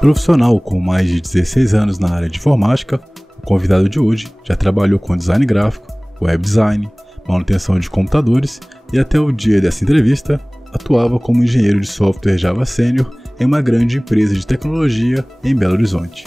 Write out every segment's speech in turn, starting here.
Profissional com mais de 16 anos na área de informática, o convidado de hoje já trabalhou com design gráfico, web design, manutenção de computadores e até o dia dessa entrevista atuava como engenheiro de software Java Sênior em uma grande empresa de tecnologia em Belo Horizonte.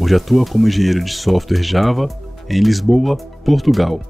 Hoje atua como engenheiro de software Java em Lisboa, Portugal.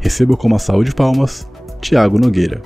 Receba com uma salva de palmas Tiago Nogueira.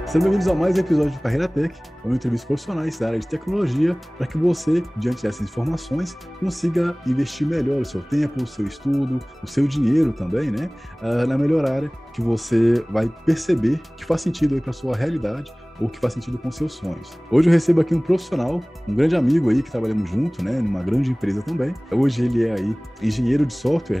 Sejam bem-vindos a mais um episódio do Carreira Tech, onde entrevistas profissionais da área de tecnologia para que você, diante dessas informações, consiga investir melhor o seu tempo, o seu estudo, o seu dinheiro também, né? Uh, na melhor área que você vai perceber que faz sentido aí para sua realidade ou que faz sentido com seus sonhos. Hoje eu recebo aqui um profissional, um grande amigo aí que trabalhamos junto, né, numa grande empresa também. Hoje ele é aí engenheiro de software,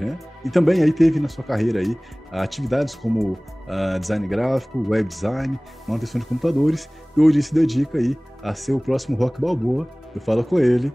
né? E também aí teve na sua carreira aí atividades como uh, design gráfico, web design, manutenção de computadores, e hoje se dedica aí a ser o próximo Rock Balboa. Eu falo com ele,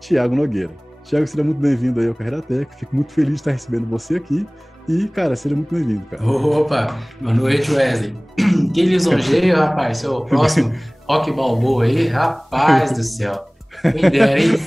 Tiago Nogueira. Tiago, seja muito bem-vindo aí ao Carreira Tech. Fico muito feliz de estar recebendo você aqui. E, cara, seja muito bem-vindo, cara. Opa, boa noite, Wesley. Que lisonjeio, rapaz. Seu próximo Rock Balboa aí, rapaz do céu. Quem dera, hein?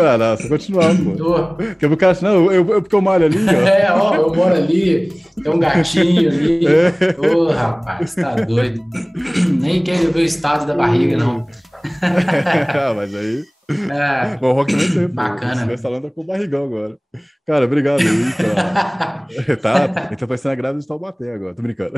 Ah, não, só continuar, pô. Tô. Ver o cara não, eu, eu, porque eu malho ali, ó. É, ó, eu moro ali, tem um gatinho ali. É. Ô, é. oh, rapaz, tá doido. Nem quero ver o estado da barriga, não. ah, mas aí... É, Bom, o Rock também tem, Bacana. Você tá com o barrigão agora. Cara, obrigado aí. Tá, tá, ele tá parecendo a grávida de Taubaté agora, tô brincando.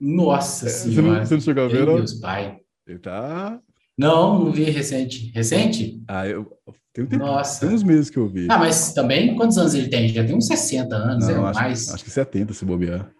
Nossa senhora. Você não, chegou a ver, não? Deus, pai. Ele tá. Não, não vi recente. Recente? Ah, eu. Tem, um tempo, Nossa. tem uns meses que eu vi. Ah, mas também, quantos anos ele tem? Já tem uns 60 anos, não, é acho, mais. Acho que 70 se bobear.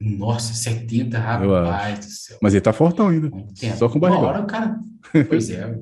Nossa, 70, rapaz do céu. Mas ele tá fortão ainda. Só com barrigão. Uma hora o cara. Pois é.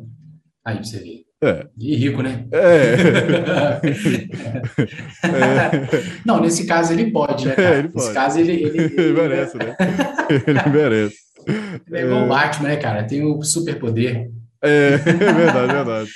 Aí pra você ver. É. E rico, né? É. é. Não, nesse caso ele pode, né? Cara? É, ele pode. Nesse caso ele. Ele, ele... ele merece, né? ele merece. Ele é igual o Batman, né, cara? Tem o superpoder. É, é verdade, é verdade.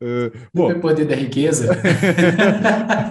É, bom, o poder da riqueza.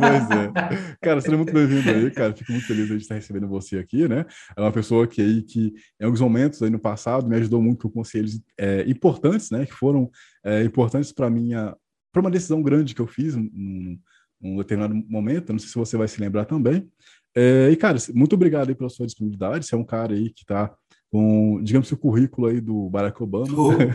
pois é. Cara, seja muito bem-vindo aí, cara. Fico muito feliz de estar recebendo você aqui, né? É uma pessoa que aí que em alguns momentos aí no passado me ajudou muito com conselhos é, importantes, né? Que foram é, importantes para minha para uma decisão grande que eu fiz num, num determinado momento. Não sei se você vai se lembrar também. É, e, cara, muito obrigado aí pela sua disponibilidade. Você é um cara aí que está com, digamos, o currículo aí do Barack Obama, oh.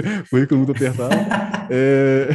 currículo muito apertado. é...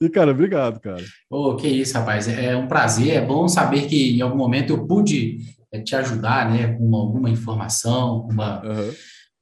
e, cara, obrigado, cara. Oh, que isso, rapaz, é um prazer, é bom saber que em algum momento eu pude é, te ajudar, né, com alguma informação, uma, uhum.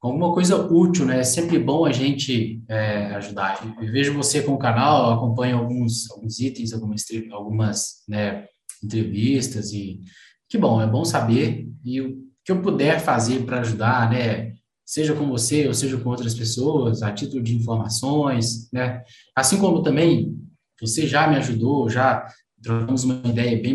Alguma coisa útil, né, é sempre bom a gente é, ajudar. Eu vejo você com o canal, acompanho alguns, alguns itens, algumas, algumas né, entrevistas e que bom, é bom saber e que eu puder fazer para ajudar, né? Seja com você ou seja com outras pessoas, a título de informações, né? Assim como também você já me ajudou, já trocamos uma ideia bem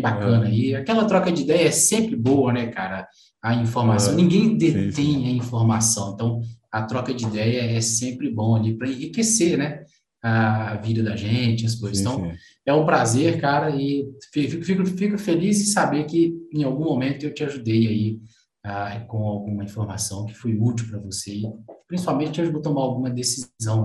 bacana é. aí. Aquela troca de ideia é sempre boa, né, cara? A informação, é. ninguém detém sim, sim. a informação, então a troca de ideia é sempre bom ali para enriquecer, né? A vida da gente, as coisas. Sim, então, é um prazer, cara, e fico, fico, fico feliz em saber que em algum momento eu te ajudei aí ah, com alguma informação que foi útil para você, principalmente ajudou a tomar alguma decisão,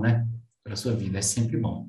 né, para sua vida. É sempre bom.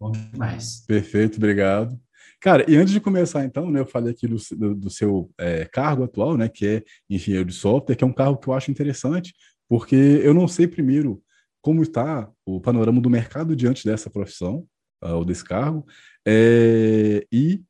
Bom demais. Perfeito, obrigado. Cara, e antes de começar, então, né, eu falei aqui do, do, do seu é, cargo atual, né, que é engenheiro de software, que é um cargo que eu acho interessante, porque eu não sei primeiro como está o panorama do mercado diante dessa profissão, uh, ou desse cargo, é, e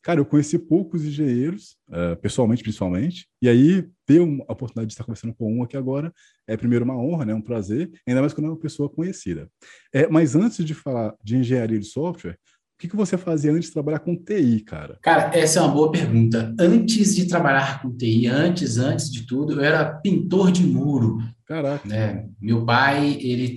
Cara, eu conheci poucos engenheiros, uh, pessoalmente principalmente, e aí ter uma, a oportunidade de estar conversando com um aqui agora é primeiro uma honra, né, um prazer, ainda mais quando é uma pessoa conhecida. É, mas antes de falar de engenharia de software, o que, que você fazia antes de trabalhar com TI, cara? Cara, essa é uma boa pergunta. Antes de trabalhar com TI, antes, antes de tudo, eu era pintor de muro. Caraca. Né? Meu pai, ele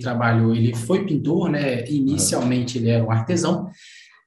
trabalhou, ele foi pintor, né? Inicialmente ele era um artesão,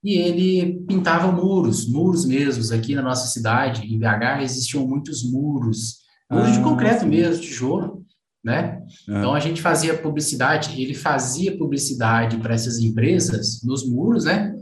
e ele pintava muros, muros mesmos. Aqui na nossa cidade, em BH, existiam muitos muros, muros ah, de concreto sim. mesmo, tijolo. né? Uhum. Então a gente fazia publicidade, ele fazia publicidade para essas empresas nos muros, né?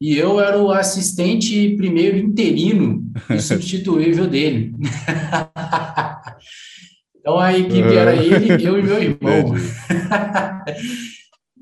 E eu era o assistente primeiro interino e substituível dele. então a equipe era ele, eu e meu irmão.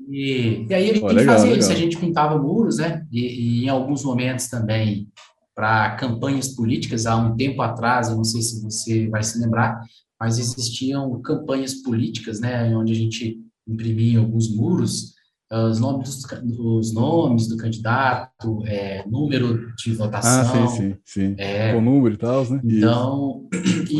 e, e, aí a gente oh, legal, fazia legal. isso, a gente pintava muros, né? E, e em alguns momentos também para campanhas políticas, há um tempo atrás, eu não sei se você vai se lembrar, mas existiam campanhas políticas, né, onde a gente imprimia alguns muros, os nomes, dos, os nomes do candidato, é, número de votação. Ah, sim, sim, sim. É, Com número e tal, né? Então, e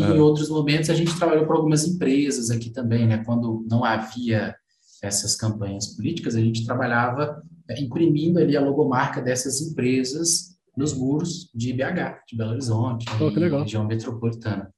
em outros momentos a gente trabalhou para algumas empresas aqui também, né, quando não havia essas campanhas políticas, a gente trabalhava é, imprimindo ali a logomarca dessas empresas nos muros de BH, de Belo Horizonte, oh, região metropolitana.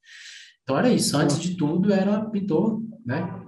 Então era isso. Antes de tudo, era pintor, né?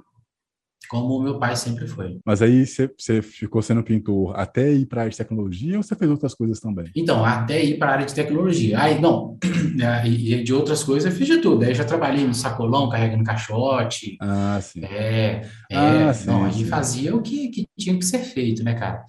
Como o meu pai sempre foi. Mas aí você ficou sendo pintor até ir para a área de tecnologia ou você fez outras coisas também? Então, até ir para a área de tecnologia. Aí, não, né, e de outras coisas eu fiz de tudo. Aí já trabalhei no sacolão, carregando caixote. Ah, sim. É, é ah, sim, não, aí fazia o que, que tinha que ser feito, né, cara?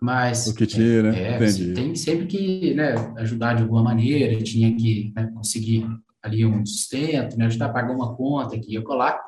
Mas. O que tinha, né? É, Entendi. tem sempre que né, ajudar de alguma maneira, tinha que né, conseguir ali um sustento, me ajudar a pagar uma conta aqui e colar.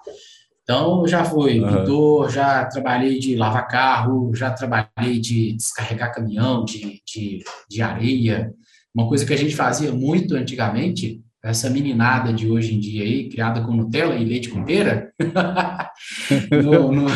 Então, já fui uhum. pintor, já trabalhei de lavar carro, já trabalhei de descarregar caminhão de, de, de areia. Uma coisa que a gente fazia muito antigamente, essa meninada de hoje em dia aí, criada com Nutella e leite com pera, não, não,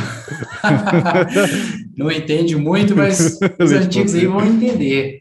não, entende muito, mas os antigos aí vão entender.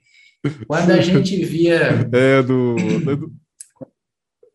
Quando a gente via... É, do, do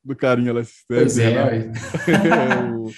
do carinha lá Pois é. Né? é o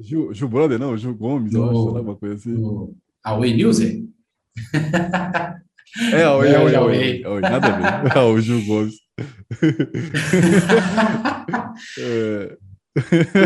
Gil, Gil, Brother, não, Gil Gomes, no, eu acho, né? uma coisa assim. No Away News? É, Away, Away, Away, Away. Nada a ver. É o Gil Gomes. é.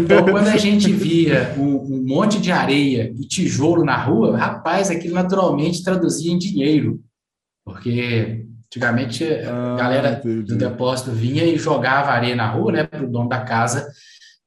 Então, quando a gente via um, um, monte de areia e tijolo na rua, rapaz, aquilo naturalmente traduzia em dinheiro. Porque Antigamente, ah, a galera entendi. do depósito vinha e jogava areia na rua, né, para o dono da casa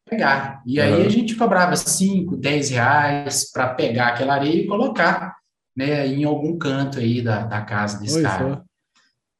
pegar. E aí uhum. a gente cobrava 5, 10 reais para pegar aquela areia e colocar né, em algum canto aí da, da casa desse Oi, cara. Só.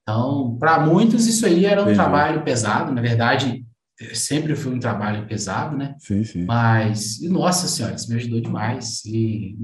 Então, para muitos, isso aí era um entendi. trabalho pesado. Na verdade, sempre foi um trabalho pesado, né? Sim, sim. Mas, nossa senhora, isso me ajudou demais. E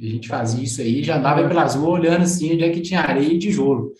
a gente fazia isso aí, já andava pelas ruas olhando assim onde é que tinha areia e tijolo.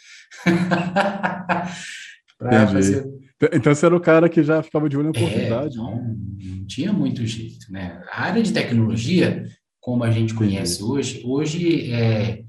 fazer... Então você era o cara que já ficava de olho na é, oportunidade. É, não, não tinha muito jeito, né? A área de tecnologia, como a gente conhece hoje, hoje é,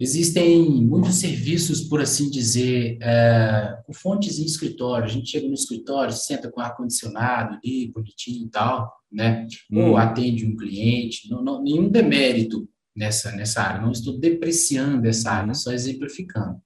Existem muitos serviços, por assim dizer, é, com fontes em escritório. A gente chega no escritório, senta com ar-condicionado ali, bonitinho e tal, né? Hum. Ou atende um cliente. Não, não, nenhum demérito nessa, nessa área. Não estou depreciando essa área, só exemplificando.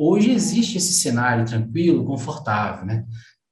Hoje existe esse cenário tranquilo, confortável, né?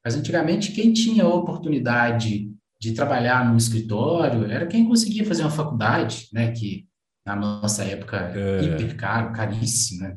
Mas antigamente, quem tinha a oportunidade de trabalhar no escritório era quem conseguia fazer uma faculdade, né? Que na nossa época, é. hiper caro, caríssimo, né?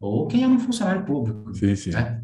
Ou quem é um funcionário público, sim, sim. né?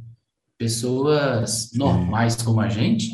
Pessoas normais sim. como a gente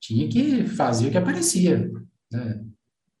tinha que fazer o que aparecia, né?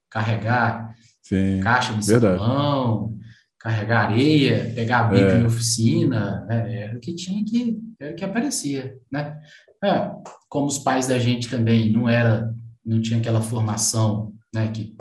Carregar sim. caixa de sabão, carregar areia, pegar bico é. em oficina, né? Era o que tinha que, era o que aparecia, né? É, como os pais da gente também não era, não tinha aquela formação, né? Que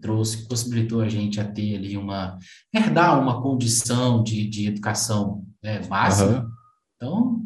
trouxe, possibilitou a gente a ter ali uma, herdar uma condição de, de educação né, máxima. Uhum. Então,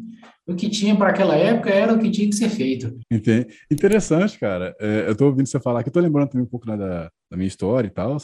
o que tinha para aquela época era o que tinha que ser feito. Entendi. Interessante, cara. É, eu estou ouvindo você falar aqui, estou lembrando também um pouco né, da, da, minha história e tal.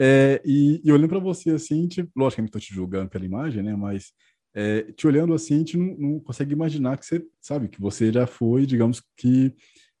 É, e, e, olhando para você assim, tipo, lógico que eu estou te julgando pela imagem, né? Mas é, te olhando assim, a gente não, não, consegue imaginar que você, sabe, que você já foi, digamos que,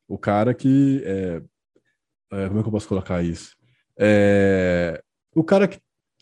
o cara que. É, é como é que eu posso colocar isso? É, o cara que.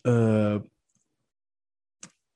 Uh,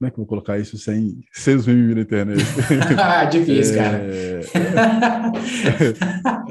como é que eu vou colocar isso sem ser os memes na internet? ah, difícil, é, cara.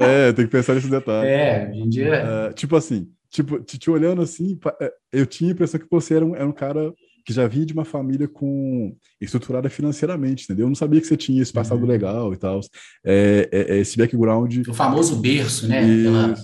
é, tem que pensar nesse detalhe. É, hoje em dia. Uh, tipo assim, tipo, te, te, olhando assim, é, eu tinha a impressão que você era um, era um cara que já vinha de uma família com estruturada financeiramente, entendeu? Eu não sabia que você tinha esse passado uhum. legal e tal. É, é, é, esse background. O famoso berço, né? E... Pela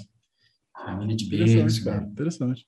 família de berço. Interessante, cara. Né? Interessante.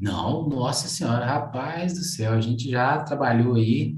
Não, nossa senhora, rapaz do céu, a gente já trabalhou aí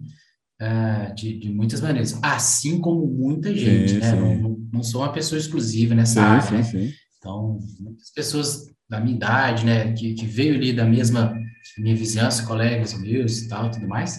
uh, de, de, muitas maneiras, assim como muita gente, sim, né? Sim. Não, não, sou uma pessoa exclusiva nessa sim, área, né? Então, muitas pessoas da minha idade, né, que, que veio ali da mesma minha vizinhança, colegas meus e tal, tudo mais,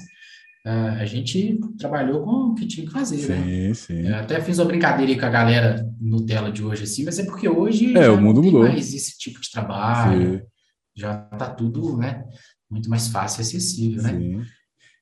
uh, a gente trabalhou com o que tinha que fazer, sim, né? Sim. Eu até fiz uma brincadeira aí com a galera no tela de hoje, assim, mas é porque hoje é, o mundo mudou. mais esse tipo de trabalho, sim. Já tá tudo, né, muito mais fácil e acessível, né? Sim.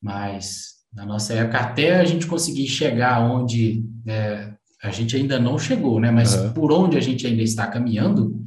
Mas na nossa época, até a gente conseguir chegar onde é, a gente ainda não chegou, né? Mas uhum. por onde a gente ainda está caminhando,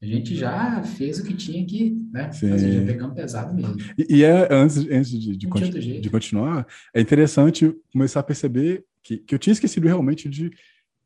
a gente já fez o que tinha que né, fazer, já pegamos pesado mesmo. E, e é, antes, antes de, de, continu, de, continuar, é interessante começar a perceber que, que eu tinha esquecido realmente de,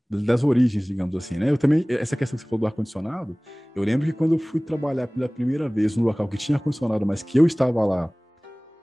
das origens, digamos assim, né? Eu também, essa questão que você falou do ar-condicionado, eu lembro que quando eu fui trabalhar pela primeira vez no local que tinha ar-condicionado, mas que eu estava lá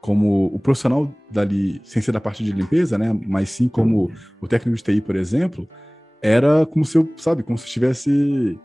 como o profissional dali, sem ser da parte de limpeza, né? Mas sim como o técnico de TI, por exemplo, era como se eu, sabe, como se tivesse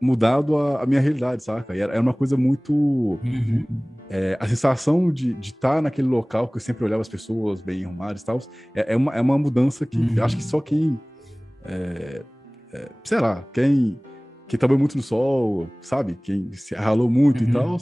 mudado a, a minha realidade, saca? E era, era uma coisa muito. Uhum. É, a sensação de estar tá naquele local que eu sempre olhava as pessoas bem arrumadas e tal, é, é, uma, é uma mudança que uhum. acho que só quem. É, é, sei lá, quem, quem trabalhou muito no sol, sabe? Quem se ralou muito uhum. e tal,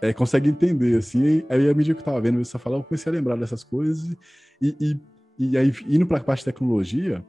é, consegue entender, assim. Aí, à medida que eu tava vendo você falar, eu comecei a lembrar dessas coisas. E, e, e aí, indo para a parte de tecnologia,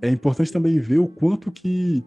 é importante também ver o quanto que.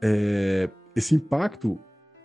É, esse impacto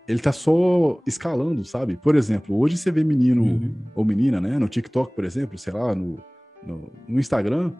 ele tá só escalando, sabe? Por exemplo, hoje você vê menino uhum. ou menina, né, no TikTok, por exemplo, sei lá, no, no, no Instagram,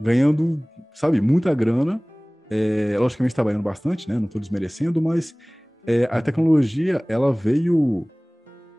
ganhando, sabe, muita grana. É, logicamente trabalhando bastante, né? Não estou desmerecendo, mas é, a tecnologia ela veio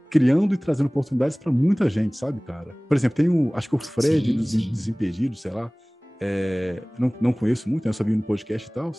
criando e trazendo oportunidades para muita gente, sabe, cara? Por exemplo, tem o, acho que o Fred dos sim. Desimpedidos, sei lá, é, não, não conheço muito, né? eu só vi no podcast e tal,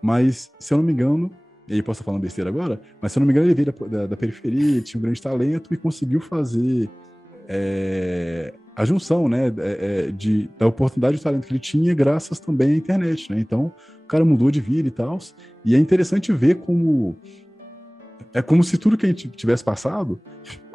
mas se eu não me engano, e aí posso estar falando besteira agora, mas se eu não me engano, ele veio da, da, da periferia, tinha um grande talento e conseguiu fazer é, a junção, né, é, é de, da oportunidade de talento que ele tinha, graças também à internet, né? Então, o cara mudou de vida e tal. E é interessante ver como. É como se tudo que a gente tivesse passado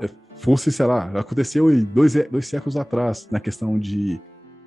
é, fosse, sei lá, aconteceu dois, dois séculos atrás, na questão de,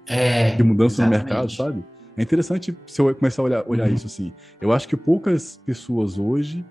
é, de mudança exatamente. no mercado, sabe? É interessante se eu começar a olhar, olhar uhum. isso assim. Eu acho que poucas pessoas hoje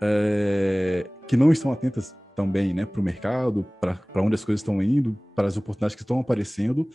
é, que não estão atentas também né, para o mercado, para onde as coisas estão indo, para as oportunidades que estão aparecendo,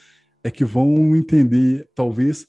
é que vão entender, talvez,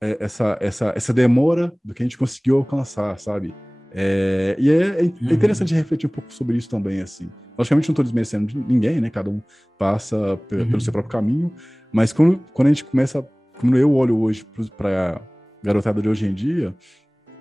é, essa, essa, essa demora do que a gente conseguiu alcançar, sabe? É, e é, é, uhum. interessante refletir um pouco sobre isso também, assim. Logicamente, não estou desmerecendo de ninguém, né? Cada um passa pelo uhum. seu próprio caminho, mas quando, quando a gente começa como eu olho hoje para garotada de hoje em dia,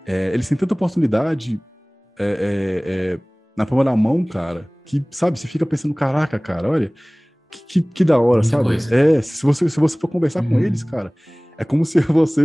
é, eles têm tanta oportunidade é, é, é, na palma da mão, cara, que, sabe, você fica pensando, caraca, cara, olha, que, que, que da hora, Muita sabe? Coisa. É, se você, se você for conversar uhum. com eles, cara, é como se você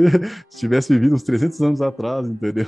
tivesse vivido uns 300 anos atrás, entendeu?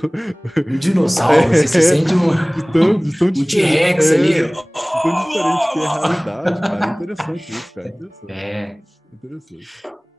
Um dinossauro, é, você se sente um, de tão, de tão um T-Rex é, ali. Tão diferente que é a realidade, cara. É interessante isso, cara. Interessante. É. Interessante.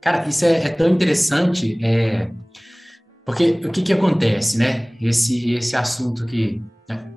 Cara, isso é, é tão interessante, é, porque o que, que acontece, né? Esse, esse assunto que?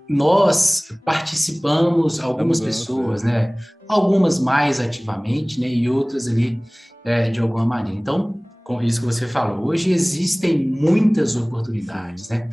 Nós participamos, algumas pessoas, né? Algumas mais ativamente, né? E outras ali é, de alguma maneira. Então, com isso que você falou, hoje existem muitas oportunidades, né?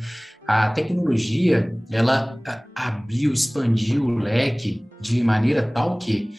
A tecnologia, ela abriu, expandiu o leque de maneira tal que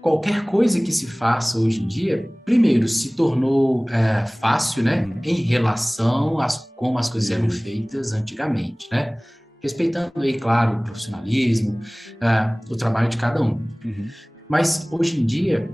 qualquer coisa que se faça hoje em dia, primeiro, se tornou é, fácil, né, uhum. em relação a como as coisas eram feitas antigamente, né? Respeitando aí, claro, o profissionalismo, uh, o trabalho de cada um. Uhum. Mas hoje em dia,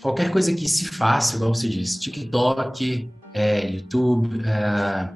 qualquer coisa que se faça, igual você disse, TikTok, é, YouTube, é,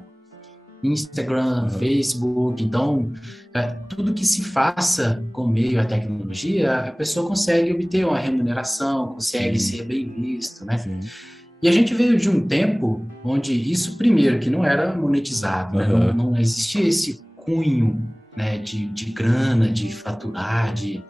Instagram, uhum. Facebook, então é, tudo que se faça com meio à tecnologia, a pessoa consegue obter uma remuneração, consegue Sim. ser bem visto, né? Sim. E a gente veio de um tempo onde isso, primeiro, que não era monetizado, uhum. né? não, não, existia esse cunho né, de, de grana, de faturar, de,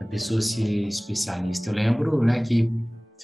a pessoa ser especialista. Eu lembro, né, que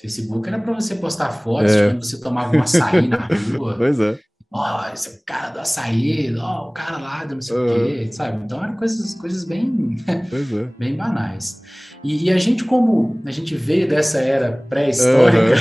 Facebook era para você postar fotos é. quando você tomava um açaí na rua. Pois é. Ó, oh, esse é o cara do açaí, ó, oh, o cara lá do não sei uhum. o quê, sabe? Então eram coisas, coisas bem, é. bem banais. E, e, a gente, como a gente veio dessa era pré-histórica,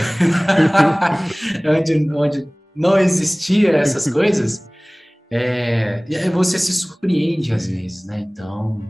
uhum. onde, onde não existia essas coisas, é, você se surpreende às vezes, né? Então,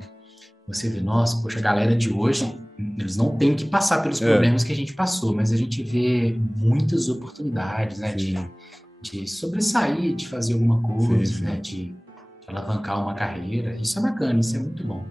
você vê, nossa, poxa, a galera de hoje, eles não têm que passar pelos é. problemas que a gente passou, mas a gente vê muitas oportunidades, né? De, de sobressair, de fazer alguma coisa, sim, sim. né? De, de, alavancar uma carreira. Isso é bacana, isso é muito bom.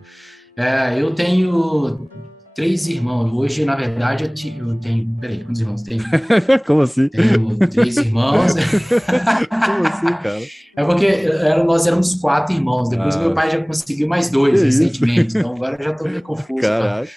É, eu tenho três irmãos. Hoje, na verdade, eu, te, eu tenho. Peraí, quantos irmãos tenho? Como assim? Tenho três irmãos. Como assim, cara? É porque era, nós éramos quatro irmãos. Depois ah, meu pai já conseguiu mais dois que recentemente. Isso? Então agora eu já estou meio confuso. Caraca.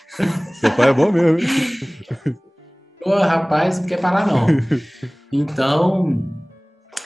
Seu pai é bom mesmo. Pô, rapaz, não quer parar, não. Então,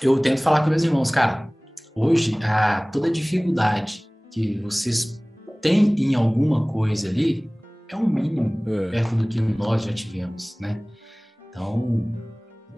eu tento falar com meus irmãos, cara. Hoje, a, toda dificuldade que vocês têm em alguma coisa ali, é o um mínimo é. perto do que nós já tivemos, né? Então,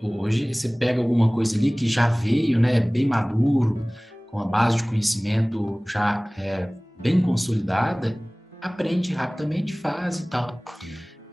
hoje você pega alguma coisa ali que já veio, né, bem maduro, com a base de conhecimento já é, bem consolidada, aprende rapidamente, faz e tal.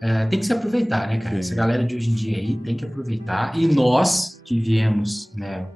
É, tem que se aproveitar, né, cara? Sim. Essa galera de hoje em dia aí tem que aproveitar. E nós que viemos, né,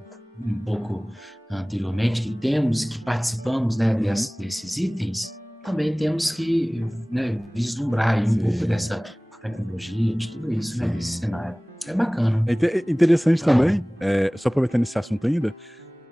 um pouco anteriormente, que temos, que participamos, né, uhum. desses itens, também temos que né, vislumbrar um Sim. pouco dessa tecnologia, de tudo isso, né, desse cenário. É bacana. É interessante também, é, só aproveitando esse assunto ainda,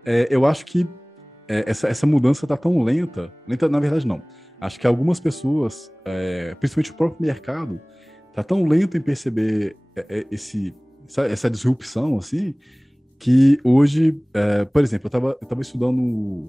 é, eu acho que é, essa, essa mudança está tão lenta, lenta na verdade não, acho que algumas pessoas, é, principalmente o próprio mercado, está tão lento em perceber esse, essa, essa disrupção, assim, que hoje, por exemplo, eu estava estudando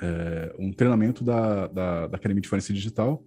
é, um treinamento da, da, da, Academia de Forense Digital,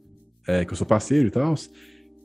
é, que eu sou parceiro e tal.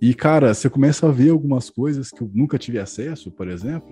E, cara, você começa a ver algumas coisas que eu nunca tive acesso, por exemplo,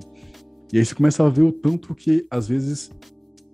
e aí você começa a ver o tanto que, às vezes,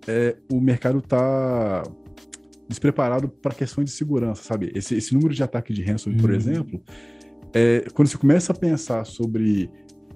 é, o mercado tá despreparado para questões de segurança, sabe? Esse, esse número de ataque de ransomware, uhum. por exemplo, é, quando você começa a pensar sobre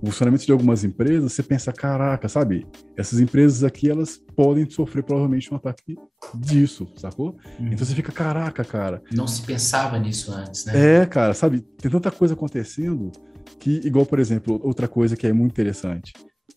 funcionamento de algumas empresas, você pensa, caraca, sabe? Essas empresas aqui, elas podem sofrer provavelmente um ataque disso, sacou? Uhum. Então você fica, caraca, cara. Não se pensava nisso antes, né? É, cara, sabe? Tem tanta coisa acontecendo que, igual, por exemplo, outra coisa que é muito interessante,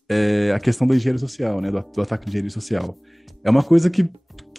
é a questão da engenharia social, né? Do, do ataque de engenharia social. É uma coisa que,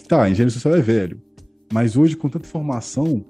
tá, engenharia social é velho, mas hoje, com tanta informação,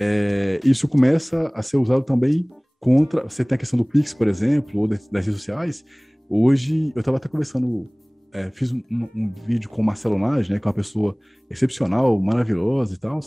é, isso começa a ser usado também contra. Você tem a questão do Pix, por exemplo, ou das, redes sociais. Hoje, eu estava até conversando, é, fiz um, um, vídeo com o Marcelo Nage, né, que é uma pessoa excepcional, maravilhosa e tal,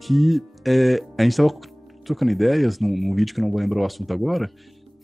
que é, a gente estava trocando ideias num, num, vídeo que eu não vou lembrar o assunto agora,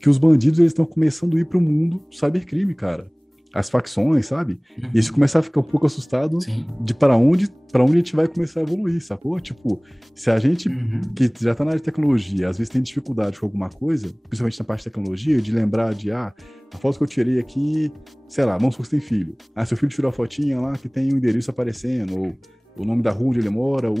que os bandidos eles estão começando a ir para o mundo do cybercrime, cara as facções, sabe? Uhum. E isso começar a ficar um pouco assustado Sim. de para onde para onde a gente vai começar a evoluir, sacou? Tipo, se a gente uhum. que já tá na área de tecnologia, às vezes tem dificuldade com alguma coisa, principalmente na parte de tecnologia, de lembrar de ah, a foto que eu tirei aqui, sei lá, vamos supor que você tem filho. Ah, seu filho tirou a fotinha lá que tem o um endereço aparecendo, ou o nome da rua onde ele mora, o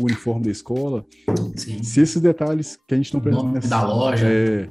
uniforme da escola. Sim. Se esses detalhes que a gente não presta atenção. da loja. É,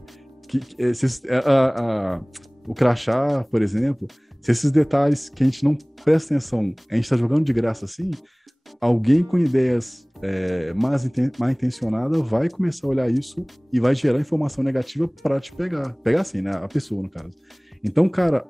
que, é, se, a, a, a, o crachá, por exemplo, se esses detalhes que a gente não presta atenção, a gente está jogando de graça assim, alguém com ideias é, mais, inten mal intencionada vai começar a olhar isso e vai gerar informação negativa para te pegar. Pegar assim, né? A pessoa, no caso. Então, cara,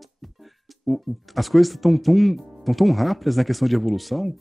o, o, as coisas estão tão, tão, tão rápidas na questão de evolução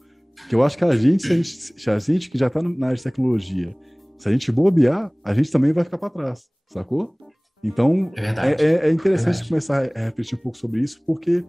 que eu acho que a gente, se a gente, se a gente que já está na área de tecnologia, se a gente bobear, a gente também vai ficar para trás, sacou? Então, é, é, é interessante é começar a refletir um pouco sobre isso, porque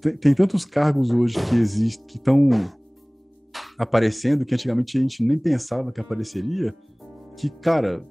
tem, tem tantos cargos hoje que existem, que estão aparecendo, que antigamente a gente nem pensava que apareceria, que, cara,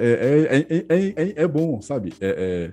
é, é, é, é, bom, sabe? É,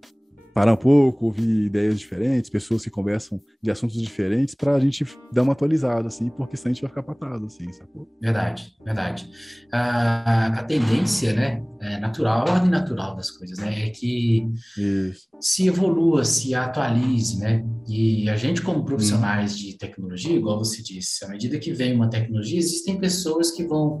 parar um pouco, ouvir ideias diferentes, pessoas que conversam de assuntos diferentes, para a gente dar uma atualizada, assim, porque senão a gente vai ficar trás, assim, sacou? Verdade, verdade. A, a tendência, né, é natural, a ordem natural das coisas, né, é que Isso. Se evolua, se atualize, né, e a gente como profissionais de tecnologia, igual você disse, à medida que vem uma tecnologia, existem pessoas que vão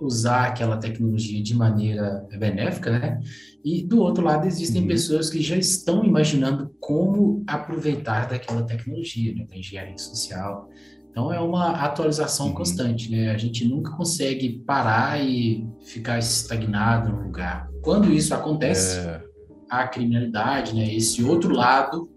usar aquela tecnologia de maneira benéfica, né? E do outro lado existem uhum. pessoas que já estão imaginando como aproveitar daquela tecnologia, né? da engenharia social. Então é uma atualização uhum. constante, né? A gente nunca consegue parar e ficar estagnado no lugar. Quando isso acontece, é... a criminalidade, né? Esse outro lado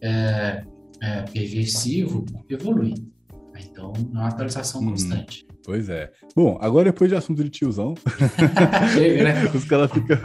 é, é, perversivo evolui. Então é uma atualização uhum. constante. Pois é. Bom, agora depois de assunto de tiozão, Chega, né? os caras ficam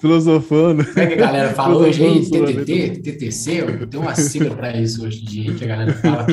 filosofando. Como é que a galera fala hoje aí? TTT, TTC? Tem uma sigla para isso hoje em dia que a galera fala.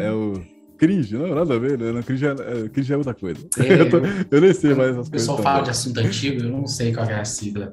é o cringe, não, nada a ver, né? Cringe é, é, cringe é outra coisa. É, eu, tô, eu nem sei mais essas coisas. O pessoal fala de assunto antigo, eu não sei qual é a sigla.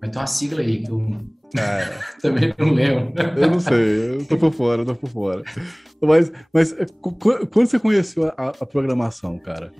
Mas tem uma sigla aí que eu é. também não lembro. Eu não sei, eu tô por fora, eu tô por fora. Mas, mas é, quando você conheceu a, a programação, cara?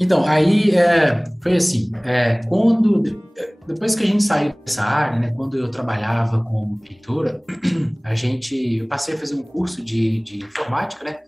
Então, aí é, foi assim, é, quando, depois que a gente saiu dessa área, né, quando eu trabalhava como pintora, a gente, eu passei a fazer um curso de, de informática, né,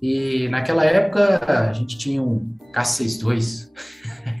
e naquela época a gente tinha um K62,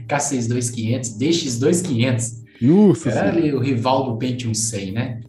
K62500, DX2500, nossa Era ali o rival do Pentium 100, né?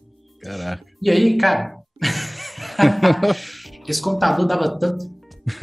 Caraca. E aí, cara, esse computador dava tanto.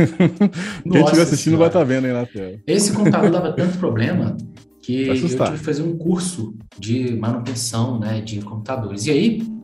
Quem estiver assistindo vai estar tá vendo aí na tela. Esse computador dava tanto problema que eu tive que fazer um curso de manutenção né, de computadores. E aí,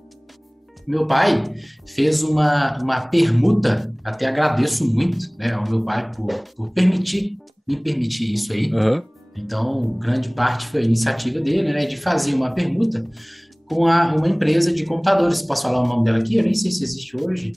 meu pai fez uma, uma permuta, até agradeço muito né, ao meu pai por, por permitir, me permitir isso aí. Uhum. Então, grande parte foi a iniciativa dele, né, de fazer uma permuta com a, uma empresa de computadores. Posso falar o nome dela aqui? Eu nem sei se existe hoje.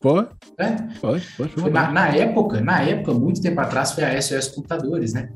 Pode? É? Pode, pode. Na, na, época, na época, muito tempo atrás, foi a SOS Computadores, né?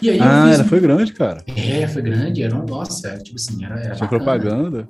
E aí ah, ela foi grande, cara. É, foi grande. Era, nossa, tipo assim, era, era propaganda.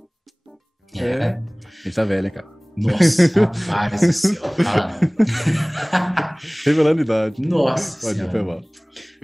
É. é. A gente tá velha, cara. Nossa, rapaz do céu, fala Revelando idade. Nossa Pode senhora.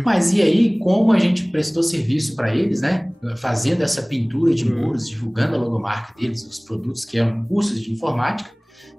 Mas e aí, como a gente prestou serviço para eles, né? Fazendo essa pintura de uhum. muros, divulgando a logomarca deles, os produtos que eram cursos de informática,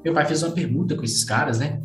meu pai fez uma pergunta com esses caras, né?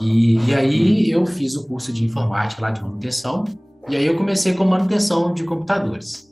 E, e aí eu fiz o curso de informática lá de manutenção, e aí eu comecei com manutenção de computadores.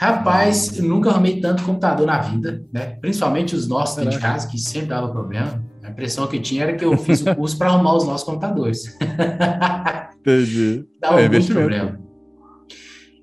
Rapaz, eu nunca arrumei tanto computador na vida, né? Principalmente os nossos dentro de casa, que sempre dava problema. A impressão que eu tinha era que eu fiz o curso para arrumar os nossos computadores. Entendi. Dava é, muito problema.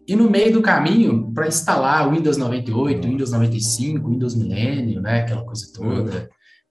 E no meio do caminho, para instalar Windows 98, Windows 95, Windows Millennium, né? Aquela coisa toda.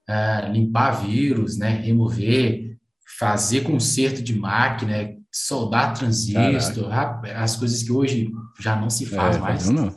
Uh, limpar vírus, né? Remover, fazer conserto de máquina, soldar transistor, Caraca. as coisas que hoje já não se faz é, mais. Não.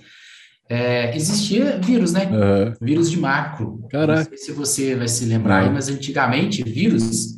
É, existia vírus, né? Uhum. Vírus de macro. Caraca. Não sei se você vai se lembrar, aí, mas antigamente vírus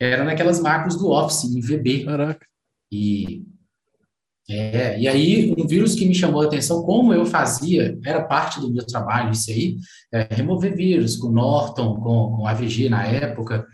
era naquelas macros do Office, em VB. Caraca. E, é, e aí, um vírus que me chamou a atenção, como eu fazia, era parte do meu trabalho, isso aí, é, remover vírus com Norton, com, com AVG na época.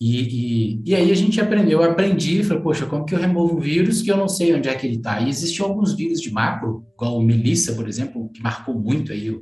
E, e, e, aí a gente aprendeu, eu aprendi, falei, poxa, como que eu removo um vírus que eu não sei onde é que ele está? E existiam alguns vírus de macro, igual o Melissa, por exemplo, que marcou muito aí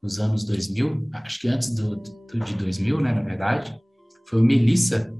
nos anos 2000, acho que antes do, do de 2000, né, na verdade, foi o Melissa,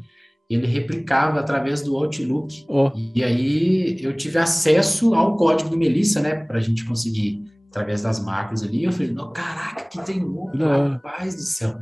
ele replicava através do Outlook. Oh. E aí eu tive acesso ao código do Melissa, né, para a gente conseguir, através das macros ali, eu falei, não, caraca, que tem louco, rapaz do céu.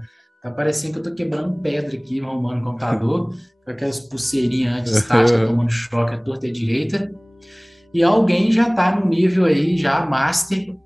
Tá parecendo que eu tô quebrando pedra aqui, arrumando o computador, com aquelas pulseirinhas anti-estáticas tomando choque à torta e à direita. E alguém já tá no nível aí, já master,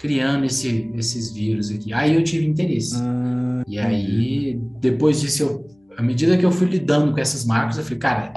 criando esse, esses vírus aqui. Aí eu tive interesse. Ah, e aí, depois disso, eu, à medida que eu fui lidando com essas marcas, eu falei, cara,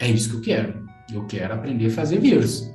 é isso que eu quero. Eu quero aprender a fazer vírus.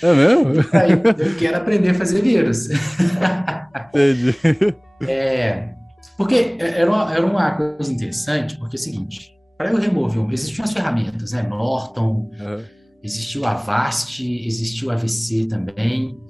É mesmo? Aí, eu quero aprender a fazer vírus. Entendi. É, porque é, era uma, era uma coisa interessante, porque é o seguinte, para eu remover, existiam as ferramentas, né? Norton, uhum. existiu a Avast, existiu a AVC também,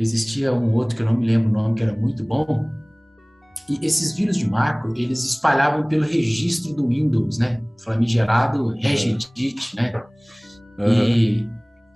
existia um outro que eu não me lembro o nome, que era muito bom. E esses vírus de macro, eles espalhavam pelo registro do Windows, né? Famigerado regedit, né? Uhum. E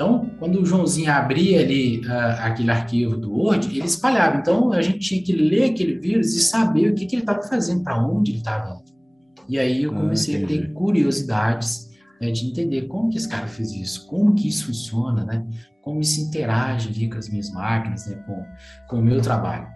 então, quando o Joãozinho abria ali uh, aquele arquivo do Word, ele espalhava. Então, a gente tinha que ler aquele vírus e saber o que, que ele estava fazendo, para onde ele estava indo. E aí eu ah, comecei ah, a ter curiosidades né, de entender como que esse cara fez isso, como que isso funciona, né? Como isso interage ali com as minhas máquinas, né? Com, com o meu trabalho.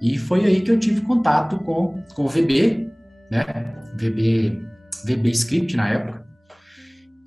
E foi aí que eu tive contato com, com o VB, né? VB, VB Script na época.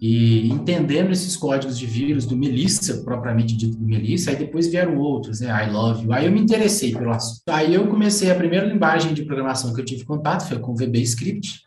E entendendo esses códigos de vírus do Melissa, propriamente dito do Melissa, aí depois vieram outros, né? I love you. Aí eu me interessei pelo assunto. Aí eu comecei, a primeira linguagem de programação que eu tive contato foi com o VB Script.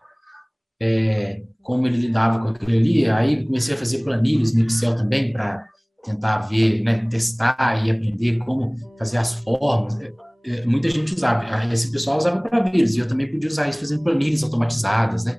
É, como ele lidava com aquilo ali. Aí comecei a fazer planilhas no Excel também para tentar ver, né, testar e aprender como fazer as formas. É, é, muita gente usava, esse pessoal usava para vírus, e eu também podia usar isso fazendo planilhas automatizadas, né?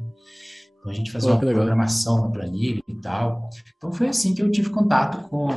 Então a gente fazia oh, uma programação na planilha e tal. Então foi assim que eu tive contato com,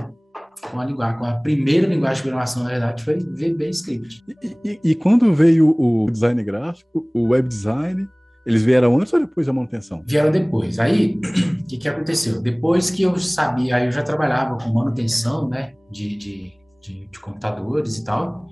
com a linguagem, com a primeira linguagem de programação, na verdade, foi VB Script. E, e, e quando veio o design gráfico, o web design, eles vieram antes ou depois da manutenção? Vieram depois. Aí, o que, que aconteceu? Depois que eu sabia, aí eu já trabalhava com manutenção, né, de, de, de, de computadores e tal,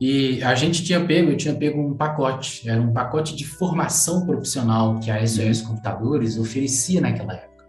e a gente tinha pego, eu tinha pego um pacote, era um pacote de formação profissional que a SOS Computadores oferecia naquela época.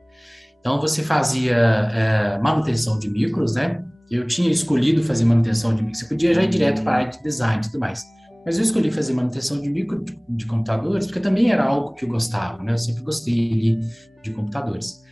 Então, você fazia é, manutenção de micros, né? Eu tinha escolhido fazer manutenção de micros. Você podia já ir direto para a área de design e tudo mais. Mas eu escolhi fazer manutenção de micro de, de, computadores porque também era algo que eu gostava, né? Eu sempre gostei de computadores.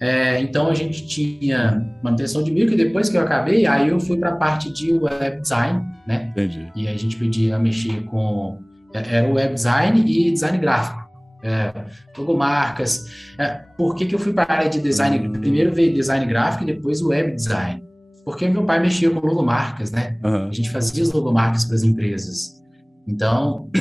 É, então a gente tinha manutenção de micro e depois que eu acabei, aí eu fui para a parte de web design, né? Entendi. E a gente podia mexer com é, era web design e design gráfico. É, logomarcas. É, por que, que eu fui para a área de design? Primeiro veio design gráfico e depois web design. Porque meu pai mexia com logomarcas, né? Uhum. A gente fazia as logomarcas para as empresas. Então,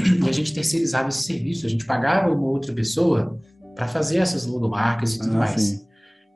a gente terceirizava esse serviço, a gente pagava uma outra pessoa para fazer essas logomarcas e tudo ah, mais. Sim.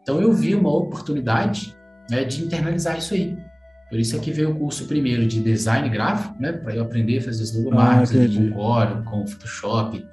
Então, eu vi uma oportunidade né, de internalizar isso aí. Por isso é que veio o curso primeiro de design gráfico, né, para eu aprender a fazer as logomarcas ah, com Corel, com Photoshop,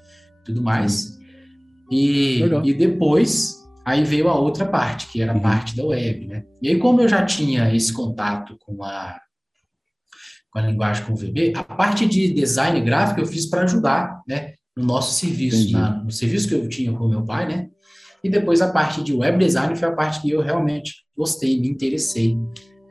tudo mais. E, e depois, aí veio a outra parte, que era a uhum. parte da web, né? E aí, como eu já tinha esse contato com a com a linguagem com o VB, a parte de design gráfico eu fiz para ajudar, né, no nosso serviço, na, no serviço que eu tinha com meu pai, né, e depois a parte de web design foi a parte que eu realmente gostei, me interessei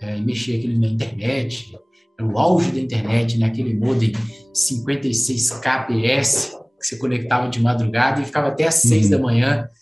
é, em mexer aqui na internet, o auge da internet, né, aquele modem 56 kps que você conectava de madrugada e ficava até às uhum. 6 da manhã.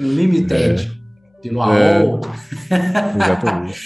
Limited. É pelo AOL. É, exatamente.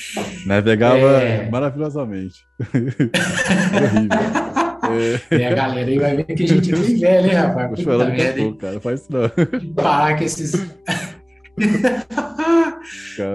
Navegava é... maravilhosamente. horrível. É. E a galera aí vai ver que a gente é bem velho, hein, rapaz? Puta merda, pouco, cara, faz isso não. Parar com esses...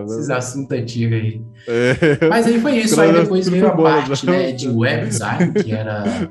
esses assuntos antigos aí. É. Mas aí foi isso. Aí depois veio a parte né, de web design, que era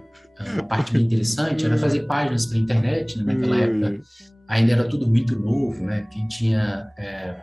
uma parte bem interessante, era fazer páginas para internet, né? naquela época ainda era tudo muito novo, né? Quem tinha é,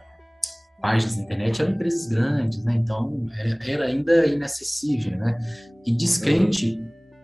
páginas na internet eram empresas grandes, né? Então era, era ainda inacessível, né? E descrente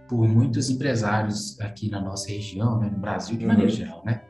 por muitos empresários aqui na nossa região, né? no Brasil de maneira uhum. geral, né?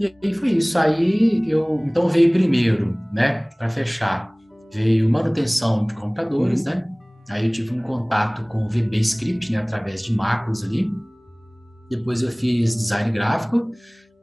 E aí foi isso. Aí eu então veio primeiro, né? Para fechar, veio manutenção de computadores, uhum. né? Aí eu tive um contato com o VB Script, né? Através de macros ali. Depois eu fiz design gráfico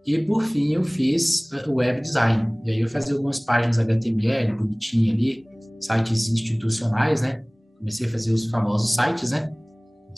e por fim eu fiz o web design. E aí eu fazia algumas páginas HTML bonitinha ali, sites institucionais, né? Comecei a fazer os famosos sites, né?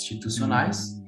Institucionais. Hum.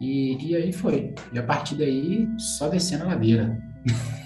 E, e aí foi. E a partir daí, só descendo a ladeira.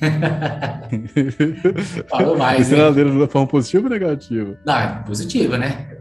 Falou mais. Descendo a ladeira de forma positiva ou negativa? Não, positiva, né?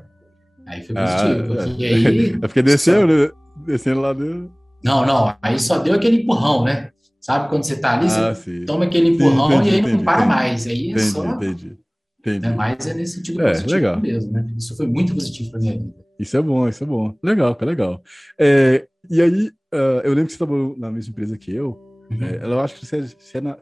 Aí foi positivo. Ah, porque aí. É porque desceu, só... né? Descendo a ladeira. Não, não. Aí só deu aquele empurrão, né? Sabe quando você está ali, ah, você sim. toma aquele empurrão sim, entendi, e aí não entendi, para entendi. mais. Aí é só. Entendi. Entendi. É, mas é nesse sentido é, positivo legal. mesmo, né? Isso foi muito positivo para minha vida. Isso é bom, isso é bom. Legal, que legal. É, e aí, uh, eu lembro que você trabalhou na mesma empresa que eu. Uhum. É, eu acho que você, você é na,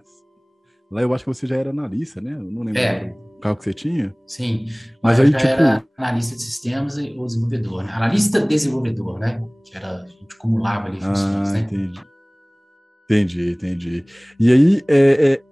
lá eu acho que você já era analista, né? Eu não lembro é. o carro que você tinha. Sim, mas, mas aí, tipo... era analista de sistemas ou desenvolvedor, né? Analista desenvolvedor, né? Que era, a gente acumulava ali funções, ah, né? entendi. Entendi, entendi. E aí, é, é,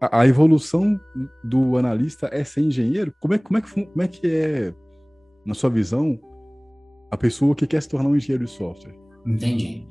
a, a, evolução do analista é ser engenheiro? Como é, como, é que, como é que é, na sua visão, a pessoa que quer se tornar um engenheiro de software? Entendi.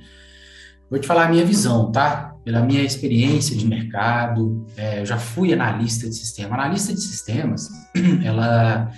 Vou te falar a minha visão, tá? Pela minha experiência de mercado, é, eu já fui analista de sistema. Analista de sistemas, ela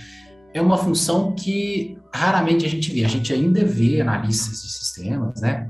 é uma função que raramente a gente vê. A gente ainda vê analistas de sistemas, né?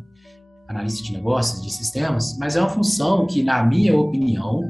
Analista de negócios, de sistemas, mas é uma função que, na minha opinião,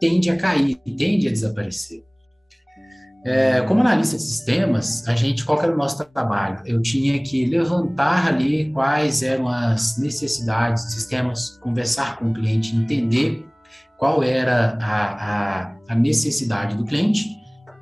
tende a cair, tende a desaparecer. É, como analista de sistemas, a gente, qual era o nosso trabalho? Eu tinha que levantar ali quais eram as necessidades dos sistemas, conversar com o cliente, entender qual era a, a, a necessidade do cliente,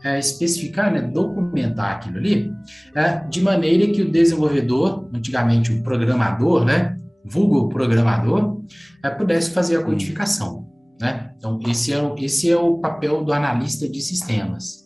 é, especificar, né, documentar aquilo ali, é, de maneira que o desenvolvedor, antigamente o programador, né, vulgo programador, é, pudesse fazer a codificação. Né? Então, esse é, o, esse é o papel do analista de sistemas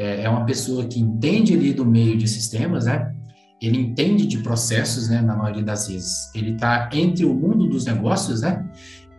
é, é uma pessoa que entende ali do meio de sistemas, né? Ele entende de processos, né? Na maioria das vezes, ele está entre o mundo dos negócios, né?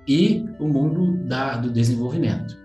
E o mundo da, do desenvolvimento.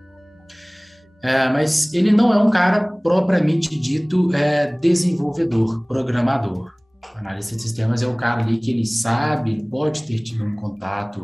É, mas ele não é um cara propriamente dito é, desenvolvedor, programador. O analista de sistemas é o cara ali que ele sabe, pode ter tido um contato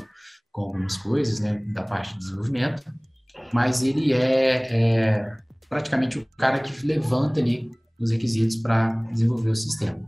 com algumas coisas, né, da parte de desenvolvimento, mas ele é, é praticamente o cara que levanta ali os requisitos para desenvolver o sistema.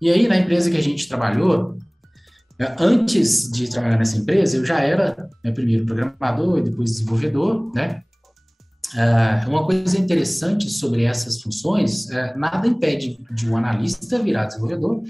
E aí, na empresa que a gente trabalhou, é, antes de trabalhar nessa empresa, eu já era né, primeiro programador e depois desenvolvedor, né? Uh, uma coisa interessante sobre essas funções, uh, nada impede de um analista virar desenvolvedor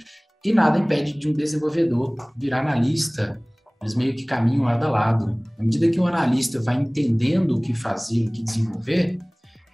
e nada impede de um desenvolvedor virar analista. Eles meio que caminham lado a lado. À medida que o analista vai entendendo o que fazer, o que desenvolver,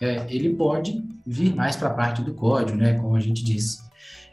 é, ele pode vir mais para a parte do código, né, como a gente disse.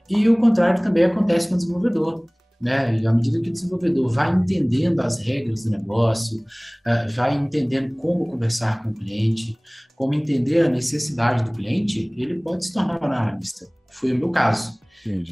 E o contrário também acontece com o desenvolvedor. Né? À medida que o desenvolvedor vai entendendo as regras do negócio, uh, vai entendendo como conversar com o cliente, como entender a necessidade do cliente, ele pode se tornar um analista. Foi o meu caso.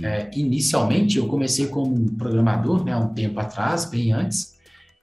É, inicialmente, eu comecei como programador, né, um tempo atrás, bem antes,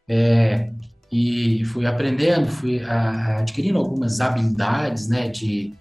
é, e fui aprendendo, fui a, adquirindo algumas habilidades, né, de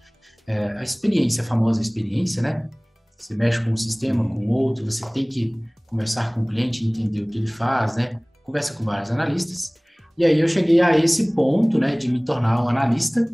é, a experiência, a famosa experiência, né? Você mexe com um sistema, com outro, você tem que conversar com o cliente, entender o que ele faz, né? Conversa com vários analistas. E aí eu cheguei a esse ponto, né, de me tornar um analista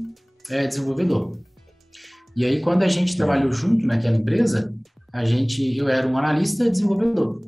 é, desenvolvedor. E aí quando a gente trabalhou junto naquela empresa, a gente, eu era um analista desenvolvedor,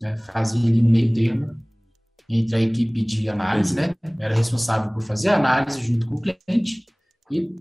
né? Fazia ali no meio termo entre a equipe de análise, né? Era responsável por fazer a análise junto com o cliente e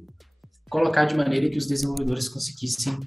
colocar de maneira que os desenvolvedores conseguissem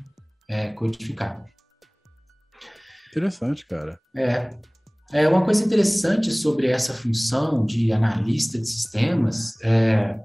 é, codificar. Interessante, cara. É. É uma coisa interessante sobre essa função de analista de sistemas. É,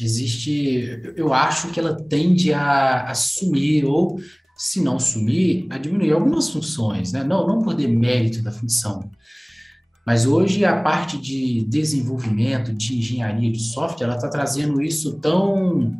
existe, eu acho que ela tende a, a sumir ou se não sumir, a diminuir algumas funções, né? Não, não por demérito da função, mas hoje a parte de desenvolvimento, de engenharia de software, ela está trazendo isso tão,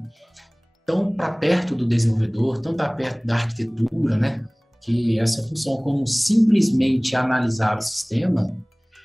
tão para perto do desenvolvedor, tão para perto da arquitetura, né? Que essa função, como simplesmente analisar o sistema,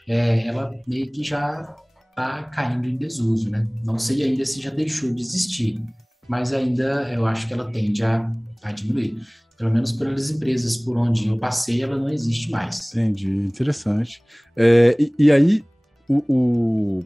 é, ela meio que já está caindo em desuso, né? Não sei ainda se já deixou de existir, mas ainda eu acho que ela tende a, a diminuir pelo menos pelas empresas por onde eu passei, ela não existe mais. Entendi, interessante. É, e, e, aí, o, o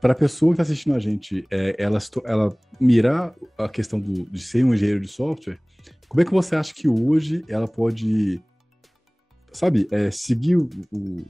para a pessoa que está assistindo a gente, é, ela, ela mirar a questão do, de ser um engenheiro de software, como é que você acha que hoje ela pode, sabe, é, seguir o, o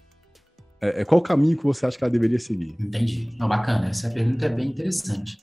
é, é qual o caminho que você acha que ela deveria seguir? Entendi. Não, bacana. Essa pergunta é bem interessante.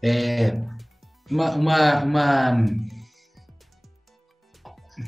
É, uma, uma, uma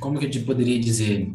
como que eu te poderia dizer?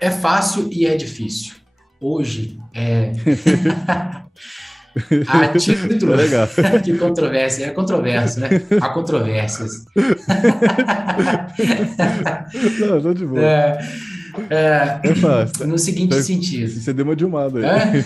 É fácil e é difícil. Hoje, é... A título. Legal. que controvérsia. É controverso, né? Há controvérsias. Não, tô de boa. É, é, é fácil. No seguinte sentido. Você deu uma dilmada aí. É?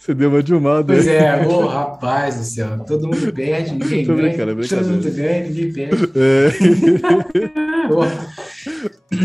Você deu uma dilmada. Pois é, ô oh, rapaz do céu, todo mundo perde, ninguém Tô ganha. É todo mundo ganha, ninguém perde. É.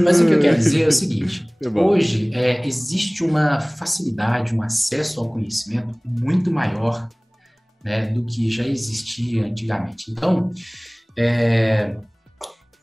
Mas o que eu quero dizer é o seguinte: é hoje é, existe uma facilidade, um acesso ao conhecimento muito maior né, do que já existia antigamente. Então, é,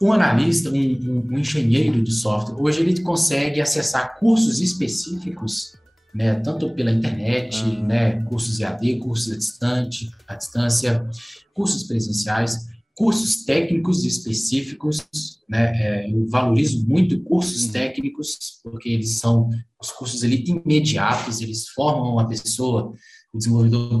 um analista, um, um, um, engenheiro de software, hoje ele consegue acessar cursos específicos, né, tanto pela internet, ah. né, cursos EAD, cursos à distante, à distância, cursos presenciais, cursos técnicos específicos, né, é, eu valorizo muito cursos uhum. técnicos, porque eles são os cursos ali imediatos, eles formam uma pessoa, o desenvolvedor,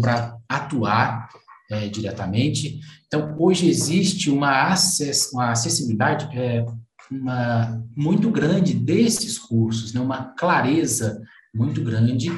para atuar é, diretamente. Então, hoje existe uma, acess, uma acessibilidade é, uma, muito grande desses cursos, né? uma clareza muito grande,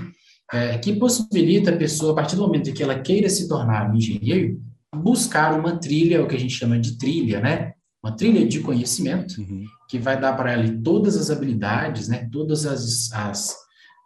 é, que possibilita a pessoa, a partir do momento que ela queira se tornar um engenheiro, buscar uma trilha, o que a gente chama de trilha, né? Uma trilha de conhecimento, uhum. que vai dar para ela todas as habilidades, né? Todas as, as,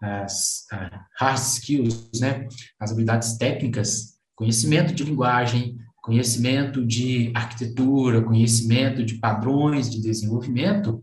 as, as hard skills, né? As habilidades técnicas conhecimento de linguagem, conhecimento de arquitetura, conhecimento de padrões de desenvolvimento,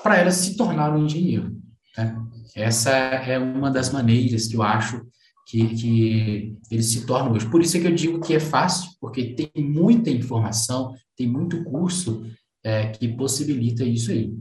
para ela se tornar um engenheiro. Né? Essa é uma das maneiras que eu acho que, que eles se tornam hoje. Por isso é que eu digo que é fácil, porque tem muita informação, tem muito curso é, que possibilita isso aí.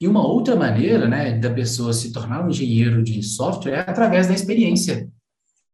E uma outra maneira né, da pessoa se tornar um engenheiro de software é através da experiência,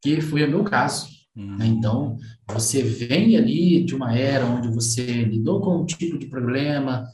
que foi o meu caso. Uhum. Então, você vem ali de uma era onde você lidou com um tipo de problema,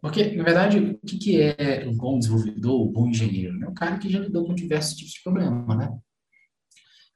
porque, na verdade, o que, que é um bom desenvolvedor, um bom engenheiro? É um cara que já lidou com diversos tipos de problema, né?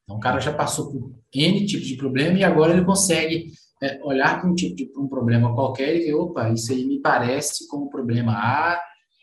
Então, o cara já passou por N tipos de problema e agora ele consegue é, olhar para um tipo de um problema qualquer e ver, opa, isso aí me parece com o problema A,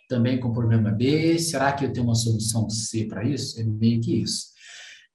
também com problema B, será que eu tenho uma solução C para isso? É meio que isso.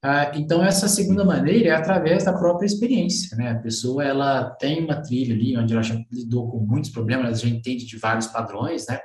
Ah, então, essa segunda maneira é através da própria experiência, né? A pessoa, ela tem uma trilha ali, onde ela já lidou com muitos problemas, ela já entende de vários padrões, né?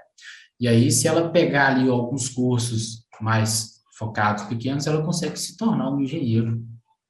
E aí, se ela pegar ali alguns cursos mais focados, pequenos, ela consegue se tornar um engenheiro,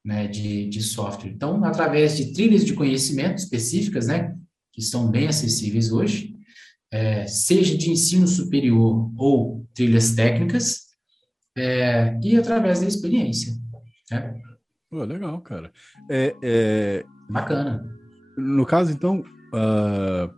né, de, de software. Então, através de trilhas de conhecimento específicas, né, que são bem acessíveis hoje, é, seja de ensino superior ou trilhas técnicas, é, e através da experiência. É. Pô, legal, cara. É, é... Bacana. No caso, então, uh,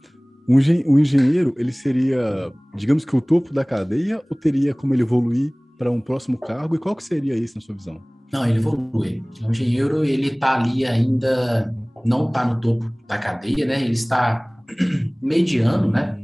um, um engenheiro, ele seria, digamos que o topo da cadeia, ou teria como ele evoluir para um próximo cargo? E qual que seria isso na sua visão? Não, ele evolui. O engenheiro, ele está ali ainda, não está no topo da cadeia, né? Ele está mediano, né?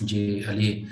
De ali,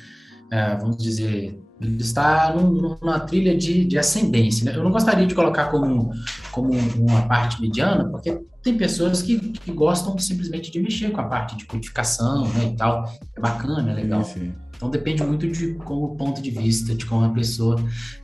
é, vamos dizer, ele está num, numa trilha de, de ascendência. Né? Eu não gostaria de colocar como, como uma parte mediana, porque tem pessoas que, que gostam simplesmente de mexer com a parte de codificação né, e tal. É bacana, é legal. Sim. Então depende muito de como ponto de vista, de como a pessoa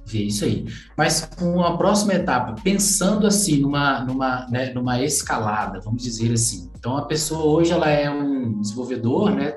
vê isso aí. Mas com a próxima etapa, pensando assim numa, numa, né, numa escalada, vamos dizer assim. Então a pessoa hoje ela é um desenvolvedor, né?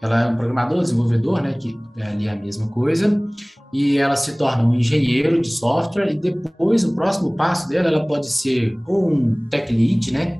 Ela é um programador, desenvolvedor, né, que é ali a mesma coisa, e ela se torna um engenheiro de software, e depois o próximo passo dela, ela pode ser ou um tech lead, né,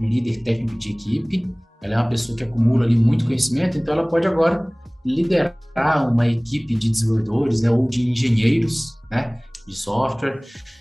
um líder técnico de equipe, ela é uma pessoa que acumula ali muito conhecimento, então ela pode agora liderar uma equipe de desenvolvedores, né, ou de engenheiros, né, de software.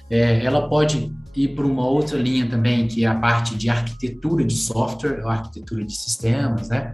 É, ela pode ir para uma outra linha também, que é a parte de arquitetura de software, ou arquitetura de sistemas, né?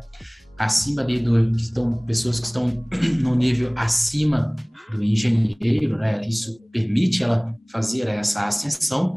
Acima ali do que estão pessoas que estão no nível acima do engenheiro, né? Isso permite ela fazer essa ascensão.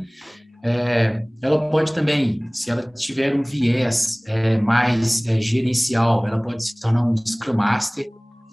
É, ela pode também, se ela tiver um viés é, mais é, gerencial, ela pode se tornar um Scrum Master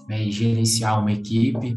né, e gerenciar uma equipe.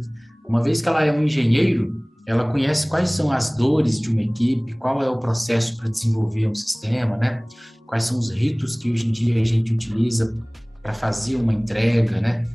Uma vez que ela é um engenheiro, ela conhece quais são as dores de uma equipe, qual é o processo para desenvolver um sistema, né? Quais são os ritos que hoje em dia a gente utiliza para fazer uma entrega, né?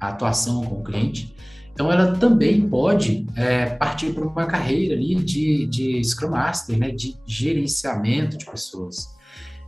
A atuação com o cliente. Então, ela também pode é, partir para uma carreira ali de, de Scrum Master, né? De gerenciamento de pessoas.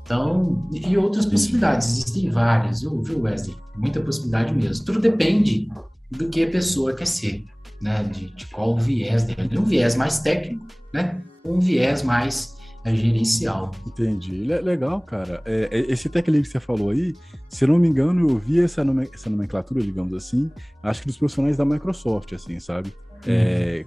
Então, e outras possibilidades, existem várias, viu, Wesley? Muita possibilidade mesmo. Tudo depende do que a pessoa quer ser, né? De, de qual viés dela. Um viés mais técnico, né? Um viés mais é gerencial. Entendi. Legal, cara. É, é, esse tech lead que você falou aí, se não me engano, eu vi essa, nome, essa nomenclatura, digamos assim, acho que dos profissionais da Microsoft, assim, sabe? Uhum. É,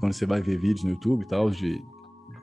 quando você vai ver vídeos no YouTube e tal, de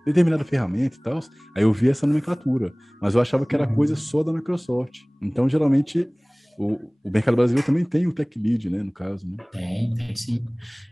determinada ferramenta e tal, aí eu vi essa nomenclatura, mas eu achava que era uhum. coisa só da Microsoft. Então, geralmente, o, o mercado brasileiro também tem o tech lead, né, no caso, né? Tem, tem sim.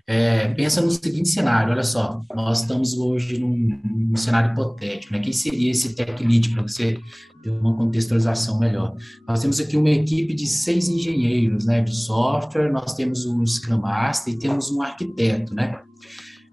É, pensa no seguinte cenário, olha só, nós estamos hoje num, num cenário hipotético, né? Quem seria esse tech lead para você ter uma contextualização melhor? Nós temos aqui uma equipe de seis engenheiros, né, de software, nós temos um Scrum Master e temos um arquiteto, né?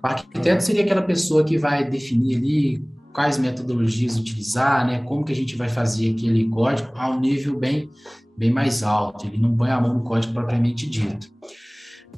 O arquiteto seria aquela pessoa que vai definir ali quais metodologias utilizar, né? Como que a gente vai fazer aquele código a um nível bem bem mais alto, ele não põe a mão no código propriamente dito.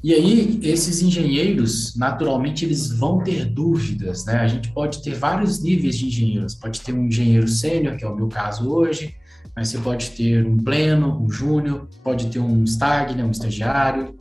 E aí, esses engenheiros, naturalmente, eles vão ter dúvidas, né? A gente pode ter vários níveis de engenheiros. Pode ter um engenheiro sênior, que é o meu caso hoje, mas você pode ter um pleno, um júnior, pode ter um stag, né? um estagiário.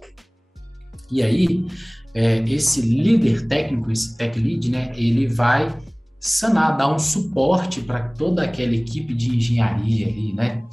E aí, é, esse líder técnico, esse tech lead, né? Ele vai sanar, dar um suporte para toda aquela equipe de engenharia ali, né?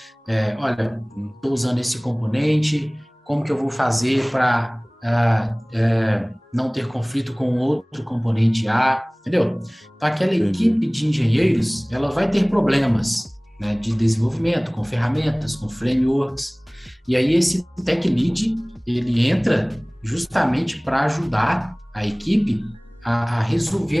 É, olha, estou usando esse componente, como que eu vou fazer para uh, é, não ter conflito com outro componente A, entendeu? Então, aquela equipe de engenheiros, ela vai ter problemas né, de desenvolvimento, com ferramentas, com frameworks, e aí esse tech lead, ele entra justamente para ajudar a equipe a, resolver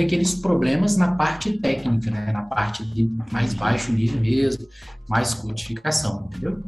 aqueles problemas na parte técnica, né? na parte de mais baixo nível mesmo, mais codificação, entendeu?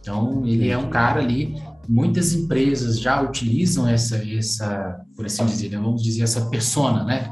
Então, ele é um cara ali, muitas empresas já utilizam essa, essa por assim dizer, né? vamos dizer, essa persona, né?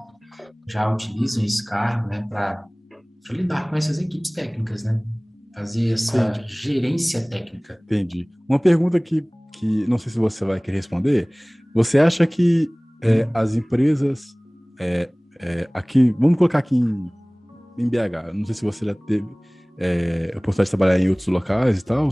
Já utilizam esse cargo, né, para lidar com essas equipes técnicas, né? Fazer essa Entendi. gerência técnica. Entendi. Uma pergunta que, que não sei se você vai querer responder. Você acha que é, hum. as empresas é, é, aqui, vamos colocar aqui em, em BH. Não sei se você já teve é, a oportunidade de trabalhar em outros locais e tal,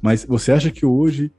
mas você acha que hoje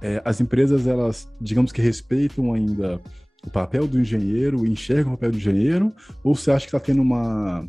é, as empresas, elas, digamos que respeitam ainda o papel do engenheiro, enxergam o papel do engenheiro, ou você acha que está tendo uma,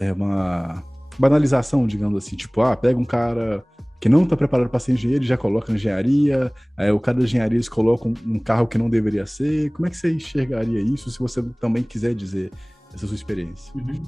é, uma banalização, digamos assim, tipo, ah, pega um cara que não está preparado para ser engenheiro já coloca engenharia, aí o cara da engenharia eles colocam um carro que não deveria ser. Como é que você enxergaria isso se você também quiser dizer essa sua experiência? Uhum.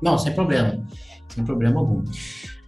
Não, sem problema, sem problema algum.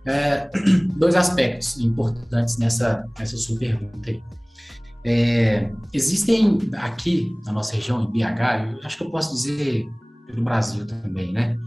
É, dois aspectos importantes nessa, nessa sua pergunta aí. É, existem aqui na nossa região, em BH, acho que eu posso dizer pelo Brasil também, né?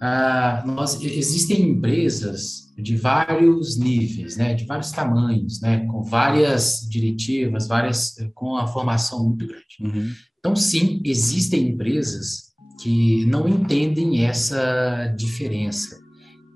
Ah, nós, existem empresas de vários níveis, né, de vários tamanhos, né, com várias diretivas, várias com a formação muito grande. Uhum. Então, sim, existem empresas que não entendem essa diferença.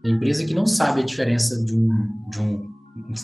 Tem empresa que não sabe a diferença de um, de um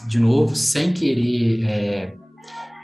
de novo, sem querer é,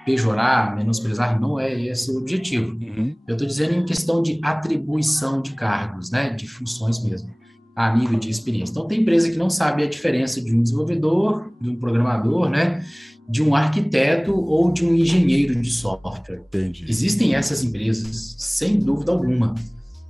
pejorar, menosprezar, não é esse o objetivo. Uhum. Eu estou dizendo em questão de atribuição de cargos, né, de funções mesmo, a nível de experiência. Então, tem empresa que não sabe a diferença de um desenvolvedor, de um programador, né, de um arquiteto ou de um engenheiro de software. Entendi. Existem essas empresas, sem dúvida alguma.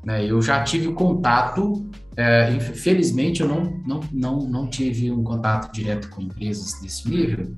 Né? Eu já tive contato, é, infelizmente eu não, não, não, não tive um contato direto com empresas desse nível,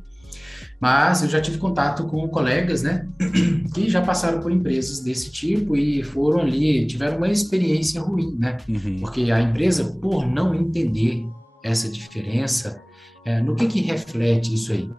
mas eu já tive contato com colegas, né, que já passaram por empresas desse tipo e foram ali, tiveram uma experiência ruim, né? Uhum. Porque a empresa, por não entender essa diferença, é, no que que reflete isso aí?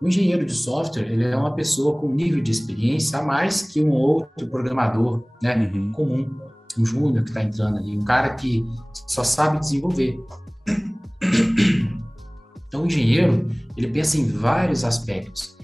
O engenheiro de software, ele é uma pessoa com nível de experiência a mais que um outro programador, né, uhum. comum, um júnior que está entrando ali, um cara que só sabe desenvolver. Então, o engenheiro, ele pensa em vários aspectos.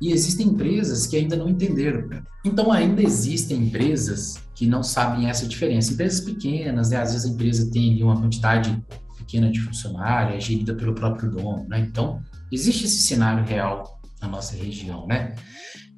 E existem empresas que ainda não entenderam. Então, ainda existem empresas que não sabem essa diferença. Empresas pequenas, né? às vezes a empresa tem uma quantidade pequena de funcionários, é gerida pelo próprio dono, né? Então, existe esse cenário real na nossa região, né?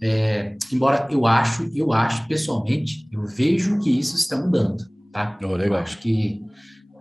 É, embora eu acho, eu acho pessoalmente, eu vejo que isso está mudando, tá? Oh, eu acho que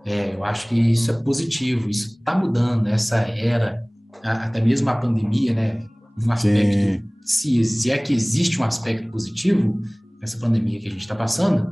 é, eu acho que isso é positivo, isso está mudando, essa era, até mesmo a pandemia, né? Um aspecto, se, se é que existe um aspecto positivo nessa pandemia que a gente está passando,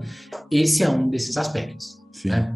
esse é um desses aspectos. Né?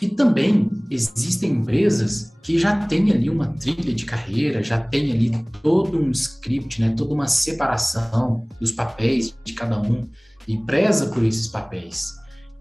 E também existem empresas que já têm ali uma trilha de carreira, já tem ali todo um script, né, toda uma separação dos papéis de cada um e preza por esses papéis.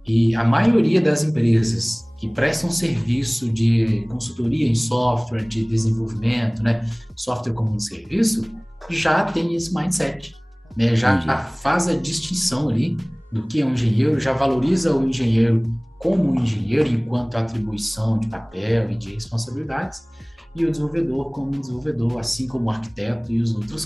E a maioria das empresas que prestam serviço de consultoria em software, de desenvolvimento, né, software como um serviço, já tem esse mindset, né, já, já faz a distinção ali do que é um engenheiro, já valoriza o engenheiro como engenheiro enquanto atribuição de papel e de responsabilidades, e o desenvolvedor como desenvolvedor, assim como o arquiteto e os outros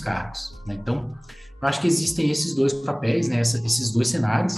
cargos. Né? Então, eu acho que existem esses dois papéis, né? Essa, esses dois cenários,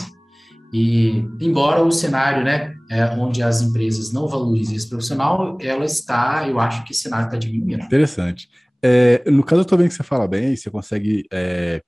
e embora o cenário, né, é, onde as empresas não valorizam esse profissional, ela está, eu acho que esse cenário está diminuindo. Interessante. É, no caso, eu estou vendo que você fala bem, você consegue é,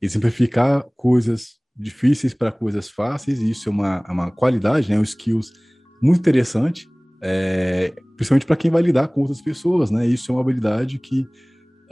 exemplificar coisas difíceis para coisas fáceis, e isso é uma, é uma qualidade, né, um skills muito interessante, é, principalmente para quem vai lidar com outras pessoas, né? Isso é uma habilidade que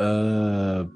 uh,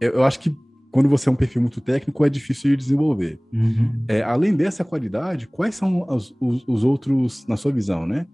eu, eu, acho que quando você é um perfil muito técnico é difícil de desenvolver. Uhum. É, além dessa qualidade, quais são os, os, outros, na sua visão, né?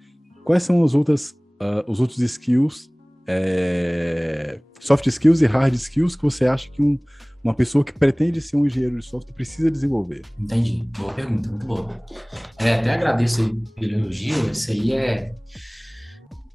Quais são os, outras, uh, os outros skills, é, soft skills e hard skills que você acha que um, uma pessoa que pretende ser um engenheiro de software precisa desenvolver? Entendi. Boa pergunta, muito boa. É, até agradeço aí pelo elogio. Isso aí é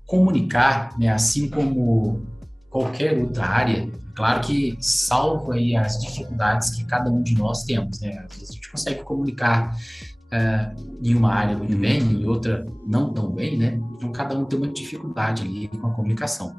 comunicar, né, assim como qualquer outra área. Claro que salvo aí as dificuldades que cada um de nós temos, né? Às vezes a gente consegue comunicar uh, em uma área muito uhum. bem, em outra não tão bem, né? Então cada um tem uma dificuldade ali com a comunicação.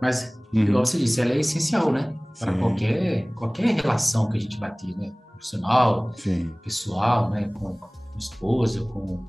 Mas, uhum. igual você disse, ela é essencial, né? Para qualquer, qualquer relação que a gente bater, né? Profissional, Sim. pessoal, né? Com, com esposa, com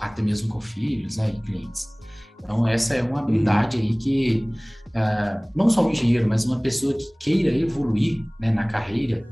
até mesmo com filhos, né? E clientes. Então, essa é uma habilidade uhum. aí que uh, não só um engenheiro, mas uma pessoa que queira evoluir né, na carreira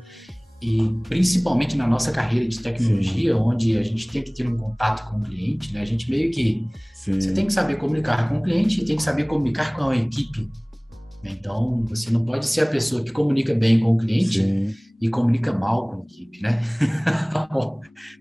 e principalmente na nossa carreira de tecnologia, Sim. onde a gente tem que ter um contato com o cliente, né? A gente meio que Sim. você tem que saber comunicar com o cliente e tem que saber comunicar com a equipe. Então, você não pode ser a pessoa que comunica bem com o cliente Sim. e comunica mal com a equipe, né?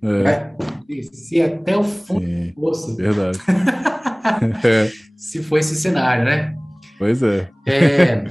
é. Até o fundo do poço. Verdade. Se for esse cenário, né? Pois é. é.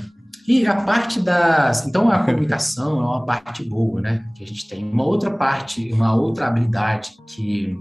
E a parte das. Então, a comunicação é uma parte boa, né? Que a gente tem. Uma outra parte, uma outra habilidade que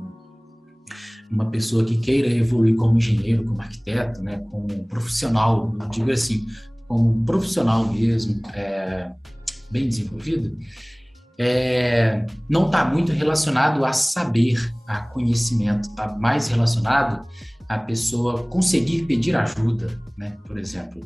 uma pessoa que queira evoluir como engenheiro, como arquiteto, né? Como profissional, digo assim, como profissional mesmo, é, bem desenvolvido, é, não está muito relacionado a saber, a conhecimento, está mais relacionado a pessoa conseguir pedir ajuda, né? Por exemplo,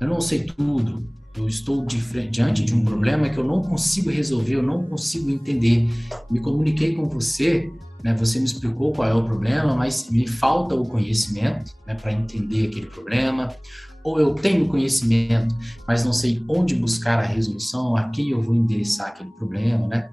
eu não sei tudo, eu estou diante de um problema que eu não consigo resolver, eu não consigo entender. Me comuniquei com você, né? Você me explicou qual é o problema, mas me falta o conhecimento, né? Para entender aquele problema. Ou eu tenho conhecimento, mas não sei onde buscar a resolução, a quem eu vou endereçar aquele problema, né?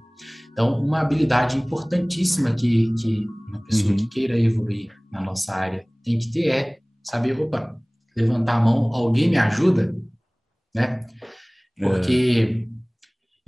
Então, uma habilidade importantíssima que, que uma pessoa uhum. que queira evoluir na nossa área tem que ter é saber, opa, levantar a mão, alguém me ajuda, né? Porque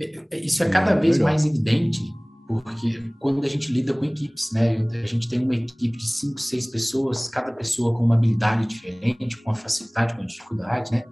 é. isso é cada é, vez mais evidente, porque quando a gente lida com equipes, né? A gente tem uma equipe de cinco, seis pessoas, cada pessoa com uma habilidade diferente, com uma facilidade, com uma dificuldade, né?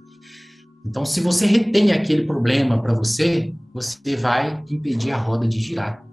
Então, se você retém aquele problema para você, você vai impedir a roda de girar.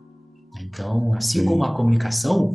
Então, assim Sim. como a comunicação,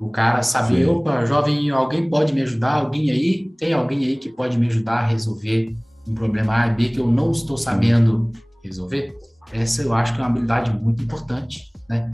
o cara saber, Sim. opa, jovem, alguém pode me ajudar? Alguém aí? Tem alguém aí que pode me ajudar a resolver um problema A e B que eu não estou sabendo resolver? Essa eu acho que é uma habilidade muito importante, né?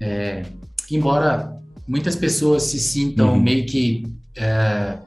É, embora muitas pessoas se sintam uhum. meio que é,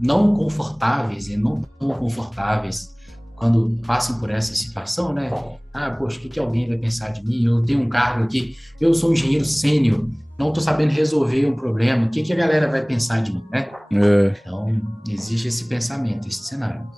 não confortáveis e não tão confortáveis quando passam por essa situação, né? Ah, poxa, o que, que alguém vai pensar de mim? Eu tenho um cargo aqui, eu sou um engenheiro sênior, não estou sabendo resolver um problema, o que, que a galera vai pensar de mim, né? É. Então, existe esse pensamento, esse cenário.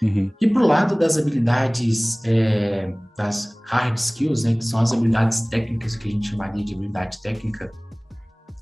Uhum. E para o lado das habilidades, é, das hard skills, né, que são as habilidades técnicas, que a gente chamaria de habilidade técnica,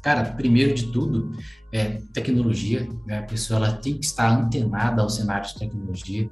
cara, primeiro de tudo, é tecnologia, né? A pessoa ela tem que estar antenada ao cenário de tecnologia.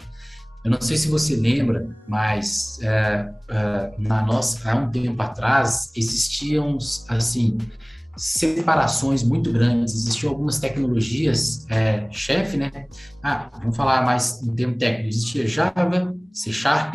Eu não sei se você lembra, mas é, é, na nossa, há um tempo atrás existiam assim separações muito grandes. Existiam algumas tecnologias é, chefe, né? Ah, vamos falar mais em termo técnico. Existia Java, C Sharp,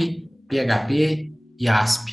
PHP e ASP.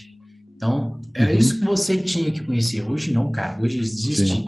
Então, era uhum. isso que você tinha que conhecer. Hoje não, cara. Hoje existe Sim.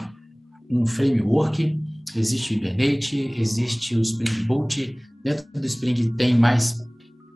um framework, existe o Hibernate, existe o Spring Boot. Dentro do Spring tem mais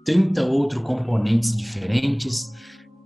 30 outros componentes diferentes.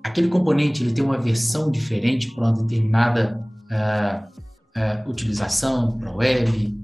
Aquele componente ele tem uma versão diferente para uma determinada uh, uh, utilização, para web.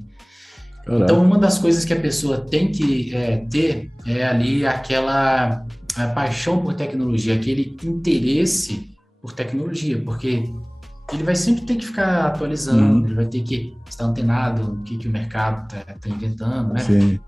Caramba. Então, uma das coisas que a pessoa tem que é, ter é ali aquela paixão por tecnologia, aquele interesse por tecnologia, porque ele vai sempre ter que ficar atualizando, uhum. ele vai ter que estar antenado no que, que o mercado está tá inventando, né? Sim.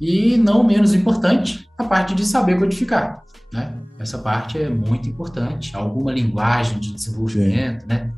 E não menos importante, a parte de saber codificar, né? Essa parte é muito importante. Alguma linguagem de desenvolvimento, Sim. né?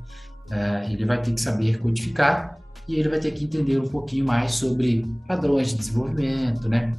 Uh, ele vai ter que saber codificar e ele vai ter que entender um pouquinho mais sobre padrões de desenvolvimento, né?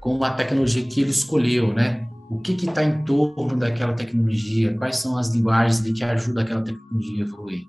Com a tecnologia que ele escolheu, né? O que está em torno daquela tecnologia? Quais são as linguagens que ajudam aquela tecnologia a evoluir?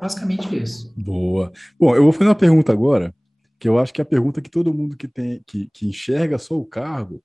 Basicamente isso. Boa. Bom, eu vou fazer uma pergunta agora, que eu acho que é a pergunta que todo mundo que tem que, que enxerga só o cargo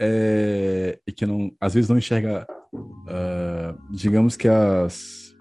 é, e que não, às vezes não enxerga, uh, digamos que as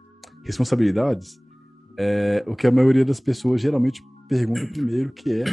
responsabilidades, é, o que a maioria das pessoas geralmente pergunta primeiro, que é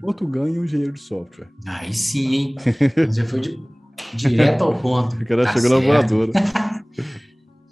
quanto ganha um engenheiro de software? Aí sim, hein? Você foi de, direto ao ponto. O cara tá chegou na voadora.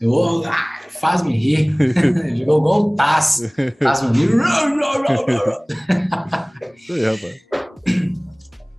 Eu, ah, faz-me rir. Jogou igual o Taz. Faz-me rir.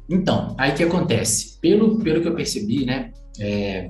Então, aí que acontece? Pelo, pelo que eu percebi, né? É,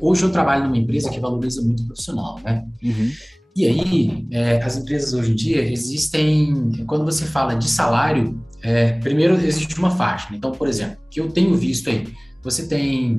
hoje eu trabalho numa empresa que valoriza muito o profissional, né? Uhum. E aí, é, as empresas hoje em dia existem. Quando você fala de salário, é, primeiro existe uma faixa. Né? Então, por exemplo, que eu tenho visto aí, você tem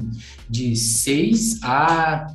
de 6 a,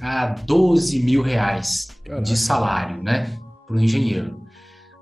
a 12 mil reais Caraca. de salário, né, para o engenheiro.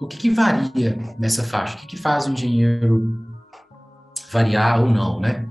O que, que, varia nessa faixa? O que, que faz o engenheiro variar ou não, né?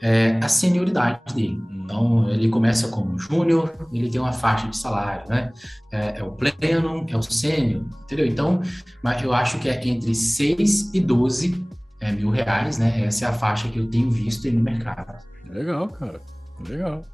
É a senioridade dele. Então, ele começa como júnior, ele tem uma faixa de salário, né? É, é o pleno, é o sênior, entendeu? Então, mas eu acho que é entre 6 e 12 é, mil reais, né? Essa é a faixa que eu tenho visto aí no mercado. Legal, cara. Legal.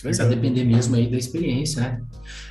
Precisa depender mesmo aí da experiência, né?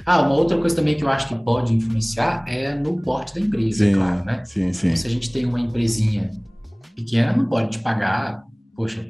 Ah, uma outra coisa também que eu acho que pode influenciar é no porte da empresa, sim, claro, né? Sim, sim. Então, se a gente tem uma empresinha pequena, não pode te pagar, poxa,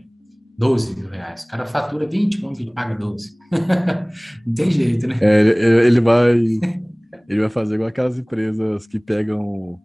12 mil reais. O cara fatura 20, como que ele paga 12? não tem jeito, né? É, ele vai ele vai fazer igual aquelas empresas que pegam.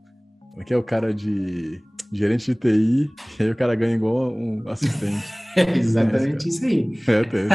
Como é que é o cara de gerente de TI, e aí o cara ganha igual um assistente. é exatamente é, isso aí. É, tem.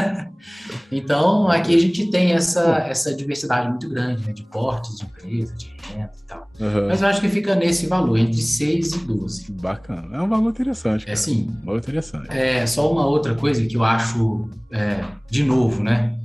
então, aqui a gente tem essa, essa diversidade muito grande, né, de portes de empresa, de renda e tal. Uhum. Mas eu acho que fica nesse valor, entre 6 e 12. Bacana. É um valor interessante. Cara. É sim. Um valor interessante. É, só uma outra coisa que eu acho, é, de novo, né?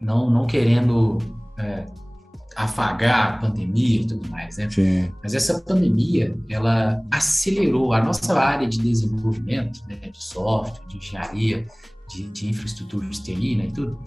Não, não querendo é, afagar a pandemia e tudo mais, né? Sim. Mas essa pandemia, ela acelerou a nossa área de desenvolvimento, né, de software, de engenharia, de, de infraestrutura de TI, né, e tudo.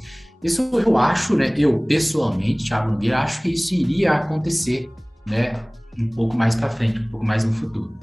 Isso eu acho, né, eu pessoalmente, Thiago Nogueira, acho que isso iria acontecer, né, um pouco mais para frente, um pouco mais no futuro.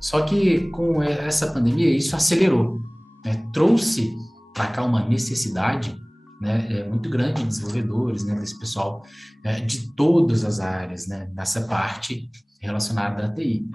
Só que com essa pandemia, isso acelerou, né, trouxe para cá uma necessidade né, é muito grande de desenvolvedores, né, desse pessoal é, de todas as áreas, né, nessa parte relacionada à TI.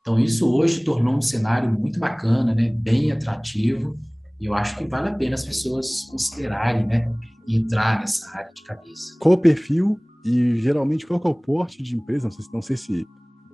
Então, isso hoje tornou um cenário muito bacana, né, bem atrativo, e eu acho que vale a pena as pessoas considerarem, né, entrar nessa área de cabeça. Qual o perfil e, geralmente, qual é o porte de empresa? Não sei, não sei se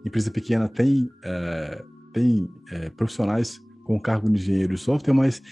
empresa pequena tem, é, tem é, profissionais com cargo de engenheiro de software, mas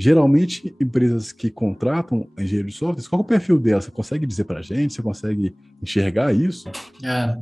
Geralmente, empresas que contratam engenheiro de software, qual é o perfil dela? Você consegue dizer para a gente? Você consegue enxergar isso? É,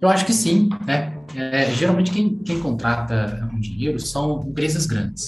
eu acho que sim. Né? É, geralmente, quem, quem contrata um engenheiro são empresas grandes,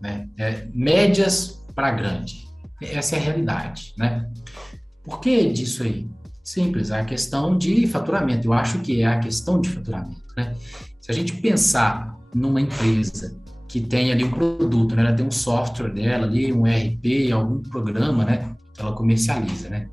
né? É, médias para grande. Essa é a realidade. Né? Por que disso aí? Simples, a questão de faturamento. Eu acho que é a questão de faturamento. Né? Se a gente pensar numa empresa que tem ali um produto, né? Ela tem um software dela ali, um ERP, algum programa, né? Que ela comercializa, né?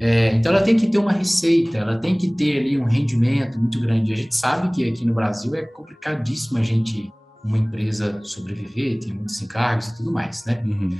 É, então ela tem que ter uma receita, ela tem que ter ali um rendimento muito grande. A gente sabe que aqui no Brasil é complicadíssimo a gente, uma empresa sobreviver, tem muitos encargos e tudo mais, né? Uhum.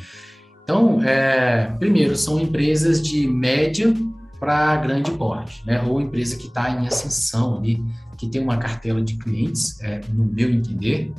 Então, é, primeiro, são empresas de médio para grande porte, né? ou empresa que está em ascensão ali, que tem uma cartela de clientes, é, no meu entender,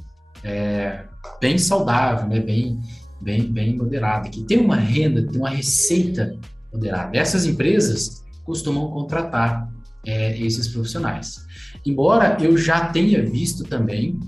é, bem saudável, né? bem, bem, bem moderada, que tem uma renda, tem uma receita moderada. Essas empresas costumam contratar é, esses profissionais. Embora eu já tenha visto também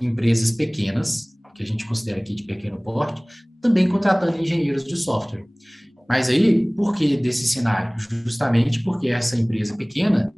empresas pequenas, que a gente considera aqui de pequeno porte, também contratando engenheiros de software. Mas aí, por que desse cenário? Justamente porque essa empresa pequena,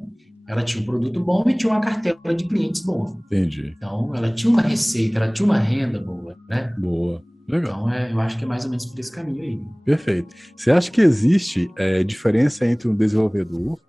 ela tinha um produto bom e tinha uma cartela de clientes boa. Entendi. Então, ela tinha uma receita, ela tinha uma renda boa, né? Boa. Legal. Então, é, eu acho que é mais ou menos por esse caminho aí. Perfeito. Você acha que existe é, diferença entre um desenvolvedor,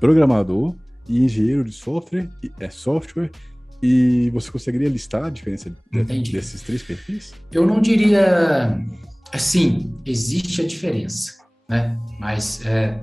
programador e engenheiro de software, é software e você conseguiria listar a diferença Entendi. desses três perfis? Eu não diria assim, existe a diferença, né? Mas é,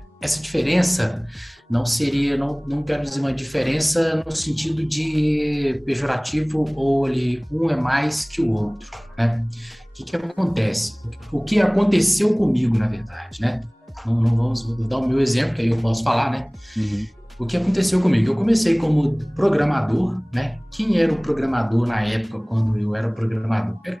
essa diferença não seria, não, não quero dizer uma diferença no sentido de pejorativo ou ali um é mais que o outro, né? O que, que acontece? O que aconteceu comigo, na verdade, né? Não, não vamos dar o meu exemplo, que aí eu posso falar, né? Uhum o que aconteceu comigo? Eu comecei como programador, né? Quem era o programador na época, quando eu era programador? Era o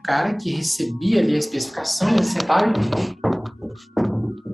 cara que recebia ali a especificação, ele sentava e...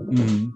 Uhum.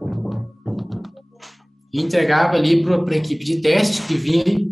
E entregava ali para a equipe de teste que vinha e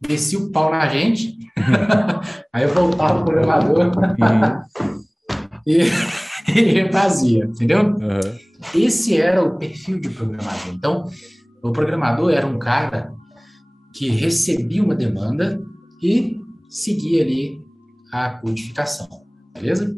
descia o pau na gente. Aí eu voltava o programador uhum. e, e fazia, entendeu? Uhum. Esse era o perfil de programador. Então, o programador era um cara que recebia uma demanda e seguia ali a codificação, beleza?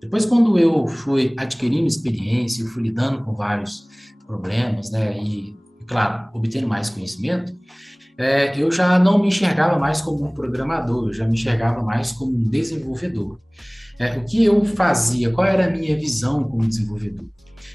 Depois, quando eu fui adquirindo experiência, eu fui lidando com vários problemas, né, e, claro, obtendo mais conhecimento, é, eu já não me enxergava mais como um programador, eu já me enxergava mais como um desenvolvedor. É, o que eu fazia? Qual era a minha visão como desenvolvedor?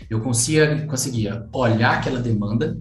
Eu conseguia, conseguia olhar aquela demanda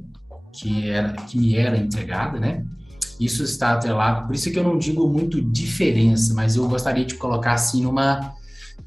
que, era, que me era entregada, né? Isso está atrelado, por isso que eu não digo muito diferença, mas eu gostaria de colocar assim numa,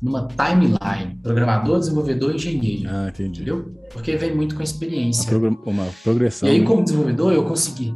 numa timeline, programador, desenvolvedor, engenheiro. Ah, entendi. Entendeu? Porque vem muito com a experiência. Uma, uma progressão. E aí, como desenvolvedor, eu consegui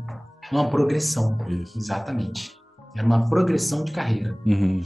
uma progressão. Isso. Exatamente. Era uma progressão de carreira. Uhum.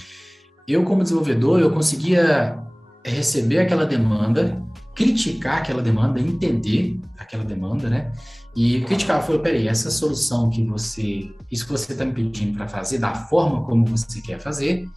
Eu, como desenvolvedor, eu conseguia receber aquela demanda, criticar aquela demanda, entender aquela demanda, né? E criticar foi, peraí, essa solução que você, isso que você está me pedindo para fazer, da forma como você quer fazer,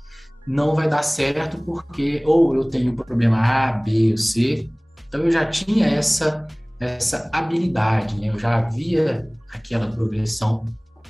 não vai dar certo porque ou eu tenho problema A, B ou C. Então eu já tinha essa essa habilidade, né? Eu já havia aquela progressão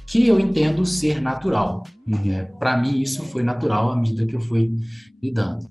que eu entendo ser natural. Uhum. É, para mim isso foi natural à medida que eu fui lidando.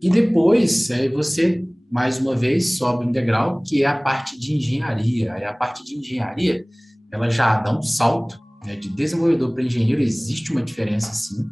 E depois é, você mais uma vez, sobe um degrau, que é a parte de engenharia. E a parte de engenharia, ela já dá um salto, né? de desenvolvedor para engenheiro, existe uma diferença sim.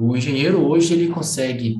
O engenheiro hoje, ele consegue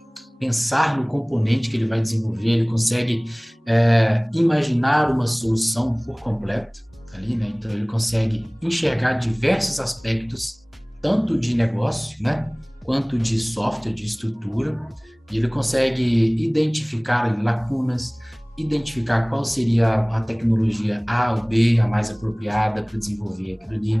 pensar no componente que ele vai desenvolver, ele consegue é, imaginar uma solução por completo ali, né? Então ele consegue enxergar diversos aspectos, tanto de negócio, né? Quanto de software, de estrutura. E ele consegue identificar lacunas, identificar qual seria a tecnologia A ou B, a mais apropriada para desenvolver aquilo ali.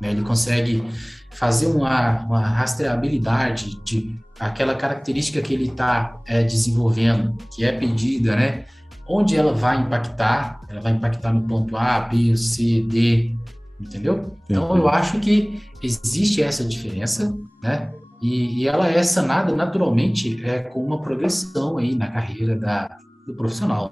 Né? Ele consegue fazer uma, uma rastreabilidade de aquela característica que ele está é, desenvolvendo, que é pedida, né? Onde ela vai impactar? Ela vai impactar no ponto A, B, C, D, entendeu? Então eu acho que existe essa diferença, né? E, e, ela é sanada naturalmente é, com uma progressão aí na carreira da, do profissional,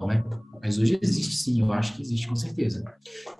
né? Mas hoje existe sim, eu acho que existe com certeza.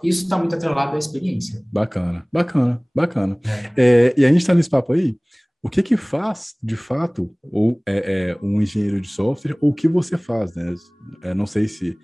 Isso está muito atrelado à experiência. Bacana, bacana, bacana. É. É, e a gente está nesse papo aí, o que que faz, de fato, ou é, é um engenheiro de software, ou o que você faz, né? É, não sei se,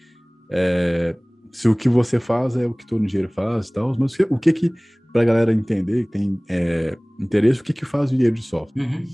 é, se o que você faz é o que todo engenheiro faz e tal, mas o que que para a galera entender, que tem é, interesse, o que, que faz o engenheiro de software? Uhum.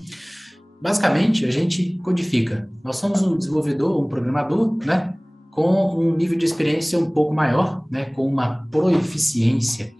Basicamente, a gente codifica. Nós somos um desenvolvedor, um programador, né? Com um nível de experiência um pouco maior, né? Com uma proeficiência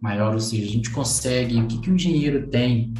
maior, ou seja, a gente consegue, o que, que o engenheiro tem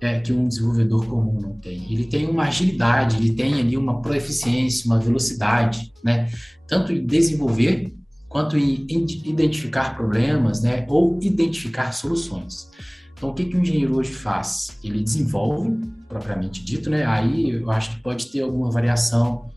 é, que um desenvolvedor comum não tem. Ele tem uma agilidade, ele tem ali uma proeficiência, uma velocidade, né? Tanto em desenvolver quanto em identificar problemas, né? Ou identificar soluções. Então, o que, que o engenheiro hoje faz? Ele desenvolve, propriamente dito, né? Aí eu acho que pode ter alguma variação,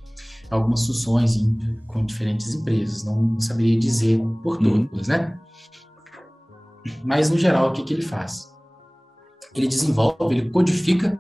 algumas funções em, com diferentes empresas. Não saberia dizer por uhum. todas, uhum. né? Mas, no geral, o que, que ele faz? ele desenvolve, ele codifica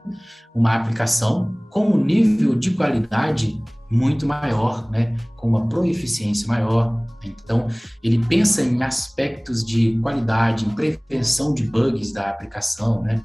uma aplicação com um nível de qualidade muito maior, né, com uma proeficiência maior. Então, ele pensa em aspectos de qualidade, em prevenção de bugs da aplicação, né?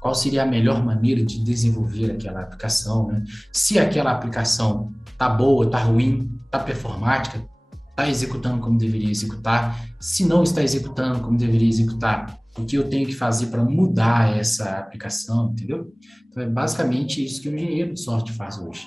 Qual seria a melhor maneira de desenvolver aquela aplicação, né? Se aquela aplicação tá boa, tá ruim, tá performática, tá executando como deveria executar, se não está executando como deveria executar, o que eu tenho que fazer para mudar essa aplicação, entendeu? Então, é basicamente isso que o engenheiro de software faz hoje.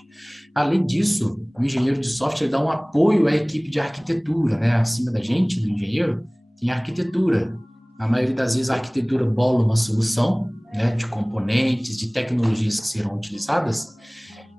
Além disso, o engenheiro de software dá um apoio à equipe de arquitetura, né? Acima da gente, do engenheiro, tem arquitetura. A maioria das vezes a arquitetura bola uma solução, né, de componentes, de tecnologias que serão utilizadas,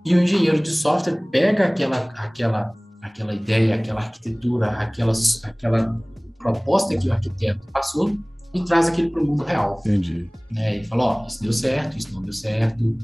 e o engenheiro de software pega aquela, aquela, aquela ideia, aquela arquitetura, aquela, aquela proposta que o arquiteto passou e traz aquilo para o mundo real. Entendi. Né? E fala, ó, isso deu certo, isso não deu certo.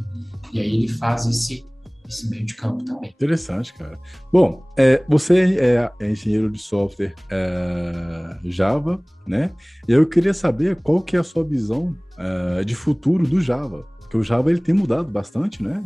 E aí ele faz esse, esse meio de campo também. Interessante, cara. Bom, é, você é, é, engenheiro de software é, Java, né? E eu queria saber qual que é a sua visão é, de futuro do Java. Porque o Java ele tem mudado bastante, né?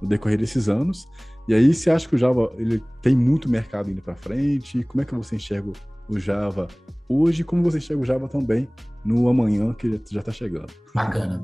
No decorrer desses anos. E aí, você acha que o Java ele tem muito mercado indo para frente? Como é que você enxerga o Java hoje, como você enxerga o Java também no amanhã, que já está chegando. Bacana.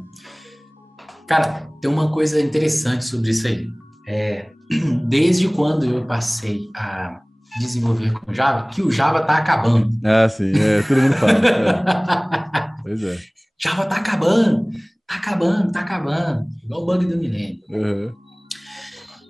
Cara, tem uma coisa interessante sobre isso aí. É, desde quando eu passei a desenvolver com Java, que o Java está acabando. Ah, sim, é, todo mundo fala. É. Pois é. Java está acabando, está acabando, está acabando. Igual o bug do milênio. Uhum.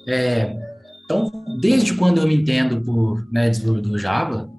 É, então, desde quando eu me entendo por né, desenvolvedor Java,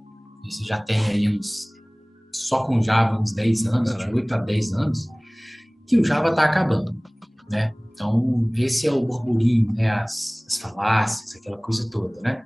você já tem aí uns, só com Java, uns 10 anos, de 8 a 10 anos, que o Java está acabando, né? Então, esse é o burburinho, né? As, as falácias, aquela coisa toda, né?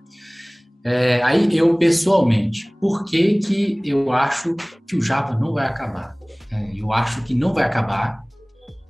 É, aí, eu, pessoalmente, por que que eu acho que o Java não vai acabar? É, eu acho que não vai acabar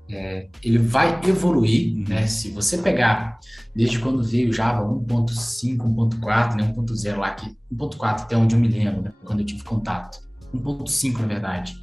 é, ele vai evoluir, uhum. né? Se você pegar desde quando veio Java 1.5, 1.4, né? 1.0 lá, que 1.4 até onde eu me lembro, né? quando eu tive contato, 1.5 na verdade.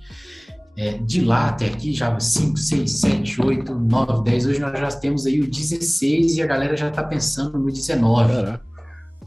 É, de lá até aqui, Java 5, 6, 7, 8, 9, 10, hoje nós já temos aí o 16 e a galera já está pensando no 19, Caraca.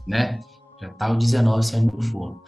né? Já está o 19 saindo do forno.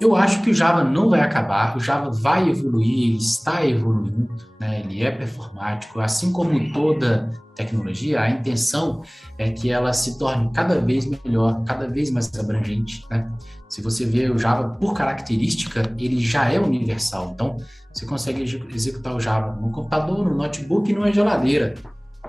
Eu acho que o Java não vai acabar, o Java vai evoluir, ele está evoluindo, né? ele é performático, assim como toda tecnologia, a intenção é que ela se torne cada vez melhor, cada vez mais abrangente. Né? Se você vê o Java por característica, ele já é universal, então você consegue executar o Java no computador, no notebook e numa geladeira.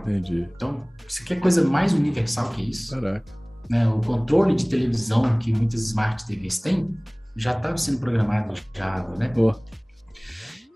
Entendi. Então, você quer coisa mais universal que isso? Caraca. Né? O controle de televisão que muitas smart TVs têm, já estava sendo programado Java, né?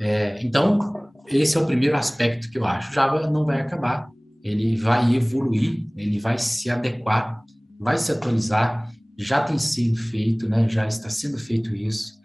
É, então, esse é o primeiro aspecto que eu acho. Java não vai acabar, ele vai evoluir, ele vai se adequar, vai se atualizar, já tem sido feito, né? Já está sendo feito isso.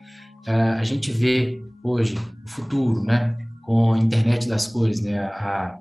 É, a gente vê hoje o futuro, né? Com a internet das coisas, né? A,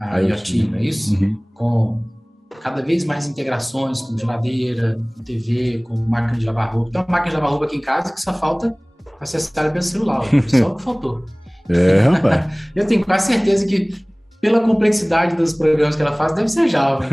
a IoT, não é isso? Uhum. Com cada vez mais integrações com geladeira, com TV, com máquina de lavar roupa. Tem uma máquina de lavar roupa aqui em casa que só falta acessar pelo celular, só o que faltou. É, rapaz. Eu tenho quase certeza que, pela complexidade dos programas que ela faz, deve ser Java.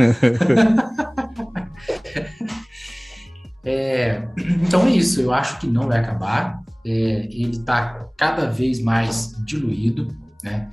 é, então é isso, eu acho que não vai acabar. É, ele está cada vez mais diluído, né?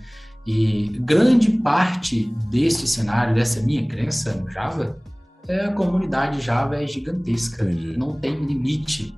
E grande parte desse cenário, dessa minha crença no Java, é a comunidade Java é gigantesca, Entendi. não tem limite,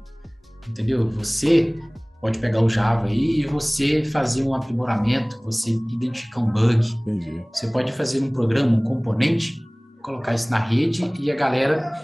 entendeu? Você pode pegar o Java aí e você fazer um aprimoramento, você identificar um bug, Entendi. você pode fazer um programa, um componente, colocar isso na rede e a galera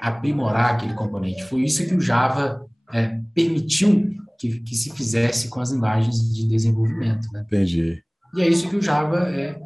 aprimorar aquele componente. Foi isso que o Java é, permitiu que, que, se fizesse com as linguagens de desenvolvimento. Né? Entendi. E é isso que o Java é,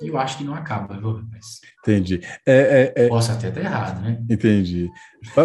e eu acho que não acaba, viu? Mas... Entendi. É, é, é... Posso até estar errado, né? Entendi.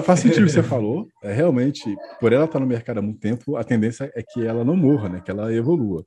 Faz sentido o que você falou. É, realmente, por ela estar no mercado há muito tempo, a tendência é que ela não morra, né? Que ela evolua.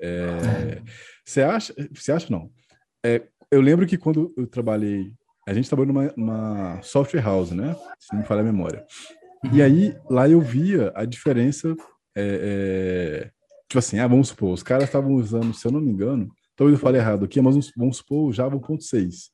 É... Você acha? Você acha não? É, eu lembro que quando eu trabalhei, a gente trabalhou numa, numa software house, né? Se não me falha a memória. E uhum. aí lá eu via a diferença. É, tipo assim, ah, vamos supor, os caras estavam usando, se eu não me engano, talvez eu falei errado aqui, mas vamos supor o Java 1.6.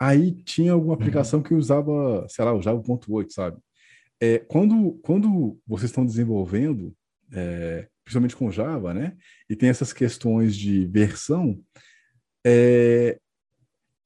Aí tinha alguma aplicação uhum. que usava, sei lá, o Java 1.8, sabe? É, quando, quando vocês estão desenvolvendo, é, principalmente com Java, né? E tem essas questões de versão, é,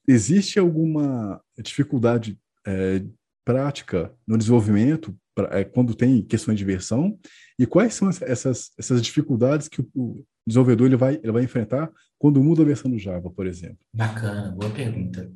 existe alguma dificuldade é, prática no desenvolvimento pra, é, quando tem questões de versão? E quais são essas, essas dificuldades que o, desenvolvedor ele vai, ele vai enfrentar quando muda a versão do Java, por exemplo? Bacana, boa pergunta.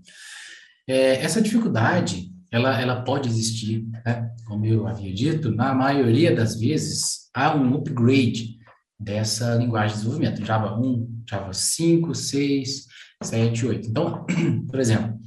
É, essa dificuldade, ela, ela pode existir, né? como eu havia dito, na maioria das vezes há um upgrade dessa linguagem de desenvolvimento, Java 1, Java 5, 6, 7, 8. Então, por exemplo,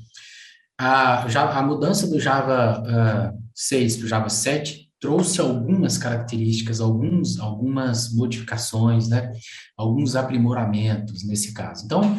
a, a mudança do Java uh, 6 para o Java 7 trouxe algumas características, alguns, algumas modificações, né? alguns aprimoramentos nesse caso. Então,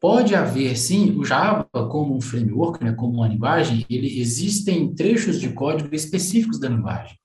pode haver, sim, o Java como um framework, né, como uma linguagem, ele existem trechos de código específicos da linguagem.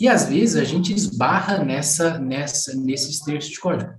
E às vezes a gente esbarra nessa, nessa, nesses trechos de código.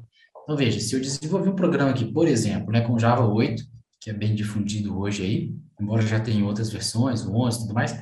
Então veja, se eu desenvolver um programa aqui, por exemplo, né, com Java 8, que é bem difundido hoje aí, embora já tenha outras versões, o 11 e tudo mais,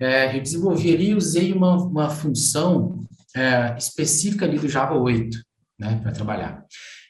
é, eu desenvolvi ali e usei uma, uma função é, específica ali do Java 8, né, para trabalhar.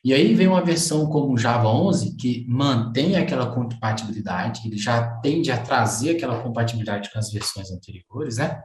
E aí vem uma versão como o Java 11, que mantém aquela compatibilidade, ele já tende a trazer aquela compatibilidade com as versões anteriores, né?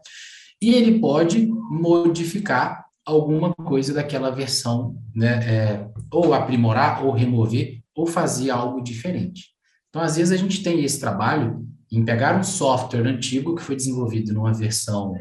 e ele pode modificar alguma coisa daquela versão, né, é, ou aprimorar, ou remover, ou fazer algo diferente. Então, às vezes, a gente tem esse trabalho em pegar um software antigo que foi desenvolvido numa versão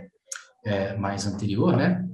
é, mais anterior, né,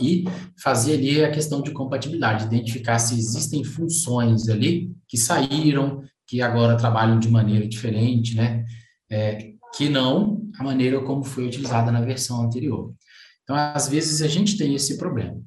e fazer ali a questão de compatibilidade, identificar se existem funções ali que saíram, que agora trabalham de maneira diferente, né, é, que não a maneira como foi utilizada na versão anterior. Então, às vezes, a gente tem esse problema.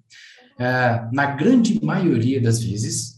É, na grande maioria das vezes,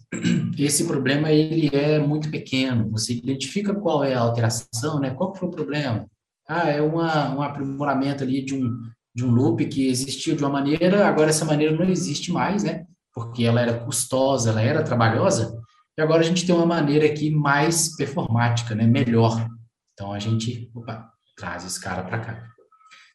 esse problema ele é muito pequeno. Você identifica qual é a alteração, né? Qual foi o problema? Ah, é uma, um aprimoramento ali de um, de um loop que existia de uma maneira, agora essa maneira não existe mais, né? Porque ela era custosa, ela era trabalhosa, e agora a gente tem uma maneira aqui mais performática, né? Melhor então a gente opa, traz esse cara para cá.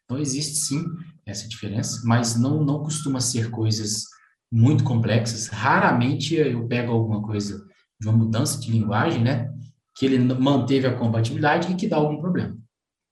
Então existe sim essa diferença, mas não, não costuma ser coisas muito complexas. Raramente eu pego alguma coisa de uma mudança de linguagem, né? Que ele manteve a compatibilidade e que dá algum problema.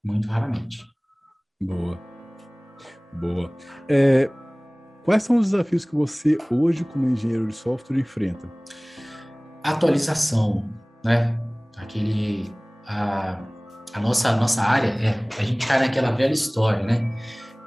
Muito raramente. Boa. Boa. É, quais são os desafios que você, hoje, como engenheiro de software, enfrenta? Atualização, né? Aquele. A, a nossa, a nossa área, é, a gente cai naquela velha história, né?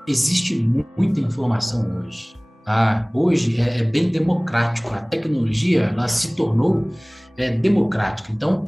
Existe muita informação hoje. Ah, hoje é, é, bem democrático. A tecnologia ela se tornou é, democrática. Então,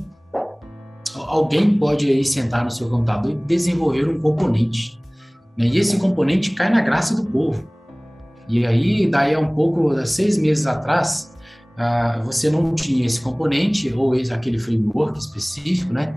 alguém pode aí sentar no seu computador e desenvolver um componente. Né? E esse componente cai na graça do povo. E aí, daí a um pouco, seis meses atrás, ah, você não tinha esse componente ou esse, aquele framework específico, né?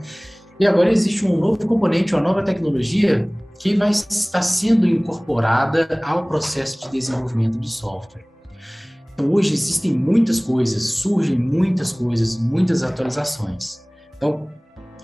E agora existe um novo componente, uma nova tecnologia que vai estar sendo incorporada ao processo de desenvolvimento de software. Então, hoje existem muitas coisas, surgem muitas coisas, muitas atualizações. Então,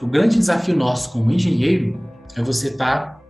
o grande desafio nosso como engenheiro é você estar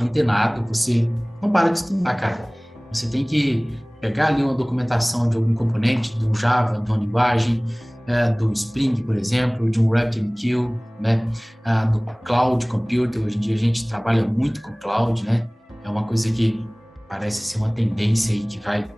antenado, você não para de estudar, cara. Você tem que pegar ali uma documentação de algum componente, do Java, de uma linguagem, é, do Spring, por exemplo, de um RabbitMQ, né, ah, do Cloud Computer. Hoje em dia a gente trabalha muito com cloud, né? É uma coisa que parece ser uma tendência aí que vai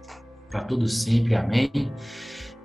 para todo sempre, amém.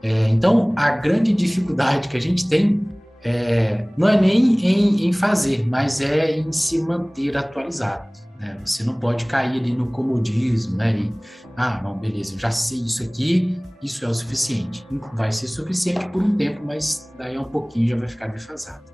É, então, a grande dificuldade que a gente tem é, não é nem em, em, fazer, mas é em se manter atualizado. Né? Você não pode cair ali no comodismo, né? E, ah, não, beleza, eu já sei isso aqui, isso é o suficiente. Vai ser suficiente por um tempo, mas daí a um pouquinho já vai ficar defasado.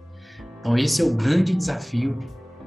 Então, esse é o grande desafio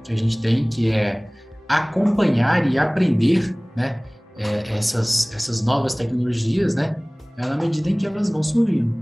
que a gente tem, que é acompanhar e aprender, né? É, essas, essas novas tecnologias, né? Na medida em que elas vão surgindo.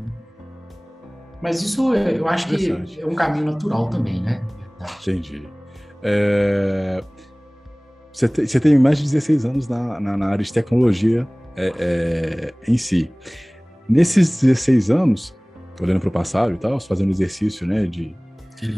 Mas isso eu acho que é um caminho natural também, né? Entendi. É... Você tem mais de 16 anos na, na, na área de tecnologia é, é, em si. Nesses 16 anos, olhando para o passado e tal, fazendo exercício né, de,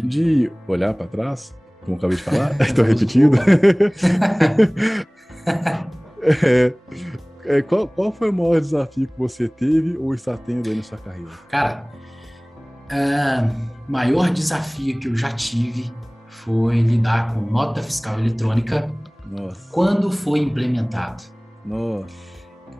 de olhar para trás, como acabei de falar, estou repetindo. é, é, qual, qual foi o maior desafio que você teve ou está tendo aí na sua carreira? Cara, uh, maior desafio que eu já tive foi lidar com nota fiscal eletrônica Nossa. quando foi implementado. Nossa.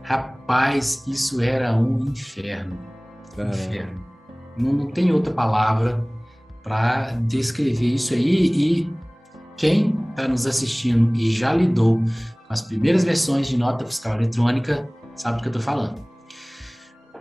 Rapaz, isso era um inferno. Caramba. Inferno. Não, não tem outra palavra para descrever isso aí. E quem está nos assistindo e já lidou com as primeiras versões de nota fiscal eletrônica sabe do que eu estou falando.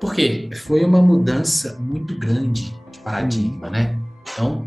Por quê? Foi uma mudança muito grande de paradigma, né? Então,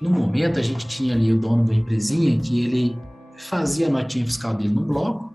no momento, a gente tinha ali o dono da empresinha que ele fazia a notinha fiscal dele no bloco,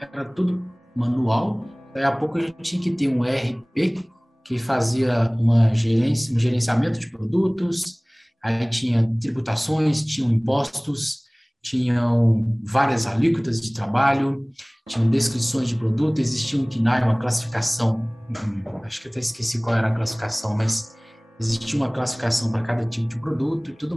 era tudo manual. Daí a pouco a gente tinha que ter um RP que fazia uma gerência, um gerenciamento de produtos, aí tinha tributações, tinham impostos, tinham várias alíquotas de trabalho, tinham descrições de produto, existia um KNAI, uma classificação, hum, acho que até esqueci qual era a classificação, mas existia uma classificação para cada tipo de produto e tudo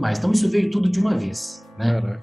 mais. Então, isso veio tudo de uma vez. Né? Caraca.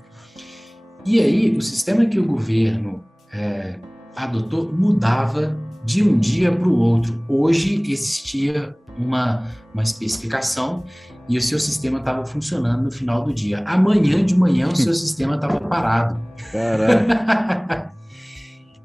E aí, o sistema que o governo é, adotou mudava de um dia para o outro. Hoje existia uma, uma especificação e o seu sistema estava funcionando no final do dia. Amanhã de manhã o seu sistema estava parado. Caraca.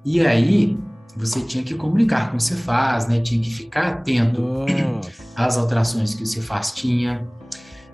e aí você tinha que comunicar com o Cefaz, né? Tinha que ficar atento Nossa. às alterações que o Cefaz tinha.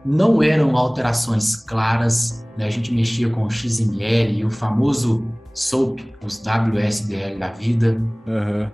Não eram alterações claras, né? A gente mexia com o XML e o famoso SOAP, os WSDL da vida. Uhum.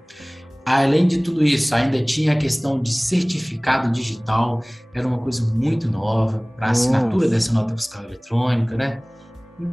Além de tudo isso, ainda tinha a questão de certificado digital, era uma coisa muito nova para assinatura dessa nota fiscal eletrônica, né?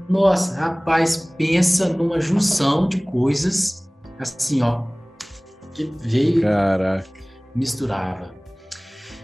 Nossa, rapaz, pensa numa junção de coisas assim, ó, que veio, Caraca. misturava.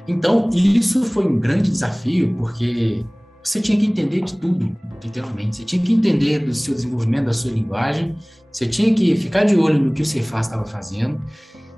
Então, isso foi um grande desafio, porque você tinha que entender de tudo, literalmente. Você tinha que entender do seu desenvolvimento, da sua linguagem, você tinha que ficar de olho no que o Cefaz estava fazendo,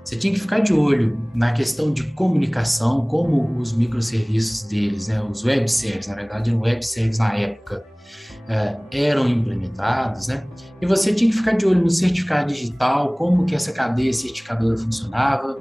você tinha que ficar de olho na questão de comunicação, como os microserviços deles, né, os web services, na verdade eram web services na época, é, eram implementados, né? E você tinha que ficar de olho no certificado digital, como que essa cadeia certificadora funcionava.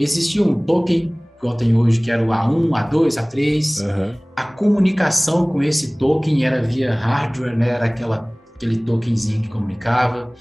Existia um token, igual tem hoje, que era o A1, A2, A3. Uhum. A comunicação com esse token era via hardware, né? Era aquela, aquele tokenzinho que comunicava.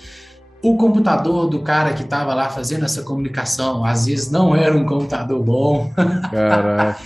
O computador do cara que estava lá fazendo essa comunicação, às vezes não era um computador bom. Caraca.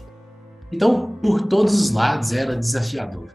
então, por todos os lados, era desafiador.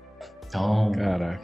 Então,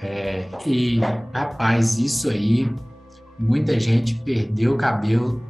é, e rapaz, isso aí, muita gente perdeu o cabelo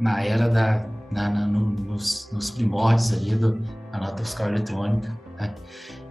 na era da, na, na, no, nos, nos, primórdios ali do, da nota fiscal eletrônica. Né?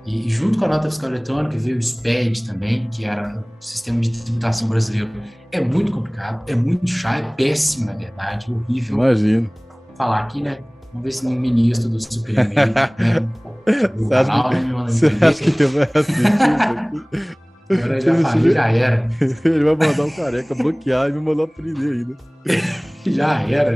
E, e, junto com a nota fiscal eletrônica veio o SPED também, que era o sistema de tributação brasileiro. É muito complicado, é muito chato, é péssimo, na verdade, horrível. Imagino. Falar aqui, né? Vamos ver se nenhum ministro do Supremo né? Você acha, que, você acha que ele vai assistir Agora já falei, já era. Ele vai mandar o um careca bloquear e vai mandar prender ainda. já era,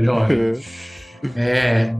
jovem. É. é,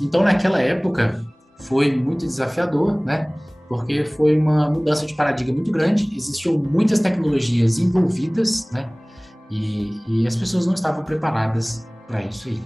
então, naquela época, foi muito desafiador, né? Porque foi uma mudança de paradigma muito grande, existiam muitas tecnologias envolvidas, né? E, e as pessoas não estavam preparadas para isso aí.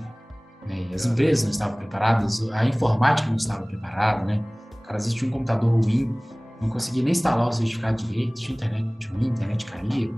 Né? As empresas não estavam preparadas, a informática não estava preparada, né? cara, existia um computador ruim, não conseguia nem instalar o certificado direito, tinha internet ruim, internet caía.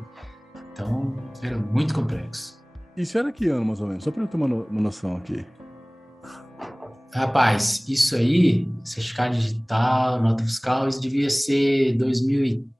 Então, era muito complexo. Isso era que ano, mais ou menos? Só para eu ter uma, uma noção aqui. Rapaz, isso aí, certificado digital, nota fiscal, isso devia ser 2003,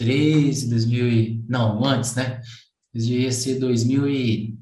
2013, 2000 não, antes, né? Devia ser 2000 e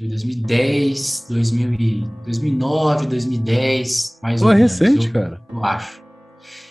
2010, 2000 2009, 2010, mais ou menos. É recente, eu, cara. Eu acho.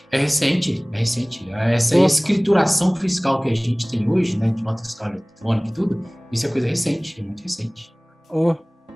É recente, é recente. Essa escrituração fiscal que a gente tem hoje, né, de nota fiscal eletrônica e tudo, isso é coisa recente, é muito recente. Oh,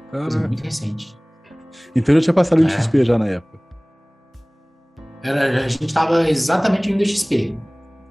coisa muito recente. Então já tinha passado o é. XP já na época. Era, a gente estava exatamente no XP.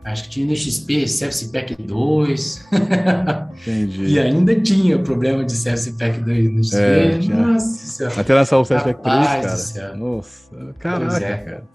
Acho que tinha no XP Service Pack 2. Entendi. e ainda tinha o problema de Service Pack 2 no XP. É, Nossa senhora. Até lançar o Service Pack 3, cara. Nossa, caraca, é. cara.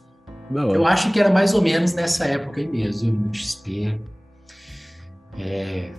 Eu acho que era mais ou menos nessa época aí mesmo, no XP. É,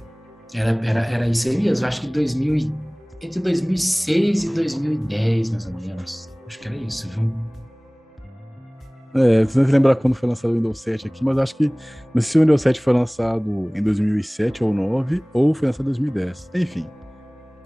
era, era, era isso aí mesmo. Acho que 2000, entre 2006 e 2010, mais ou menos. Acho que era isso, viu? É, não lembrar quando foi lançado o Windows 7 aqui, mas acho que não sei se o Windows 7 foi lançado em 2007 ou 2009, ou foi lançado em 2010. Enfim,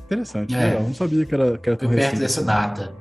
interessante, é, legal. Não sabia que era, que era tão foi perto dessa data.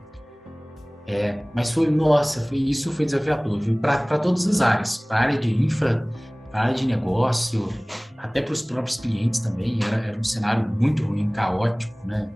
É, mas foi, nossa, foi, isso foi desafiador, Para todas as áreas, para a área de infra, área de negócio, até para os próprios clientes também, era, era um cenário muito ruim, caótico, né?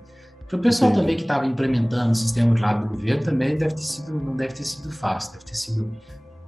Para o pessoal Sim. também que estava implementando o sistema de lado do governo também deve ter sido, não deve ter sido fácil, deve ter sido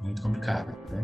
muito complicado, né?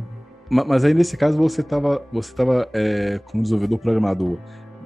Mas aí nesse caso você estava você tava, é, como desenvolvedor programador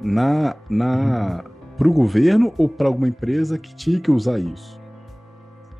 na, na para o governo ou para alguma empresa que tinha que usar isso?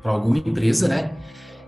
Para alguma empresa, né?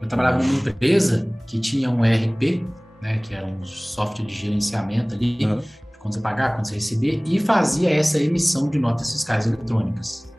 Eu trabalhava numa empresa que tinha um ERP, né, que era um software de gerenciamento ali, uhum. quando você pagar, quando você receber, e fazia essa emissão de notas fiscais eletrônicas.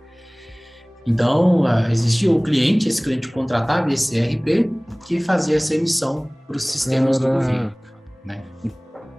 Então, uh, existia o cliente, esse cliente contratava esse ERP que fazia essa emissão para os sistemas Caraca. do governo. Né?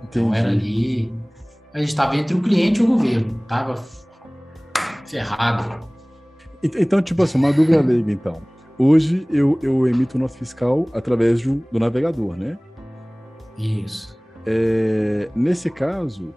Então, era ali. A gente estava entre o cliente e o governo, estava ferrado. Então, tipo assim, uma dúvida leiga, então. Hoje eu, eu emito nota fiscal através do, do navegador, né? Isso. É, nesse caso.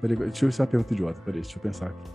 Peraí, deixa eu ver se é uma pergunta idiota. Peraí, deixa eu pensar aqui.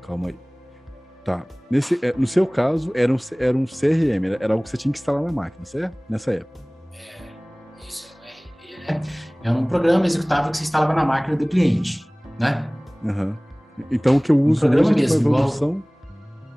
Calma aí. Tá. Nesse, é, no seu caso, era um, era um CRM, era algo que você tinha que instalar na máquina, certo? Nessa época. É, isso, é um RP, né? É um programa executável que você instalava na máquina do cliente, né? Uhum. Então, o que eu uso um hoje é tipo uma evolução, igual...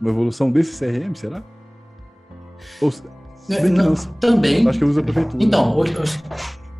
uma evolução desse CRM, será? Ou, é, não, também. Acho que eu uso a prefeitura. Então, hoje, hoje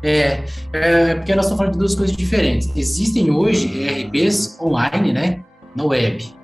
é, é, porque nós estamos falando de duas coisas diferentes. Existem hoje ERPs online, né? Na web.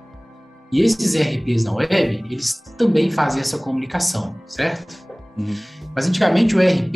E esses ERPs na web, eles também fazem essa comunicação, certo? Uhum. Mas antigamente o ERP,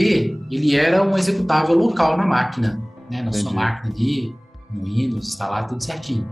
ele era um executável local na máquina, né? Na Entendi. sua máquina ali, no Windows, instalar tudo certinho.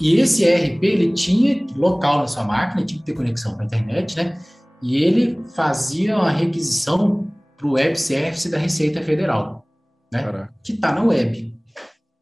E esse ERP, ele tinha local na sua máquina, tinha que ter conexão com a internet, né? E ele fazia uma requisição para o Web Service da Receita Federal, né? Caraca. Que está na web,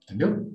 entendeu?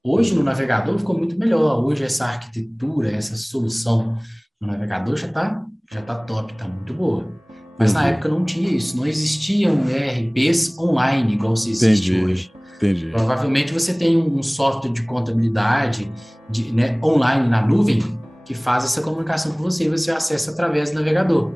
Hoje no navegador ficou muito melhor. Hoje essa arquitetura, essa solução no navegador já está já tá top, está muito boa. Mas Entendi. na época não tinha isso, não existiam ERPs online igual se existe Entendi. hoje. Entendi. Provavelmente você tem um software de contabilidade de, né, online na nuvem que faz essa comunicação com você e você acessa através do navegador.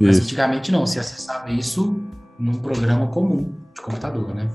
Mas isso. antigamente não, você acessava isso num programa comum de computador, né?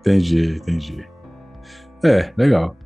Entendi, entendi. É, legal.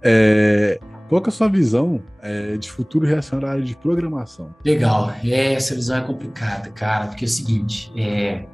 É, qual é a sua visão é, de futuro relacionado à área de programação? Legal. É, essa visão é complicada, cara, porque é o seguinte, é,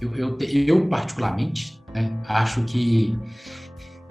eu, eu, eu particularmente né, acho que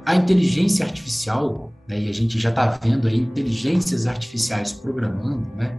a inteligência artificial, né, e a gente já está vendo aí inteligências artificiais programando, né,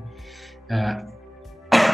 é,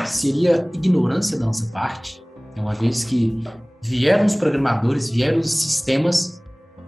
seria ignorância da nossa parte, né, uma vez que vieram os programadores, vieram os sistemas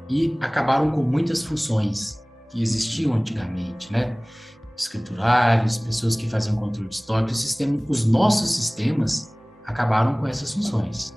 e acabaram com muitas funções que existiam antigamente, né? Escriturários, pessoas que faziam controle de estoque, sistema, os nossos sistemas acabaram com essas funções.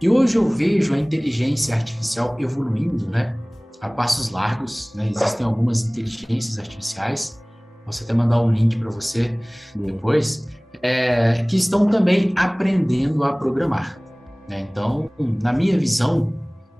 E hoje eu vejo a inteligência artificial evoluindo, né? A passos largos, né? Existem algumas inteligências artificiais, posso até mandar um link para você depois, é, que estão também aprendendo a programar. Né? Então, na minha visão,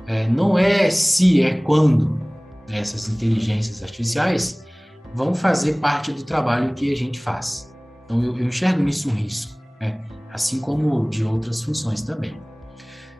é, não é se, é quando né, essas inteligências artificiais vão fazer parte do trabalho que a gente faz. Então, eu, eu enxergo nisso um risco, né? assim como de outras funções também.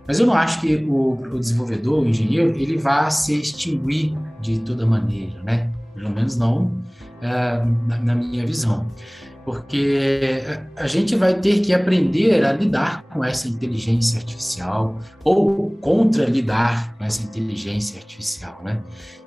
Mas eu não acho que o, o desenvolvedor, o engenheiro, ele vá se extinguir de toda maneira, né? Pelo menos não é, na, na minha visão porque a gente vai ter que aprender a lidar com essa inteligência artificial ou contra lidar com essa inteligência artificial, né?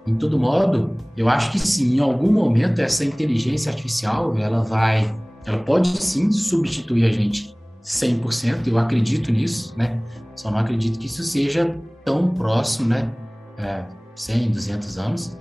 Em todo modo, eu acho que sim, em algum momento essa inteligência artificial, ela vai, ela pode sim substituir a gente 100%, eu acredito nisso, né? Só não acredito que isso seja tão próximo, né? É, 100, 200 anos,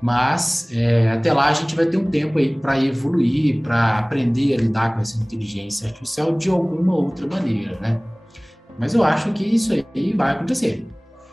mas é, até lá a gente vai ter um tempo aí para evoluir, para aprender a lidar com essa inteligência artificial de alguma outra maneira, né? Mas eu acho que isso aí vai acontecer.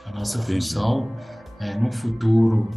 A nossa função, é, no futuro,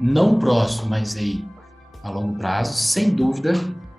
não próximo, mas aí a longo prazo, sem dúvida,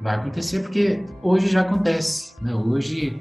vai acontecer, porque hoje já acontece. Né? Hoje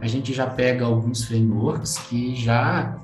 a gente já pega alguns frameworks que já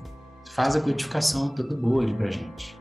faz a codificação toda boa ali para a gente.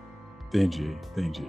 Entendi, entendi.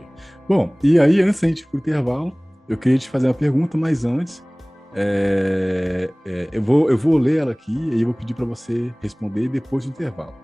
Bom, e aí, antes da gente ir pro intervalo, eu queria te fazer uma pergunta, mas antes, é, é, eu, vou, eu vou ler ela aqui e eu vou pedir para você responder depois do intervalo.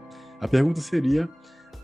A pergunta seria: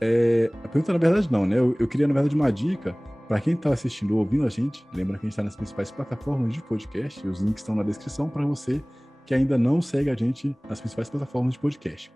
é, a pergunta na verdade não, né? Eu, eu queria, na verdade, uma dica para quem está assistindo ou ouvindo a gente. Lembra que a gente está nas principais plataformas de podcast, os links estão na descrição para você que ainda não segue a gente nas principais plataformas de podcast.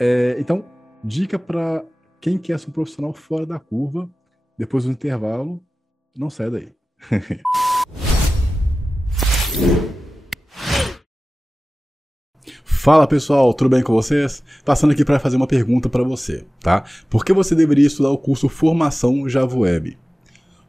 É, então, dica para quem quer ser um profissional fora da curva, depois do intervalo, não sai daí. Fala pessoal, tudo bem com vocês? Passando aqui para fazer uma pergunta para você, tá? Por que você deveria estudar o curso Formação Java Web?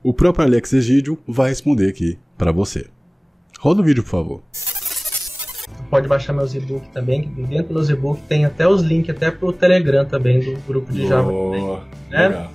O próprio Alex Egídio vai responder aqui para você. Roda o vídeo, por favor pode baixar meus e-books também, que dentro dos e-books tem até os links até pro Telegram também do grupo de Java. Oh, né?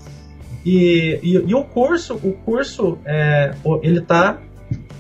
E, e, e, o curso, o curso, é, ele tá.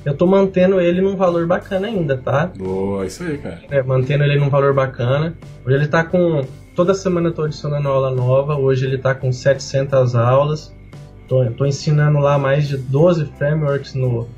Eu tô mantendo ele num valor bacana ainda, tá? Boa, isso aí, cara. É, mantendo ele num valor bacana. Hoje ele tá com. Toda semana eu tô adicionando aula nova. Hoje ele tá com 700 aulas. Tô, tô ensinando lá mais de 12 frameworks no,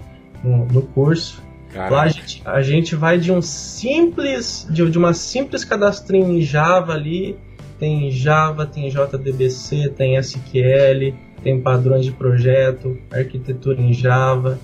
no, no curso. Caraca. Lá a gente, a gente vai de um simples, de, de uma simples cadastrinho em Java ali, tem Java, tem JDBC, tem SQL, tem padrões de projeto, arquitetura em Java,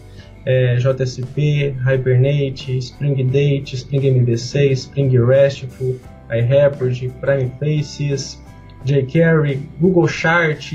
é, JSP, Hibernate, Spring Date, Spring MVC, Spring RESTful, iReport, Prime Faces, jQuery, Google Chart,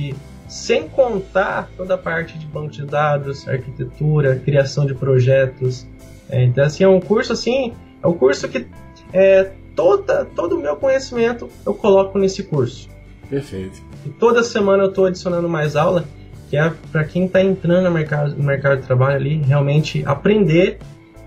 sem contar toda a parte de banco de dados, arquitetura, criação de projetos, é, então, assim, é um curso assim, é um curso que é, toda, todo o meu conhecimento eu coloco nesse curso. Perfeito. E toda semana eu estou adicionando mais aula, que é para quem está entrando no mercado, no mercado de trabalho ali, realmente aprender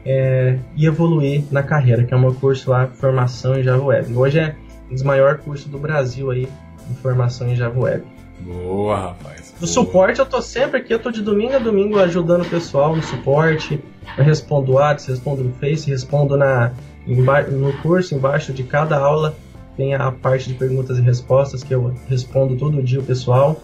é, e evoluir na carreira, que é o meu curso lá, Formação em Java Web. Hoje é um dos maiores cursos do Brasil aí, em Formação em Java Web. Boa, rapaz. No suporte eu tô sempre aqui, eu tô de domingo a domingo ajudando o pessoal no suporte. Eu respondo WhatsApp, respondo no Face, respondo na, no curso, embaixo de cada aula tem a parte de perguntas e respostas que eu respondo todo dia o pessoal.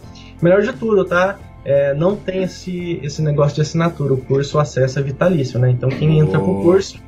Melhor de tudo, tá? É, não tem esse, esse negócio de assinatura, o curso acesso é vitalício, né? Então quem entra pro curso,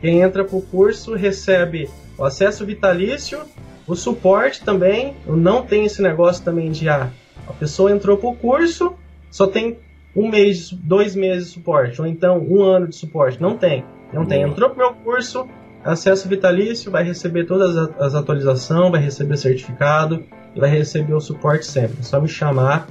quem entra pro curso recebe o acesso vitalício o suporte também, não tem esse negócio também de ah, a pessoa entrou para o curso, só tem um mês, dois meses de suporte, ou então um ano de suporte. Não tem. Não tem. Entrou para o meu curso, acesso vitalício, vai receber todas as atualizações, vai receber certificado e vai receber o suporte sempre. É só me chamar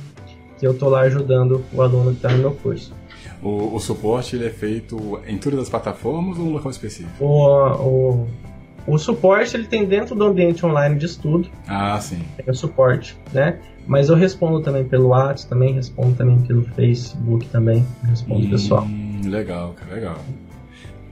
que eu estou lá ajudando o aluno que está no meu curso. O, o, suporte ele é feito em todas as plataformas ou um local específico? O, o, o suporte ele tem dentro do ambiente online de estudo. Ah, sim. Tem o suporte, né? Mas eu respondo também pelo WhatsApp, também respondo também pelo Facebook também, respondo hum, pessoal. Legal, cara, legal.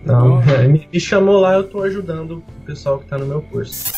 Então, me, me chamou lá, eu estou ajudando o pessoal que está no meu curso.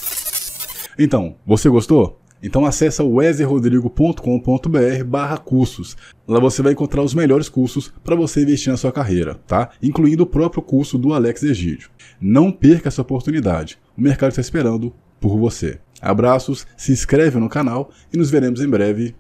Então, você gostou? Então acessa wesleyrodrigo.com.br barra cursos. Lá você vai encontrar os melhores cursos para você investir na sua carreira, tá? Incluindo o próprio curso do Alex Egídio. Não perca essa oportunidade. O mercado está esperando por você. Abraços, se inscreve no canal e nos veremos em breve.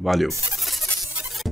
Valeu!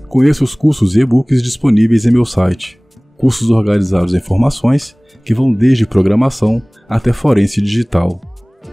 Conheça os cursos e e-books disponíveis em meu site. Cursos organizados em formações que vão desde programação até forense digital.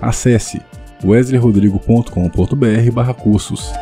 Acesse wesleyrodrigo.com.br/cursos.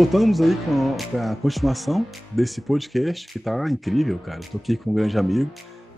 Voltamos aí com a, continuação desse podcast que tá incrível, cara. Estou aqui com um grande amigo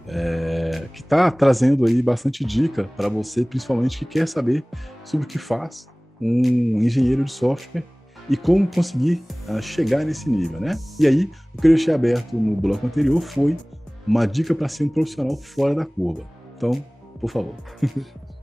é, que está trazendo aí bastante dica para você, principalmente que quer saber sobre o que faz um engenheiro de software e como conseguir uh, chegar nesse nível, né? E aí, o que eu deixei aberto no bloco anterior foi uma dica para ser um profissional fora da curva. Então, por favor.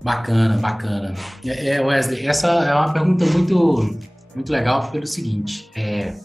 Bacana, bacana. É, é, Wesley, essa é uma pergunta muito muito legal pelo seguinte, é,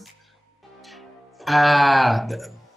a,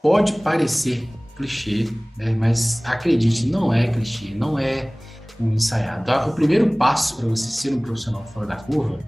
pode parecer clichê, né, mas acredite, não é clichê, não é um ensaiado. O primeiro passo para você ser um profissional fora da curva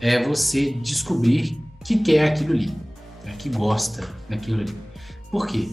é você descobrir que quer aquilo ali, né, que gosta daquilo ali. Por quê?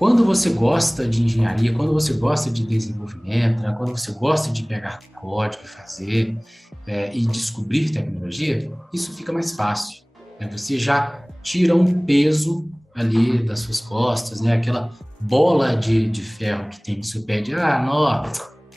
Quando você gosta de engenharia, quando você gosta de desenvolvimento, né, quando você gosta de pegar código e fazer é, e descobrir tecnologia, isso fica mais fácil. Né? Você já tira um peso ali das suas costas, né? Aquela bola de, de ferro que tem no seu pé de, ah, não,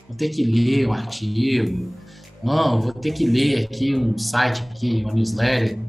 vou ter que ler um artigo, não, vou ter que ler aqui um site aqui, uma newsletter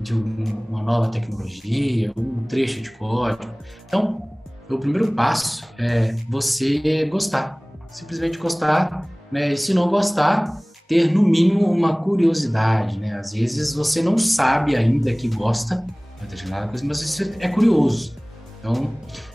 de um, uma nova tecnologia, um trecho de código. Então, o primeiro passo é você gostar, simplesmente gostar, né? E se não gostar, ter no mínimo uma curiosidade, né? Às vezes você não sabe ainda que gosta de determinada coisa, mas você é curioso. Então,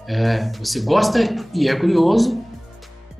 é, você gosta e é curioso,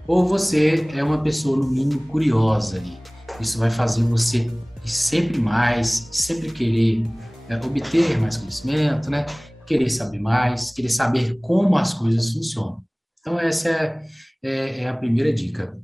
ou você é uma pessoa no mínimo curiosa ali. Isso vai fazer você sempre mais, sempre querer é, obter mais conhecimento, né? Querer saber mais, querer saber como as coisas funcionam. Então, essa é, é, é a primeira dica.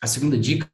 A segunda dica,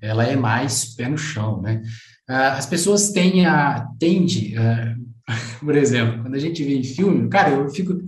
ela é mais pé no chão, né? Ah, as pessoas têm a, tende, ah, por exemplo, quando a gente vê em filme, cara, eu fico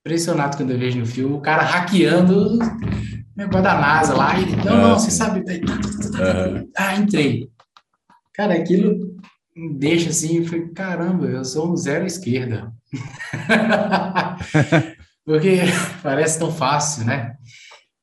impressionado quando eu vejo no filme o cara hackeando o negócio da NASA lá, e não, não, você sabe, ah, entrei. Cara, aquilo deixa assim, eu falei, caramba, eu sou um zero esquerda. Porque parece tão fácil, né?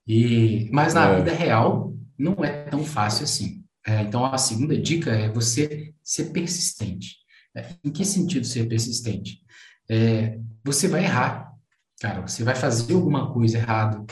E, mas na é. vida real não é tão fácil assim. É, então a segunda dica é você ser persistente. É, em que sentido ser persistente? É, você vai errar, cara. Você vai fazer alguma coisa errada.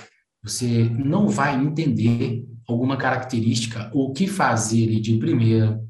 Você não vai entender alguma característica ou o que fazer de primeira.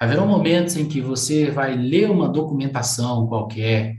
Haverão momentos em que você vai ler uma documentação qualquer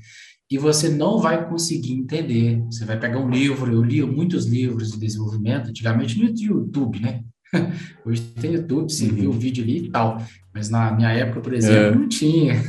e você não vai conseguir entender. Você vai pegar um livro, eu li muitos livros de desenvolvimento, antigamente no YouTube, né? Hoje tem YouTube, você uhum. viu o vídeo ali e tal. Mas na minha época, por exemplo, é. não tinha.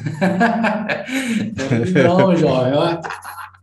não, jovem, ó,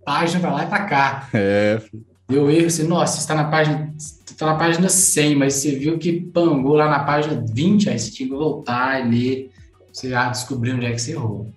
página para lá e para cá. É. Deu erro, assim, nossa, está na página, está na página 100, mas você viu que pangou lá na página 20, aí você tinha que voltar e ler, você já descobriu onde é que você errou.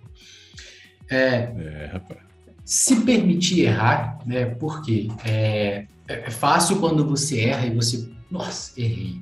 É, é rapaz se permitir errar, né? Porque é, é fácil quando você erra e você, nossa, errei.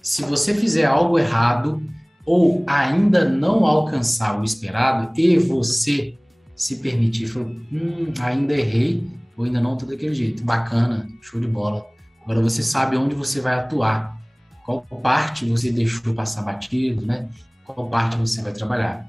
Se você fizer algo errado ou ainda não alcançar o esperado e você se permitir, falar, hum, ainda errei ou ainda não tô daquele jeito, bacana, show de bola. Agora você sabe onde você vai atuar, qual parte você deixou passar batido, né? Qual parte você vai trabalhar.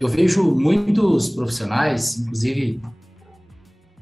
Eu vejo muitos profissionais, inclusive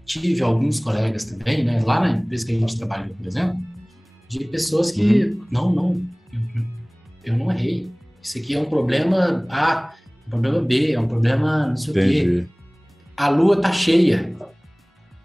tive alguns colegas também, né, lá na empresa que a gente trabalha, por exemplo, de pessoas que, uhum. não, não, eu, eu, não errei. Isso aqui é um problema A, um problema B, é um problema não sei Entendi. o quê. A lua tá cheia.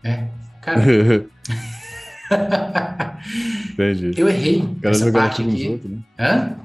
É, cara. Entendi. Eu errei. Cara jogava a culpa aqui. outros, né? Hã?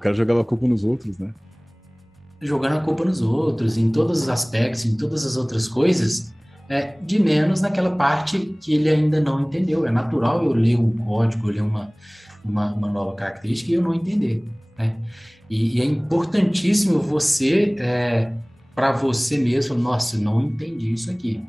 O cara jogava a culpa nos outros, né? Jogando a culpa nos outros, em todos os aspectos, em todas as outras coisas, é, de menos naquela parte que ele ainda não entendeu. É natural eu ler um código, eu ler uma, uma, uma nova característica e eu não entender. Né? E, e é importantíssimo você, é, para você mesmo, nossa, não entendi isso aqui.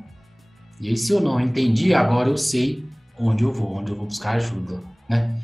E aí, se eu não entendi, agora eu sei onde eu vou, onde eu vou buscar ajuda. Né?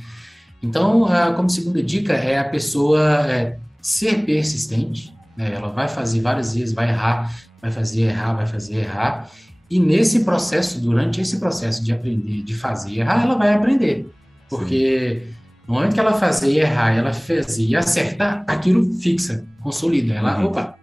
Então, como segunda dica, é a pessoa é, ser persistente. Né? Ela vai fazer várias vezes, vai errar, vai fazer errar, vai fazer errar. E nesse processo, durante esse processo de aprender, de fazer e errar, ela vai aprender. Porque Sim. no momento que ela fazer e errar, ela fazer e acertar, aquilo fixa, consolida. Ela, uhum. opa,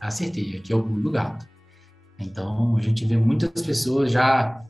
acertei, aqui é o pulo do gato. Então, a gente vê muitas pessoas já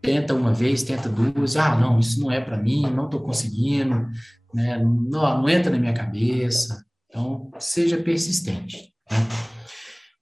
tenta uma vez, tenta duas, ah, não, isso não é para mim, não estou conseguindo, né? não, não entra na minha cabeça. Então, seja persistente. Né?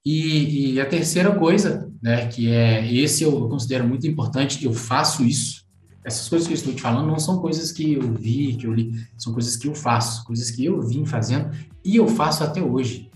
E, e, a terceira coisa, né, que é esse eu considero muito importante, eu faço isso. Essas coisas que eu estou te falando não são coisas que eu vi, que eu li, são coisas que eu faço, coisas que eu vim fazendo e eu faço até hoje.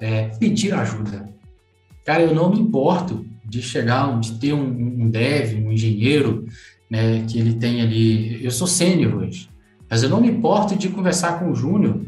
É, pedir ajuda. Cara, eu não me importo de chegar, de ter um, um dev, um engenheiro, né, que ele tem ali. Eu sou sênior hoje, mas eu não me importo de conversar com o Júnior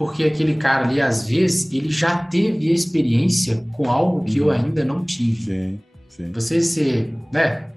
porque aquele cara ali, às vezes, ele já teve experiência com algo que eu uhum. ainda não tive. Sim, sim. Você ser, né?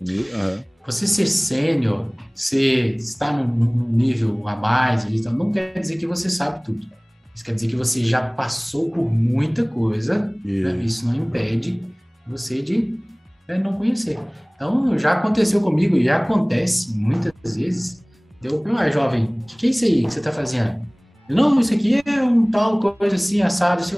Uhum. Você ser sênior, você está num, nível a mais, então não quer dizer que você sabe tudo. Isso quer dizer que você já passou por muita coisa. Né? Isso não impede você de né, não conhecer. Então, já aconteceu comigo e acontece muitas vezes. Deu, ah, jovem, o que, que é isso aí que você está fazendo? Não, isso aqui é um tal coisa assim, assado, assim,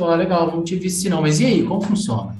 ó, legal, não tive isso não, mas e aí, como funciona?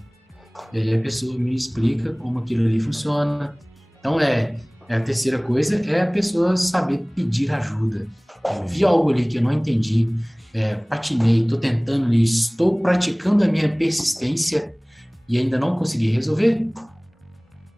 E aí a pessoa me explica como aquilo ali funciona. Então, é, é a terceira coisa é a pessoa saber pedir ajuda. Eu vi algo ali que eu não entendi, é, patinei, estou tentando ali, estou praticando a minha persistência e ainda não consegui resolver,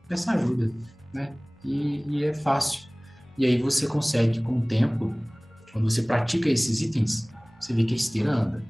peça ajuda, né? E, e é fácil. E aí você consegue, com o tempo, quando você pratica esses itens, você vê que a esteira anda.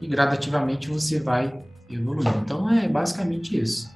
E gradativamente você vai evoluindo. Então é basicamente isso.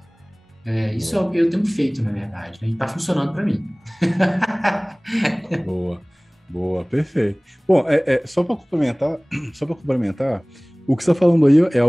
É, isso é o que eu tenho feito, na verdade, né? e está funcionando para mim. boa, boa, perfeito. Bom, é, é só para complementar, só para complementar, o que você está falando aí é, é,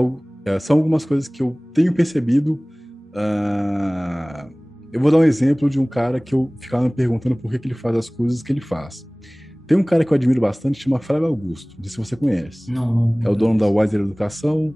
são algumas coisas que eu tenho percebido. Uh, eu vou dar um exemplo de um cara que eu ficava me perguntando por que, que ele faz as coisas que ele faz. Tem um cara que eu admiro bastante, chama Flávio Augusto, não sei se você conhece. Não, não. É o dono da Wiser Educação,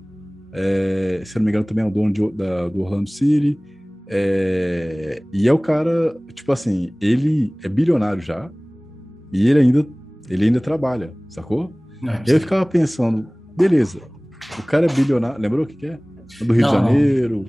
é, se não me engano também é o dono de, da, do Orlando City. É, e é o cara, tipo assim, ele é bilionário já, e ele ainda, ele ainda trabalha, sacou? Não, é eu ficava pensando, beleza, o cara é bilionário, lembrou o que, que é? Do Rio não, de Janeiro.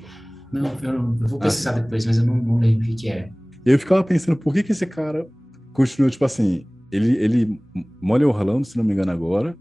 Não, não eu, eu, vou pesquisar ah, depois, mas eu não, não lembro o que, que é. Eu ficava pensando, por que, que esse cara continua, tipo assim, ele, ele mora Orlando, se não me engano agora,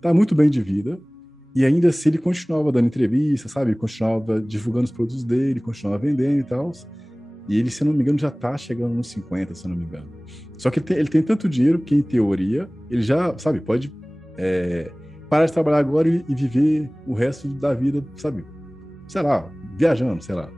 tá muito bem de vida, e ainda assim ele continuava dando entrevista, sabe? Continuava divulgando os produtos dele, continuava vendendo e tal. E ele, se não me engano, já tá chegando nos 50, se não me engano. Só que ele tem, ele tem tanto dinheiro que, em teoria, ele já, sabe, pode é, parar de trabalhar agora e, e, viver o resto da vida, sabe? Sei lá, viajando, sei lá.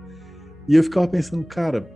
E eu ficava pensando, cara,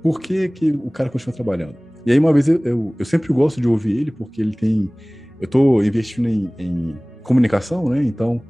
por que, que o cara continua trabalhando? E aí, uma vez, eu, eu, eu sempre gosto de ouvir ele, porque ele tem. Eu estou investindo em, em, comunicação, né? Então,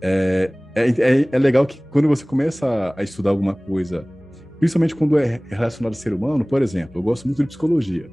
é, é, é, é, legal que quando você começa a, a, estudar alguma coisa, principalmente quando é relacionado ao ser humano, por exemplo, eu gosto muito de psicologia.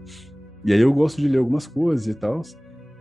E aí eu gosto de ler algumas coisas e tal.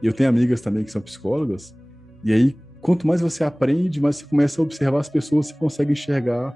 Eu tenho amigas também que são psicólogas. E aí, quanto mais você aprende, mais você começa a observar as pessoas, você consegue enxergar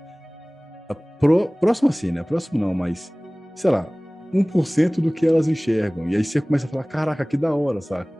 pro, próximo assim, né? Próximo não, mas sei lá, 1% do que elas enxergam. E aí você começa a falar, caraca, que da hora, saca?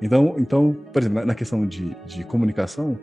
Então, então por exemplo, na, questão de, de comunicação,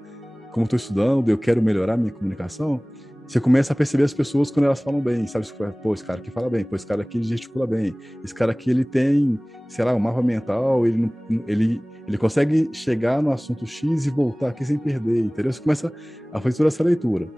como estou estudando, eu quero melhorar minha comunicação, você começa a perceber as pessoas quando elas falam bem, sabe? Pô, esse cara aqui fala bem, pô, esse cara aqui gesticula bem, esse cara aqui ele tem, sei lá, um mapa mental, ele, ele, ele consegue chegar no assunto X e voltar aqui sem perder, entendeu? Você começa a fazer toda essa leitura.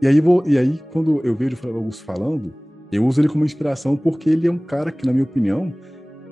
E aí, vou, e aí quando eu vejo o Augusto falando, eu uso ele como inspiração porque ele é um cara que, na minha opinião,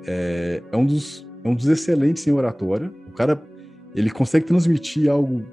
é, é um, dos, é um dos excelentes em oratória. O cara, ele consegue transmitir algo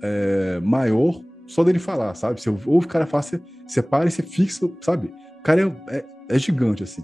é, maior só dele falar, sabe? Você ouve o cara falar, você, você para e você fixa, sabe? O cara é, é, é, gigante, assim.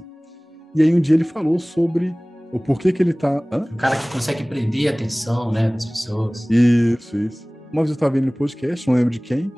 E aí um dia ele falou sobre o porquê que ele tá... Hã? O cara que consegue prender a atenção, né, das pessoas. Isso, isso. Uma vez eu estava vendo no podcast, não lembro de quem,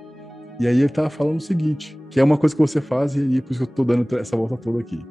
e aí ele tava falando o seguinte, que é uma coisa que você faz e, e por isso que eu tô dando essa volta toda aqui.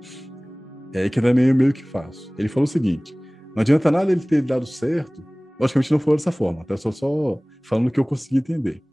É que também eu meio que faço. Ele falou o seguinte: não adianta nada ele ter dado certo. Logicamente não foi dessa forma, tá? Só, só falando o que eu consegui entender.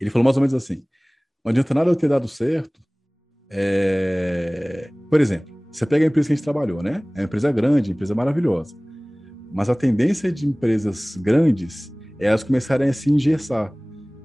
Ele falou mais ou menos assim: não adianta nada eu ter dado certo. É... Por exemplo, você pega a empresa que a gente trabalhou, né? É uma empresa grande, uma empresa maravilhosa. Mas a tendência de empresas grandes é elas começarem a se engessar.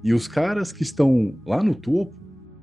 E os caras que estão lá no topo,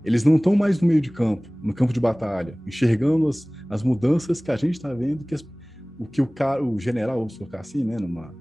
eles não estão mais no meio de campo, no campo de batalha, enxergando as, as mudanças que a gente está vendo, que as, o que o cara, o general, vamos colocar assim, né, numa,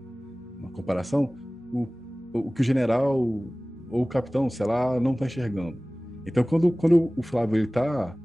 numa comparação, o, o que o general ou o capitão, sei lá, não está enxergando. Então, quando, quando o Flávio está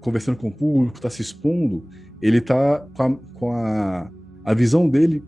conversando com o público, está se expondo, ele está com, a, com a, a visão dele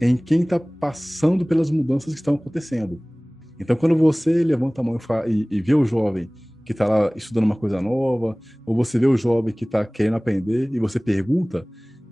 em quem está passando pelas mudanças que estão acontecendo. Então, quando você levanta a mão e, e, e vê o jovem que está lá estudando uma coisa nova, ou você vê o jovem que está querendo aprender e você pergunta,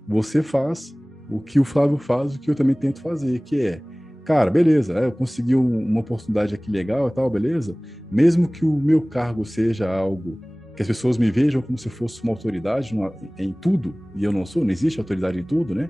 você faz o que o Flávio faz, o que eu também tento fazer, que é, cara, beleza, é, eu consegui uma oportunidade aqui legal e tal, beleza? Mesmo que o meu cargo seja algo que as pessoas me vejam como se fosse uma autoridade em tudo, e eu não sou, não existe autoridade em tudo, né?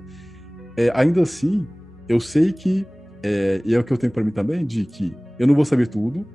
É, ainda assim, eu sei que, é, e é o que eu tenho para mim também, de que eu não vou saber tudo,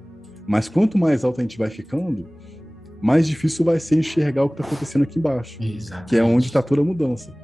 mas quanto mais alto a gente vai ficando, mais difícil vai ser enxergar o que está acontecendo aqui embaixo, Exatamente. que é onde está toda a mudança.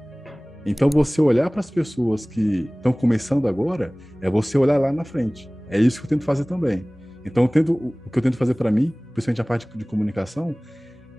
Então, você olhar para as pessoas que estão começando agora, é você olhar lá na frente. É isso que eu tento fazer também. Então, tento, o que eu tento fazer para mim, principalmente a parte de comunicação,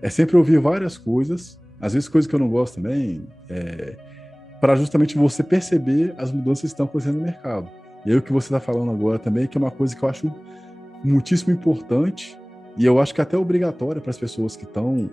é sempre ouvir várias coisas, às vezes coisas que eu não gosto também, é, para justamente você perceber as mudanças que estão acontecendo no mercado. E aí o que você está falando agora também, que é uma coisa que eu acho muitíssimo importante e eu acho que até obrigatória para as pessoas que estão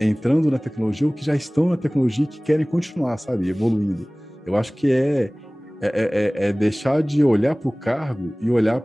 entrando na tecnologia ou que já estão na tecnologia e que querem continuar, sabe, evoluindo. Eu acho que é, é, é, é, é deixar de olhar para o cargo e olhar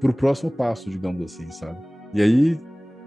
para o próximo passo, digamos assim, sabe? E aí,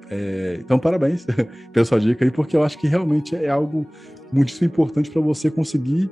é, então parabéns pela sua dica aí, porque eu acho que realmente é algo muitíssimo importante para você conseguir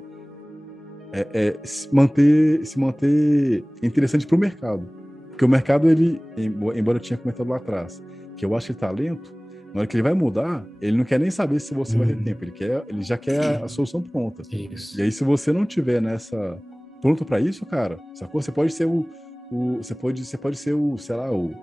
é, é, se manter se manter interessante para o mercado. Porque o mercado, ele, embora eu tinha comentado lá atrás, que eu acho que talento, na hora que ele vai mudar, ele não quer nem saber se você vai ter uhum. tempo, ele, quer, ele já quer a solução pronta. Isso. E aí, se você não tiver nessa pronto para isso, cara, sacou? Você pode ser o, o, você pode você pode ser o, sei lá, o,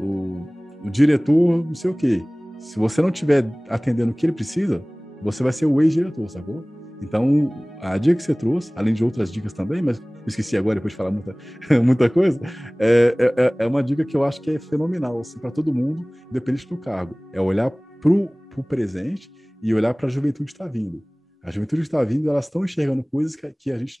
o, o diretor, não sei o quê. Se você não tiver atendendo o que ele precisa, você vai ser o ex-diretor, sacou? Então, a dica que você trouxe, além de outras dicas também, mas esqueci agora, depois de falar muita, muita coisa, é, é, é, é, uma dica que eu acho que é fenomenal assim, para todo mundo, independente do cargo. É olhar para o presente e olhar para a juventude que está vindo. A juventude que está vindo, elas estão enxergando coisas que, que, a gente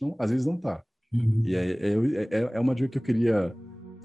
não, às vezes não está. Uhum. E é, é, é, é uma dica que eu queria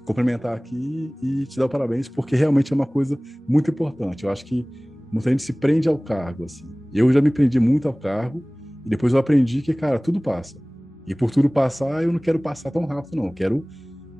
complementar aqui e te dar o parabéns, porque realmente é uma coisa muito importante. Eu acho que muita gente se prende ao cargo. Assim. Eu já me prendi muito ao cargo, e depois eu aprendi que, cara, tudo passa. E por tudo passar, eu não quero passar tão rápido, não. Eu quero,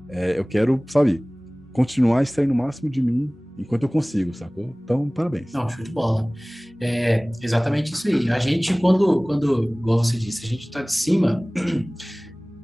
é, eu quero, sabe, continuar extraindo o máximo de mim enquanto eu consigo, sacou? Então, parabéns. Não, show de bola. É exatamente isso aí. A gente, quando, quando igual você disse, a gente está de cima,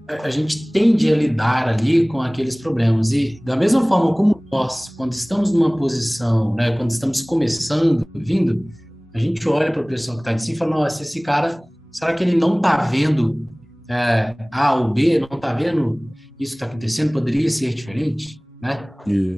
a gente tende a lidar ali com aqueles problemas. E da mesma forma como nós, quando estamos numa posição, né, quando estamos começando, vindo, a gente olha para a pessoa que está de cima e fala, nossa, esse cara Será que ele não está vendo é, A ou B, não está vendo isso que está acontecendo? Poderia ser diferente? Né?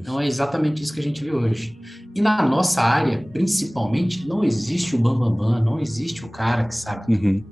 Então é exatamente isso que a gente vê hoje. E na nossa área, principalmente, não existe o bambambam, bam, bam, não existe o cara que sabe. Uhum.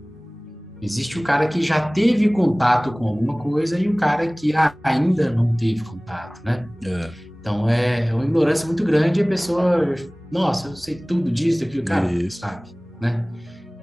Existe o cara que já teve contato com alguma coisa e o cara que ainda não teve contato, né? É. Então é, é uma ignorância muito grande e a pessoa, nossa, eu sei tudo disso, daquilo, cara, isso. sabe, né?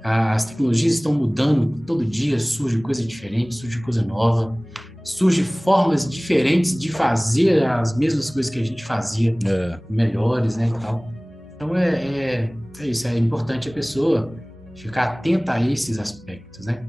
As tecnologias estão mudando, todo dia surge coisa diferente, surge coisa nova, surge formas diferentes de fazer as mesmas coisas que a gente fazia, é. melhores, né, e tal. Então é, é, é, isso, é importante a pessoa ficar atenta a esses aspectos, né?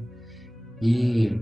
E,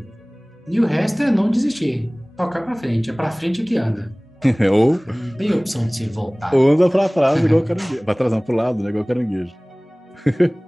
e o resto é não desistir, tocar para frente, é para frente que anda. ou não tem opção de se voltar. Ou anda para trás igual caranguejo, para trás não, pro lado, né, igual caranguejo.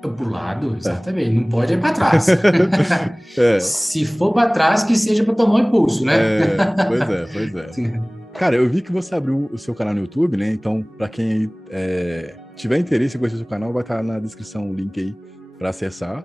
Pro lado, exatamente. É. Não pode ir para trás. é. Se for para trás, que seja para tomar um impulso, né? É, pois é, pois é. Cara, eu vi que você abriu o seu canal no YouTube, né? Então, para quem é, tiver interesse em conhecer o seu canal, vai estar na descrição o link aí para acessar.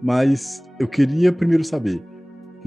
Mas eu queria primeiro saber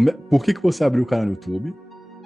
é, por que, que você abriu o canal no YouTube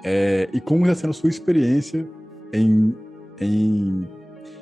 é, e como está sendo a sua experiência em, em.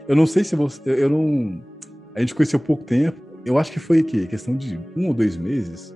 Eu não sei se você. Eu não. A gente conheceu pouco tempo, eu acho que foi que questão de um ou dois meses.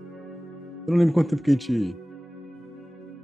Eu não lembro quanto tempo que a gente.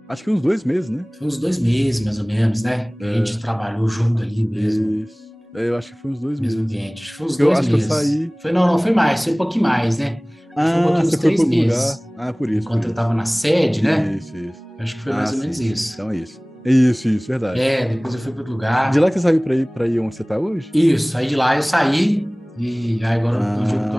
Acho que uns dois meses, né? Foi uns dois meses, mais ou menos, né? É. A gente trabalhou junto ali mesmo. Isso. É, eu acho que foi uns dois mesmo meses. ambiente. Acho que foi uns eu dois acho meses. Que eu saí... Foi, não, não, foi mais, foi um pouquinho mais, né? Ah, foi um pouquinho, uns três meses. Ah, por isso. Enquanto por eu estava na sede, né? Isso, isso. Acho que foi ah, mais ou menos isso. Então é isso. Isso, isso, verdade. É, depois eu fui para outro lugar. De lá que você saiu para ir, pra ir onde você está hoje? Isso, aí de lá eu saí e aí agora ah, onde eu estou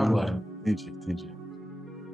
agora. Entendi, entendi.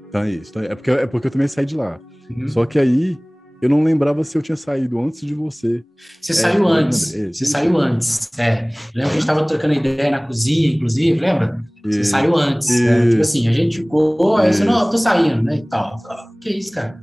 Então é isso. Então, é, porque, é porque eu também saí de lá. Uhum. Só que aí eu não lembrava se eu tinha saído antes de você. Você é, saiu antes. Você saiu antes. É. Lembra que a gente estava trocando ideia na cozinha, inclusive, lembra? Você e... saiu antes. É, tipo assim, a gente ficou, aí você, não, eu tô saindo, né? E tal. Que isso, cara?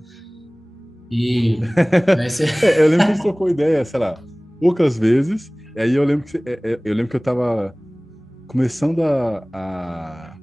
E. Você... é, eu lembro que a gente trocou ideia, sei lá, poucas vezes. E aí eu lembro que, você, é, é, eu lembro que eu tava começando a, a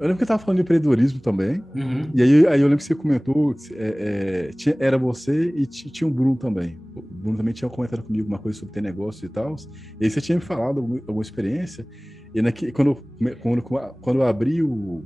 eu lembro que eu tava falando de empreendedorismo também. Uhum. E aí, aí eu lembro que você comentou é, é, tinha, era você e tinha o Bruno também. O Bruno também tinha comentado comigo uma coisa sobre ter negócio e tal. E aí você tinha me falado alguma, alguma experiência. E naqui, quando, quando, quando eu abri o,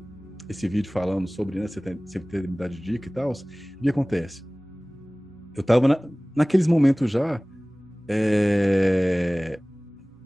esse vídeo falando sobre né, você tem, sempre ter me dado dica e tal, o que acontece? Eu tava na, naqueles momentos já. É,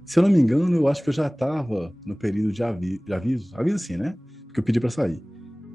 se eu não me engano, eu acho que eu já estava no período de, avi, de aviso. Aviso assim, né? que eu pedi para sair.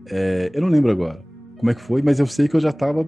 É, eu não lembro agora como é que foi, mas eu sei que eu já estava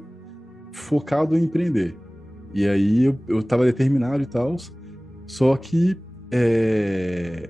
focado em empreender. E aí eu estava determinado e tal, só que é,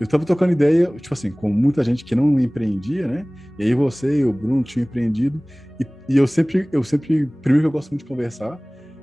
eu estava tocando ideia, tipo assim, com muita gente que não empreendia, né? E aí você e o Bruno tinham empreendido, e, e eu sempre, eu sempre, primeiro que eu gosto muito de conversar,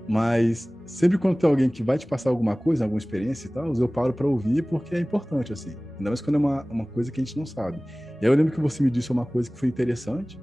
mas sempre quando tem alguém que vai te passar alguma coisa, alguma experiência e tal, eu paro para ouvir porque é importante, assim. Ainda mais quando é uma, uma coisa que a gente não sabe. E aí eu lembro que você me disse uma coisa que foi interessante,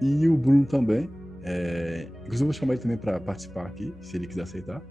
e o Bruno também. É, inclusive, eu vou chamar ele também para participar aqui, se ele quiser aceitar.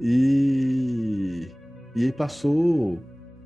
E, e aí passou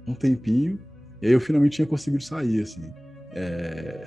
um tempinho, e aí eu finalmente tinha conseguido sair, assim. É,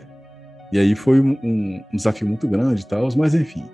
e aí foi um, um, desafio muito grande e tal, mas enfim.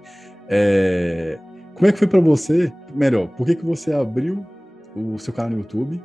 É, como é que foi para você? Melhor, por que, que você abriu o seu canal no YouTube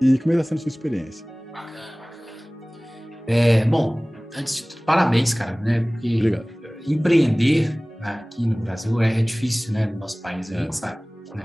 e como é está sendo a sua experiência? Bacana, bacana. É, bom, antes de tudo, parabéns, cara, né? Porque Obrigado. empreender aqui no Brasil é, é difícil, né? No nosso país, a é. gente sabe, né?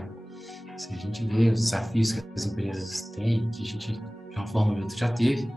Se a gente vê os desafios que as empresas têm, que a gente, de uma forma ou outra, já teve.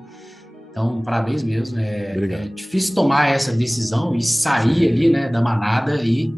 Então, parabéns mesmo. É, é, difícil tomar essa decisão e sair ali, né, da manada e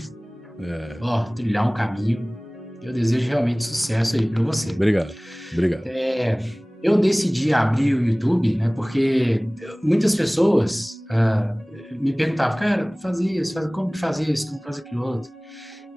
é. ó, trilhar um caminho. Eu desejo realmente sucesso aí para você. Obrigado, obrigado. É, eu decidi abrir o YouTube, né, porque muitas pessoas uh, me perguntavam, cara, fazia isso, como que faz isso, como faz aquilo outro?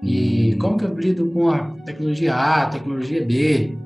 E hum. como que eu lido com a tecnologia A, a tecnologia B?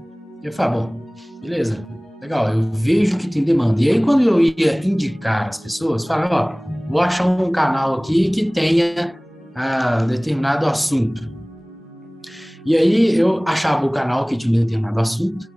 Eu falo, bom, beleza, legal, eu vejo que tem demanda. E aí, quando eu ia indicar as pessoas, falava, ó, vou achar um canal aqui que tenha a determinado assunto. E aí eu achava o canal que tinha um determinado assunto,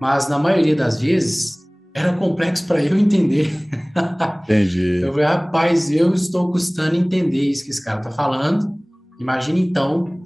mas na maioria das vezes era complexo para eu entender. Entendi. Eu falei, rapaz, eu estou custando entender isso que esse cara está falando. Imagina então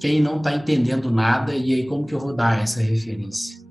quem não está entendendo nada e aí como que eu vou dar essa referência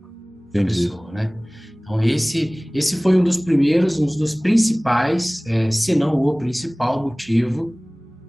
para pessoa, né? Então esse esse foi um dos primeiros, um dos principais, é, se não o principal motivo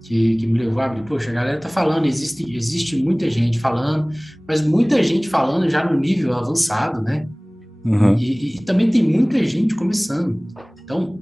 que, que me levou a abrir. Poxa, a galera tá falando, existe, existe muita gente falando, mas muita gente falando já no nível avançado, né? Uhum. E, e, também tem muita gente começando. Então,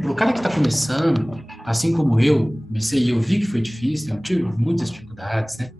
para o cara que está começando, assim como eu, comecei e eu vi que foi difícil, eu tive muitas dificuldades, né?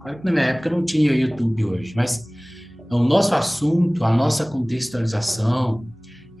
Claro que na minha época não tinha YouTube hoje, mas o nosso assunto, a nossa contextualização,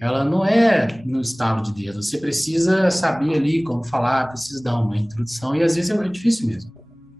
ela não é no estado de Deus. Você precisa saber ali como falar, precisa dar uma introdução, e às vezes é difícil mesmo.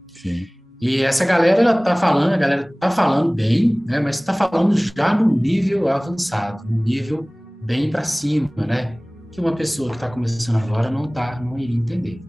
Sim. E essa galera, ela tá falando, a galera tá falando bem, né? Mas está falando já no nível avançado, no nível bem para cima, né? Que uma pessoa que está começando agora não tá, não iria entender.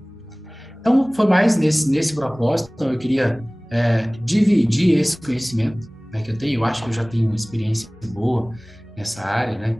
Então, foi mais nesse, nesse propósito. Então, eu queria é, dividir esse conhecimento né, que eu tenho. Eu acho que eu já tenho uma experiência boa nessa área, né?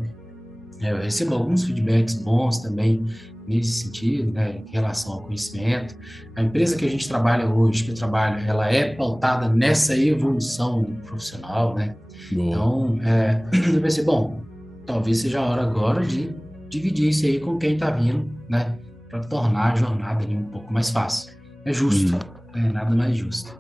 É, eu recebo alguns feedbacks bons também nesse sentido, né, em relação ao conhecimento. A empresa que a gente trabalha hoje, que eu trabalho, ela é pautada nessa evolução profissional, né? Boa. Então, é, eu pensei, bom, talvez seja a hora agora de dividir isso aí com quem está vindo, né? Para tornar a jornada ali um pouco mais fácil. É justo, hum. é nada mais justo.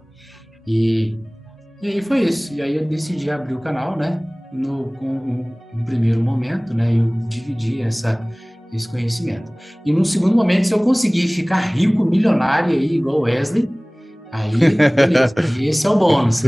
E, e aí foi isso. E aí eu decidi abrir o canal, né? No, com, no primeiro momento, né? Eu dividi essa esse conhecimento. E no segundo momento, se eu conseguir ficar rico, milionário aí, igual Wesley, aí, beleza, esse é o bônus.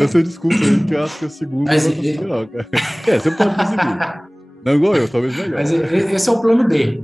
eu sei desculpa aí, que eu acho que é o segundo Mas, não é, não, cara. É, você pode conseguir. Não igual eu, talvez melhor. Mas esse é o plano D.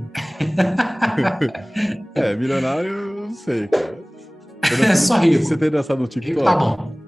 é, milionário, eu não sei, cara. É só rico. Você tem dançado no TikTok? Rico tá bom.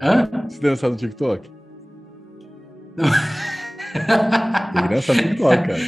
Hã? Tem dançado no TikTok? Não. Tem que dançar no TikTok, cara.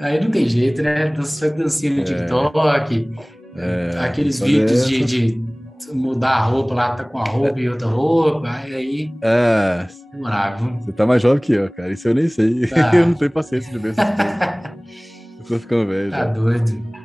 Aí não tem jeito, né? Dança dancinha no é. TikTok, é, aqueles vídeos de, de, mudar a roupa lá, tá com a roupa é. e outra roupa, aí. É. Demorável. Você tá mais jovem que eu, cara. Isso eu nem sei. Tá. eu não tenho paciência de ver essas coisas. eu tô ficando velho. Tá já. doido.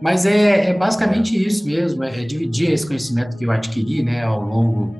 Mas é, é basicamente isso mesmo, é, é, dividir esse conhecimento que eu adquiri, né, ao longo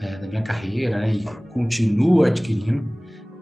é, da minha carreira, né, e continuo adquirindo,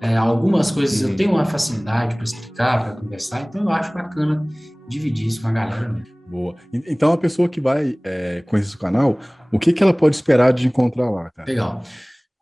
é, algumas coisas eu tenho uma facilidade para explicar, para conversar, então eu acho bacana dividir isso com a galera. Boa. Então a pessoa que vai é, conhecer o canal, o que, que ela pode esperar de encontrar lá, cara? Legal.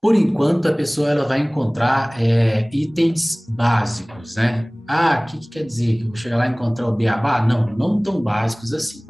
Por enquanto, a pessoa ela vai encontrar é, itens básicos, né? Ah, o que, que, quer dizer? Que eu vou chegar lá e encontrar o beabá? Não, não tão básicos assim.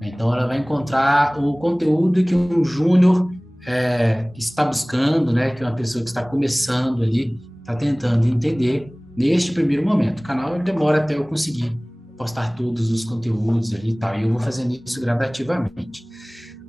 Então, ela vai encontrar o conteúdo que um júnior é, está buscando, né? Que é uma pessoa que está começando ali está tentando entender neste primeiro momento. O canal demora até eu conseguir postar todos os conteúdos ali e tal, e eu vou fazendo isso gradativamente.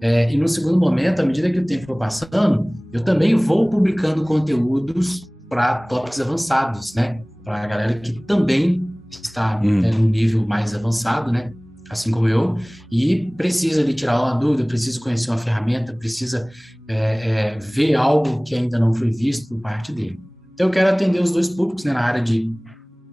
É, e no segundo momento, à medida que o tempo for passando, eu também vou publicando conteúdos para tópicos avançados, né? Para a galera que também está hum. no nível mais avançado, né? Assim como eu, e precisa de tirar uma dúvida, precisa conhecer uma ferramenta, precisa é, é, ver algo que ainda não foi visto por parte dele. Então, eu quero atender os dois públicos né, na área de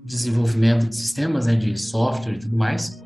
desenvolvimento de sistemas, né, de software e tudo mais.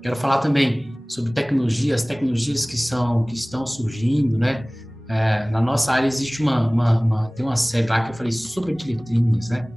Quero falar também sobre tecnologia, as tecnologias que são que estão surgindo, né? É, na nossa área existe uma, uma, uma, tem uma série lá que eu falei de letrinhas, né?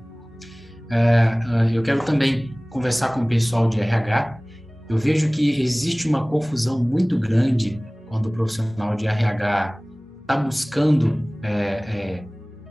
É, eu quero também conversar com o pessoal de RH. Eu vejo que existe uma confusão muito grande quando o profissional de RH está buscando é, é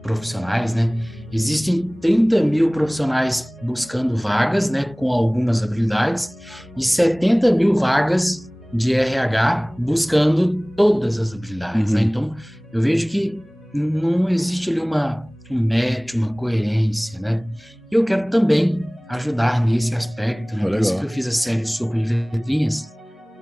profissionais, né? Existem 30 mil profissionais buscando vagas, né, com algumas habilidades, e 70 mil vagas de RH buscando todas as habilidades, né? uhum. né? Então, eu vejo que não existe ali uma, um match, uma coerência, né? E eu quero também ajudar nesse aspecto, né? Por isso que eu fiz a série sobre letrinhas,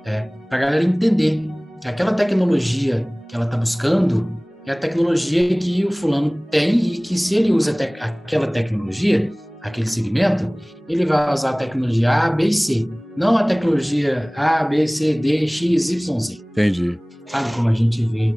é, para a galera entender que aquela tecnologia que ela está buscando, é a tecnologia que o fulano tem e que se ele usa te aquela tecnologia, aquele segmento, ele vai usar a tecnologia A, B e C, não a tecnologia A, B, C, D, X, Y, Z. Entendi. Sabe como a gente vê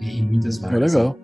em muitas vagas. É legal.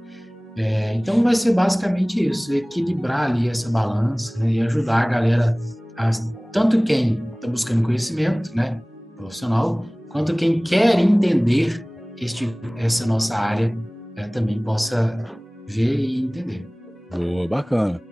É, então vai ser basicamente isso, equilibrar ali essa balança né, e ajudar a galera, a, tanto quem está buscando conhecimento, né, profissional, quanto quem quer entender este, essa nossa área é, também possa ver e entender. Boa, bacana.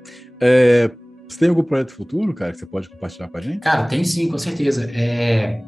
É, você tem algum projeto futuro, cara, que você pode compartilhar com a gente? Cara, tem sim, com certeza. É,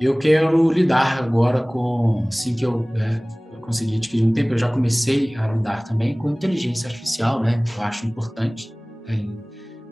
eu quero lidar agora com, assim que eu, é, eu consegui adquirir um tempo, eu já comecei a lidar também com inteligência artificial, né? Eu acho importante. É,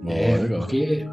Boa, é, porque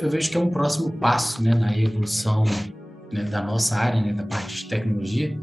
eu vejo que é um próximo passo né, na evolução né, da nossa área, né, da parte de tecnologia.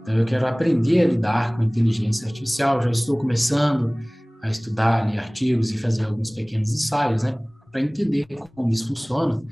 Então, eu quero aprender a lidar com inteligência artificial. Já estou começando a estudar artigos e fazer alguns pequenos ensaios, né? Para entender como isso funciona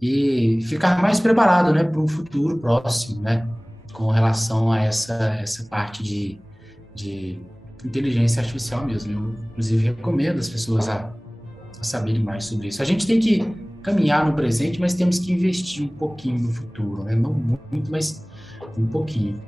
e ficar mais preparado, né? Para um futuro próximo, né? Com relação a essa, essa parte de, de inteligência artificial mesmo. Eu, inclusive, recomendo as pessoas a, a saberem mais sobre isso. A gente tem que caminhar no presente, mas temos que investir um pouquinho no futuro, né? Não muito, mas um pouquinho.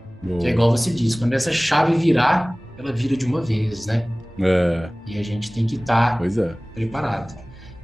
É igual você disse, quando essa chave virar, ela vira de uma vez, né? É. E a gente tem que estar tá é. preparado.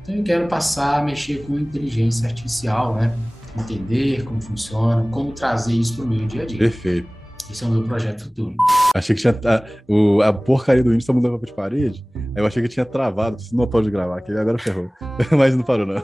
Então eu quero passar a mexer com inteligência artificial, né? Entender como funciona, como trazer isso para o meu dia a dia. Perfeito. Esse é o meu projeto futuro. Achei que tinha. A, o, a porcaria do Windows tá mudando de parede. Aí eu achei que tinha travado. Não pode gravar aqui, agora ferrou. Mas não parou, não.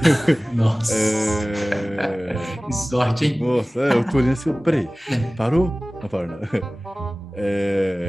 Nossa. É... Que sorte, hein? Nossa, é, eu tô olhando assim, peraí. Parou? Não parou, não. É...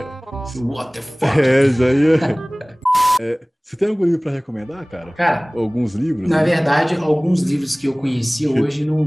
What the fuck? É, já ia. É, você tem algum livro para recomendar, cara? Cara, alguns livros? Na né? verdade, alguns livros que eu conheci hoje não,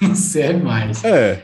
não servem mais. É.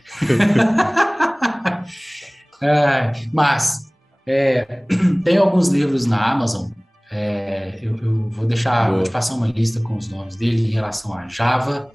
é mas é, tem alguns livros na Amazon. É, eu, eu, vou deixar, vou te passar uma lista com os nomes dele em relação a Java,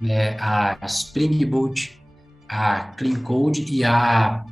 né, a Spring Boot, a Clean Code e a,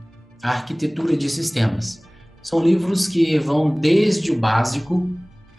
a arquitetura de sistemas. São livros que vão desde o básico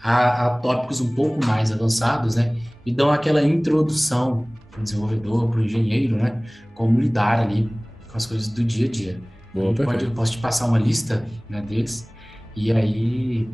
a, a tópicos um pouco mais avançados, né? E dão aquela introdução para o desenvolvedor, para o engenheiro, né? Como lidar ali com as coisas do dia a dia. Boa, pode, eu posso te passar uma lista né, deles e aí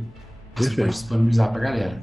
você perfeito. pode disponibilizar para a galera.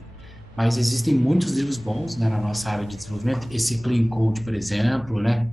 Mas existem muitos livros bons né, na nossa área de desenvolvimento. Esse Clean Code, por exemplo, né,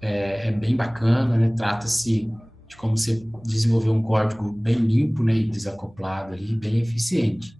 é, é bem bacana, né? Trata-se de como você desenvolver um código bem limpo né, e desacoplado ali, bem eficiente.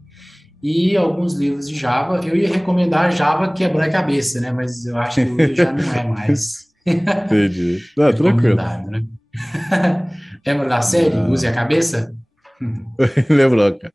E alguns livros de Java, eu ia recomendar Java quebrar a cabeça, né? Mas eu acho que já não é mais. Entendi. Não, tranquilo. Né? Lembra da série ah. Use a Cabeça? Lembrou, cara.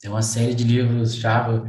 Tem uma série de livros Java.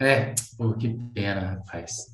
É, pô, que pena, rapaz.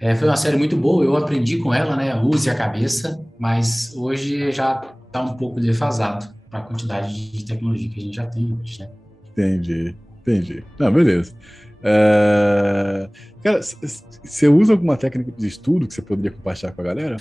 É, foi uma série muito boa, eu aprendi com ela, né? Use a cabeça, mas hoje já está um pouco defasado para a quantidade de tecnologia que a gente já tem hoje, né? Entendi, entendi. Não, beleza. Uh, cara, você usa alguma técnica de estudo que você poderia compartilhar com a galera?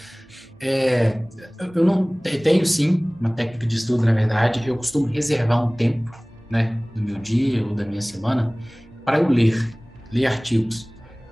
É, eu não tenho sim uma técnica de estudo, na verdade. Eu costumo reservar um tempo, né, do meu dia ou da minha semana para eu ler, ler artigos,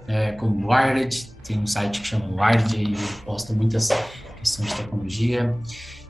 é, como Wired, tem um site que chama Wired e posta muitas questões de tecnologia.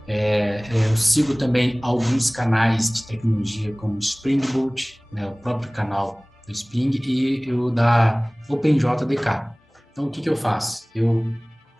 É, é, eu sigo também alguns canais de tecnologia como Spring Boot, né, o próprio canal do Spring e o da OpenJDK. Então, o que, que eu faço? Eu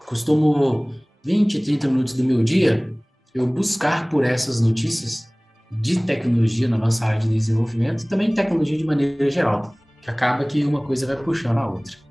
costumo 20, 30 minutos do meu dia eu buscar por essas notícias de tecnologia na nossa área de desenvolvimento e também tecnologia de maneira geral, que acaba que uma coisa vai puxando a outra.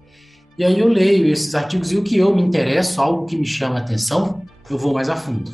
E aí eu leio esses artigos e o que eu me interesso, algo que me chama a atenção, eu vou mais a fundo.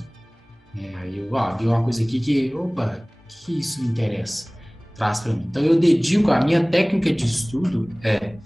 É, aí eu ah, vi uma coisa aqui que, opa, que isso me interessa, traz para mim. Então eu dedico, a minha técnica de estudo é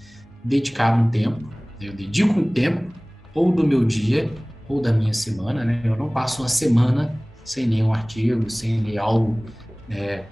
dedicar um tempo, eu dedico um tempo, ou do meu dia, ou da minha semana, né? Eu não passo uma semana sem nenhum artigo, sem ler algo, é,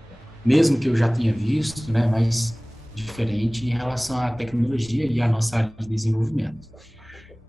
mesmo que eu já tenha visto, né? Mas diferente em relação à tecnologia e à nossa área de desenvolvimento.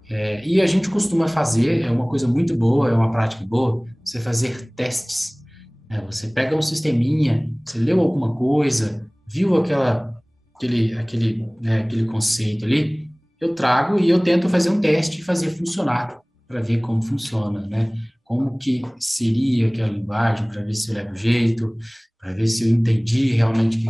É, e a gente costuma fazer, é uma coisa muito boa, é uma prática boa, você fazer testes. Né? Você pega um sisteminha, você leu alguma coisa, viu aquela, aquele, aquele, né, aquele conceito ali, eu trago e eu tento fazer um teste e fazer funcionar, para ver como funciona, né? Como que seria aquela linguagem, para ver se eu levo jeito, para ver se eu entendi realmente o que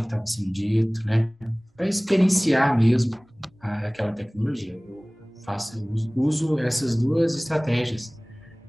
estava sendo dito, né? Para experienciar mesmo aquela tecnologia. Eu faço, uso essas duas estratégias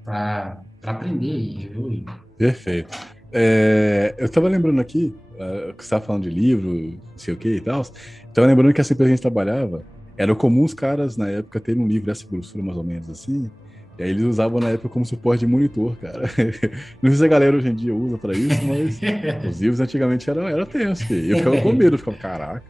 para aprender e evoluir. Perfeito. É, eu estava lembrando aqui, uh, que você estava falando de livro, não sei o que e tal, estava lembrando que essa empresa que a gente trabalhava, era comum os caras, na época, terem um livro dessa grossura, mais ou menos assim, e aí eles usavam na época como suporte de monitor, cara. Não sei se a galera hoje em dia usa para isso, mas os livros antigamente eram era tenso, filho. Eu ficava com medo, eu ficava, caraca,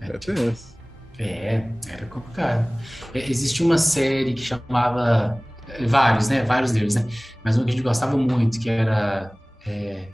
é, é tenso. É, era complicado. É, existia uma série que chamava vários, né? Vários deles, né? Mas um que a gente gostava muito, que era é,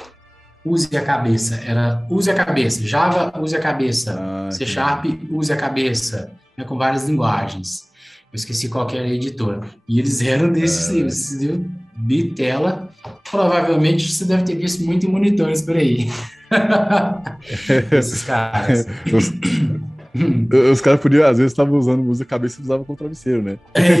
use a cabeça. Era use a cabeça. Java, use a cabeça. Ah, C Sharp, use a cabeça. Né, com várias linguagens. Eu esqueci qual era a editora. E eles eram desses é. livros, viu? Bitela. Provavelmente você deve ter visto muito em monitores por aí. Esses caras. Os, os caras podiam, às vezes, estavam usando música cabeça e usavam com travesseiro, né? É,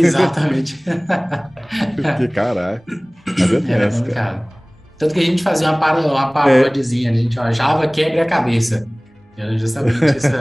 exatamente. Porque, caralho. Mas é, é cara. cara. Tanto que a gente fazia uma, par uma paródiazinha, a gente ó, Java quebra a cabeça. Era justamente essa.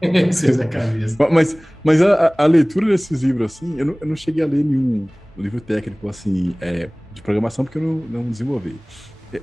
Cabeça. Mas, mas a, a, leitura desses livros, assim, eu não, eu não cheguei a ler nenhum livro técnico, assim, é, de programação, porque eu não, não desenvolvi.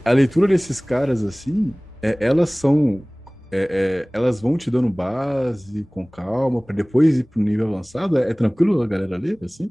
A leitura desses caras, assim, é, elas são. É, é elas vão te dando base com calma, para depois ir para um nível avançado? É, é, tranquilo a galera ler, assim?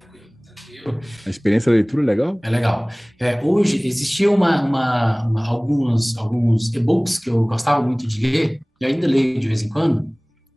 A experiência da leitura é legal? É legal. É, hoje existia uma, uma, uma, alguns, alguns e-books que eu gostava muito de ler, e ainda leio de vez em quando,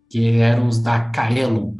que eram os da Kaelon.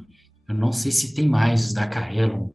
Eu não sei se tem mais os da Kaelon.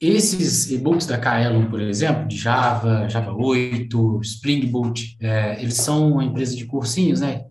Esses e-books da Kaelon, por exemplo, de Java, Java 8, Spring Boot, é, eles são uma empresa de cursinhos, né?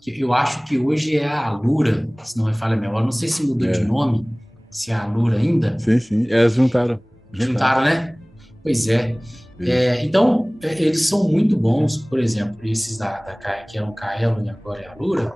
Que eu acho que hoje é a Alura, se não me falha a memória. Não sei se mudou é. de nome, se é a Alura ainda. Sim, sim. Elas juntaram. Juntaram, juntaram né? Pois é. é então, é, eles são muito bons, por exemplo, esses da, da que eram Kaelon e agora é a Alura,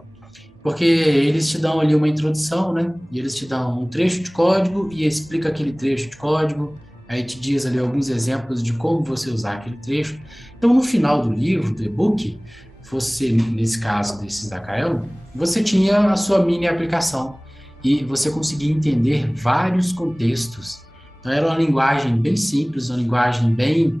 porque eles te dão ali uma introdução, né? E eles te dão um trecho de código e explica aquele trecho de código. Aí te diz ali alguns exemplos de como você usar aquele trecho. Então, no final do livro, do e-book, você, nesse caso desses da Kaelon, você tinha a sua mini aplicação e você conseguia entender vários contextos. Então, era uma linguagem bem simples, uma linguagem bem,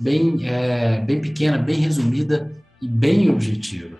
bem, é, bem pequena, bem resumida e bem objetiva.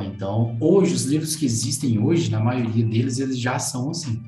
Então, hoje, os livros que existem hoje, na maioria deles, eles já são assim.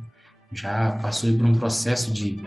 Já passou por um processo de,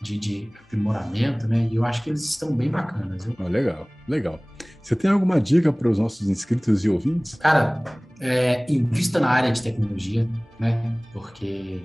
de, de, aprimoramento, né? E eu acho que eles estão bem bacanas. Viu? Oh, legal, legal. Você tem alguma dica para os nossos inscritos e ouvintes? Cara, é, invista na área de tecnologia, né? Porque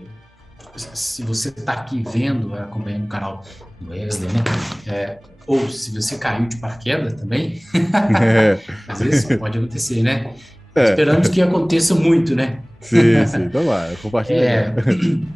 se você está aqui vendo, acompanhando o canal do Wesley, né? É, ou se você caiu de paraquedas também, é. às vezes pode acontecer, né? É. Esperamos que aconteça muito, né? Sim, sim. Então lá, compartilha. É,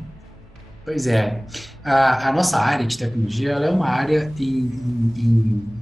pois é. A, a, nossa área de tecnologia ela é uma área em, em, em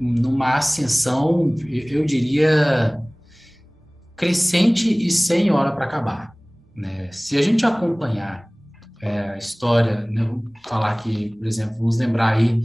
numa ascensão, eu diria, crescente e sem hora para acabar. Né? Se a gente acompanhar é, a história, né, vou falar aqui, por exemplo, vamos lembrar aí,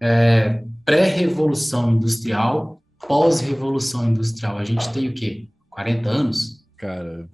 é, pré-revolução industrial, pós-revolução industrial, a gente tem o quê? 40 anos? Cara.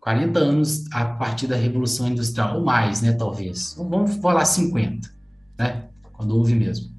40 anos a partir da revolução industrial, ou mais, né, talvez. Vamos falar 50, né? Quando houve mesmo.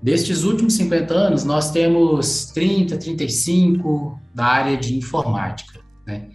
Destes últimos 50 anos, nós temos 30, 35 da área de informática, né?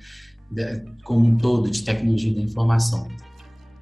Como um todo, de tecnologia da informação.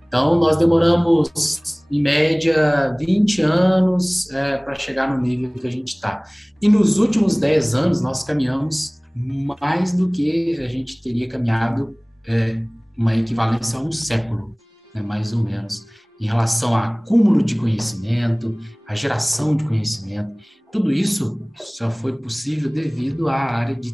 Então, nós demoramos, em média, 20 anos é, para chegar no nível que a gente está. E nos últimos 10 anos, nós caminhamos mais do que a gente teria caminhado é, uma equivalência a um século, né, mais ou menos, em relação a acúmulo de conhecimento, a geração de conhecimento. Tudo isso só foi possível devido à área de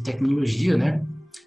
tecnologia, né?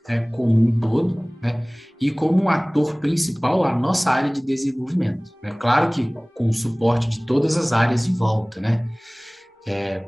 É, como um todo, né? e como um ator principal a nossa área de desenvolvimento. É né? claro que com o suporte de todas as áreas em volta, né? É,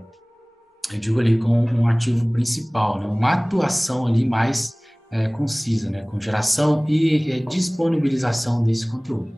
eu digo ali com um ativo principal, né? uma atuação ali mais é, concisa, né? com geração e é, disponibilização desse conteúdo.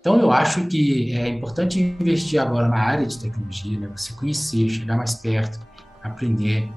Então, eu acho que é importante investir agora na área de tecnologia, né? você conhecer, chegar mais perto, aprender,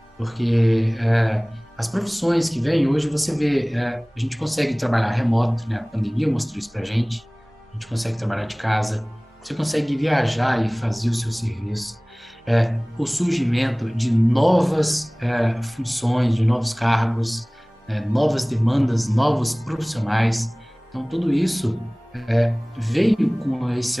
porque é, as profissões que vêm hoje, você vê, é, a gente consegue trabalhar remoto, né? A pandemia mostrou isso pra gente. A gente consegue trabalhar de casa, você consegue viajar e fazer o seu serviço. É, o surgimento de novas é, funções, de novos cargos, é, novas demandas, novos profissionais. Então, tudo isso é, veio com esse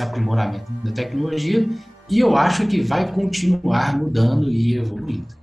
aprimoramento da tecnologia e eu acho que vai continuar mudando e evoluindo.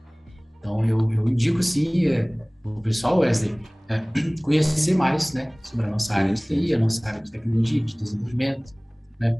Então, eu, eu indico, sim, é, o pessoal, Wesley, é, conhecer mais né, sobre a nossa área de TI, a nossa área de tecnologia, de desenvolvimento, né?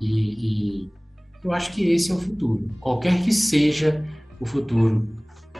E, e eu acho que esse é o futuro. Qualquer que seja o futuro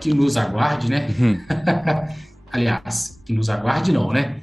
que nos aguarde, né? Uhum. Aliás, que nos aguarde não, né?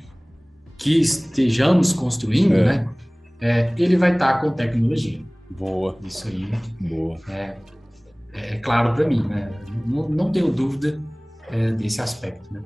Que estejamos construindo, é. né? É, ele vai estar com tecnologia. Boa. Isso aí. Boa. É, é claro para mim, né? Não, não tenho dúvida é, desse aspecto, né?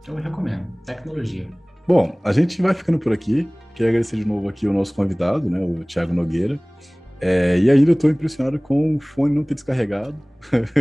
Então eu recomendo. Tecnologia. Bom, a gente vai ficando por aqui. Quero agradecer de novo aqui o nosso convidado, né, o Thiago Nogueira. É, e ainda estou impressionado com o fone não ter descarregado,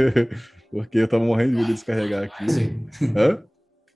porque eu estava morrendo de medo de descarregar aqui.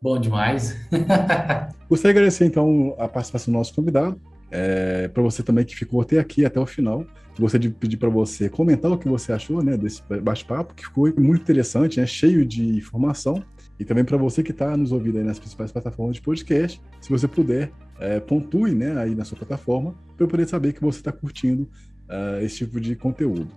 Bom demais. Gostaria de agradecer, então, a participação do nosso convidado. É, para você também que ficou até aqui, até o final. Gostaria de pedir para você comentar o que você achou né, desse bate-papo, que ficou muito interessante, né, cheio de informação. E também para você que está nos ouvindo aí nas principais plataformas de podcast, se você puder, é, pontue né, aí na sua plataforma, para eu poder saber que você está curtindo uh, esse tipo de conteúdo.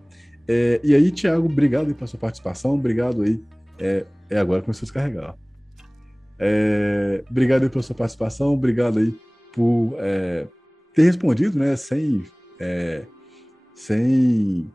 É, e aí, Thiago, obrigado pela sua participação, obrigado aí. É, é agora começou a descarregar. É, obrigado pela sua participação, obrigado aí por é, ter respondido, né, sem, é, sem,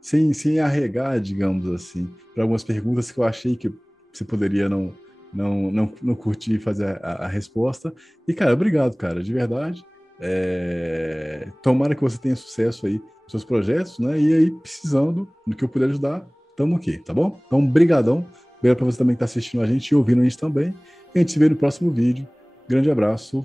sem, sem arregar, digamos assim, para algumas perguntas que eu achei que você poderia não, não, não, não curtir fazer a, a resposta. E, cara, obrigado, cara, de verdade. É, tomara que você tenha sucesso aí nos seus projetos, né? E aí, precisando do que eu puder ajudar, estamos aqui, tá bom? Então, brigadão. Obrigado para você também que está assistindo a gente e ouvindo a gente também. E a gente se vê no próximo vídeo. Grande abraço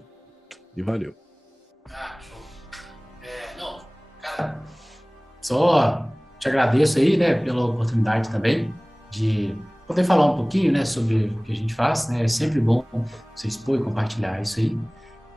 e valeu. Ah, show. É, não, cara, só te agradeço aí, né, pela oportunidade também de poder falar um pouquinho, né, sobre o que a gente faz, né, é sempre bom você expor e compartilhar isso aí.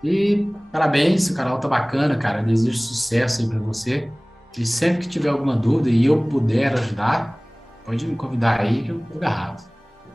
E parabéns, o canal tá bacana, cara. desejo sucesso aí para você. E sempre que tiver alguma dúvida e eu puder ajudar, pode me convidar aí que eu tô agarrado.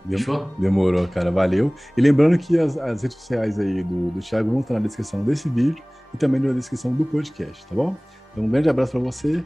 Fechou? Demorou, cara. Valeu. E lembrando que as, as redes sociais aí do, do Thiago vão estar na descrição desse vídeo e também na descrição do podcast, tá bom? Então, um grande abraço para você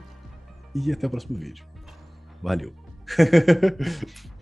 e até o próximo vídeo. Valeu.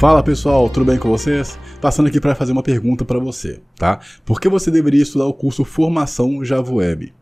Fala pessoal, tudo bem com vocês? Passando aqui para fazer uma pergunta para você, tá? Por que você deveria estudar o curso Formação Java Web?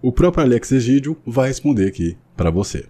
O próprio Alex Egídio vai responder aqui para você.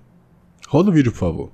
Roda o vídeo, por favor.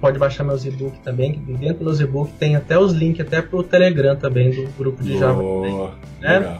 Pode baixar meus e-books também, que dentro dos e-books tem até os links até pro Telegram também do grupo de Java. Boa, né?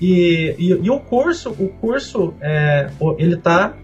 E, e, e, o curso, o curso, é, ele tá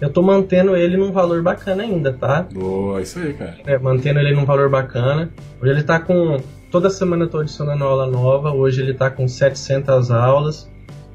eu tô mantendo ele num valor bacana ainda, tá? Boa, isso aí, cara. É, mantendo ele num valor bacana. Hoje ele tá com. Toda semana eu tô adicionando aula nova. Hoje ele tá com 700 aulas.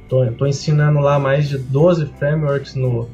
Tô, tô ensinando lá mais de 12 frameworks no,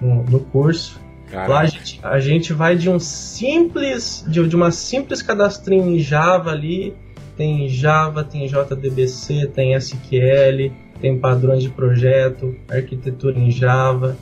no, no curso. Caraca. Lá a gente, a gente vai de um simples. De, de uma simples cadastrinho em Java ali. Tem Java, tem JDBC, tem SQL, tem padrões de projeto, arquitetura em Java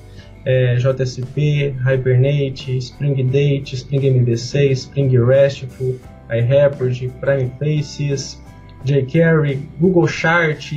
é, JSP, Hibernate, Spring Date, Spring MVC, Spring RESTful, iReport, Prime Faces, jQuery, Google Chart,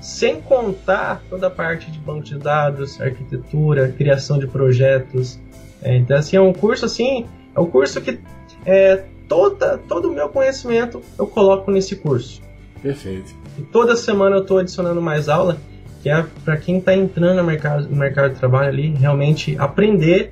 sem contar toda a parte de banco de dados, arquitetura, criação de projetos. É, então, assim, é um curso assim, é um curso que é, toda, todo o meu conhecimento eu coloco nesse curso. Perfeito. E toda semana eu estou adicionando mais aula que é para quem está entrando no mercado, no mercado de trabalho ali, realmente aprender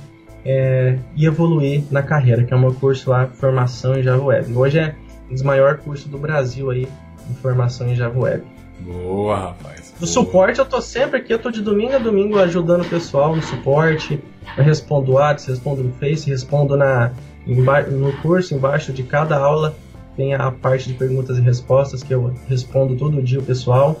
é, e evoluir na carreira, que é o meu curso lá, Formação em Java Web. Hoje é um dos maiores cursos do Brasil aí, em Formação em Java Web. Boa, rapaz. No suporte eu tô sempre aqui, eu tô de domingo a domingo ajudando o pessoal no suporte. Eu respondo WhatsApp, respondo no Face, respondo na, no curso, embaixo de cada aula tem a parte de perguntas e respostas que eu respondo todo dia o pessoal.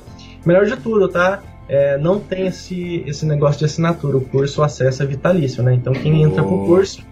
Melhor de tudo, tá? É, não tem esse, esse negócio de assinatura. O curso acesso é vitalício, né? Então quem entra pro curso,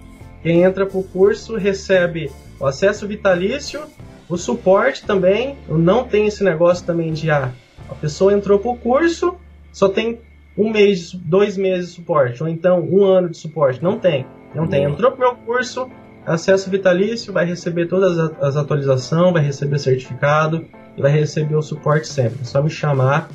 quem entra pro curso recebe o acesso vitalício, o suporte também. Não tem esse negócio também de ah, a pessoa entrou pro curso, só tem um mês, dois meses de suporte, ou então um ano de suporte. Não tem. Não tem. Entrou pro meu curso, acesso vitalício, vai receber todas as atualizações, vai receber certificado e vai receber o suporte sempre. É só me chamar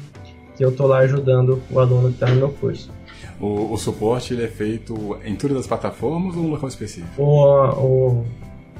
que eu tô lá ajudando o aluno que está no meu curso. O, o, suporte ele é feito em todas as plataformas ou em um local específico? O, o,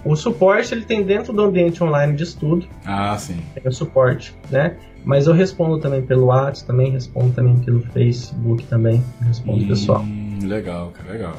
o suporte ele tem dentro do ambiente online de estudo. Ah, sim. Tem o suporte, né? Mas eu respondo também pelo WhatsApp, também respondo também pelo Facebook também, respondo hum, pessoal. Legal, cara, legal.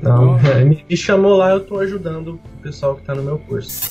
Então, é, me, me chamou lá, eu estou ajudando o pessoal que está no meu curso.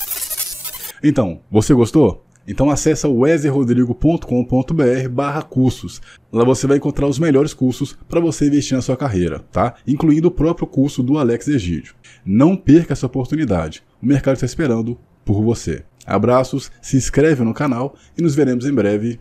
Então, você gostou? Então acessa wesleyrodrigo.com.br barra cursos. Lá você vai encontrar os melhores cursos para você investir na sua carreira, tá? Incluindo o próprio curso do Alex Egídio. Não perca essa oportunidade. O mercado está esperando por você. Abraços, se inscreve no canal e nos veremos em breve.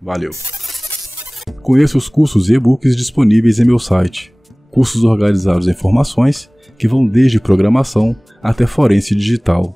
Valeu! Conheça os cursos e e-books disponíveis em meu site. Cursos organizados em formações que vão desde programação até forense digital.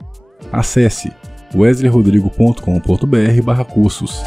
Acesse wesleyrodrigo.com.br cursos.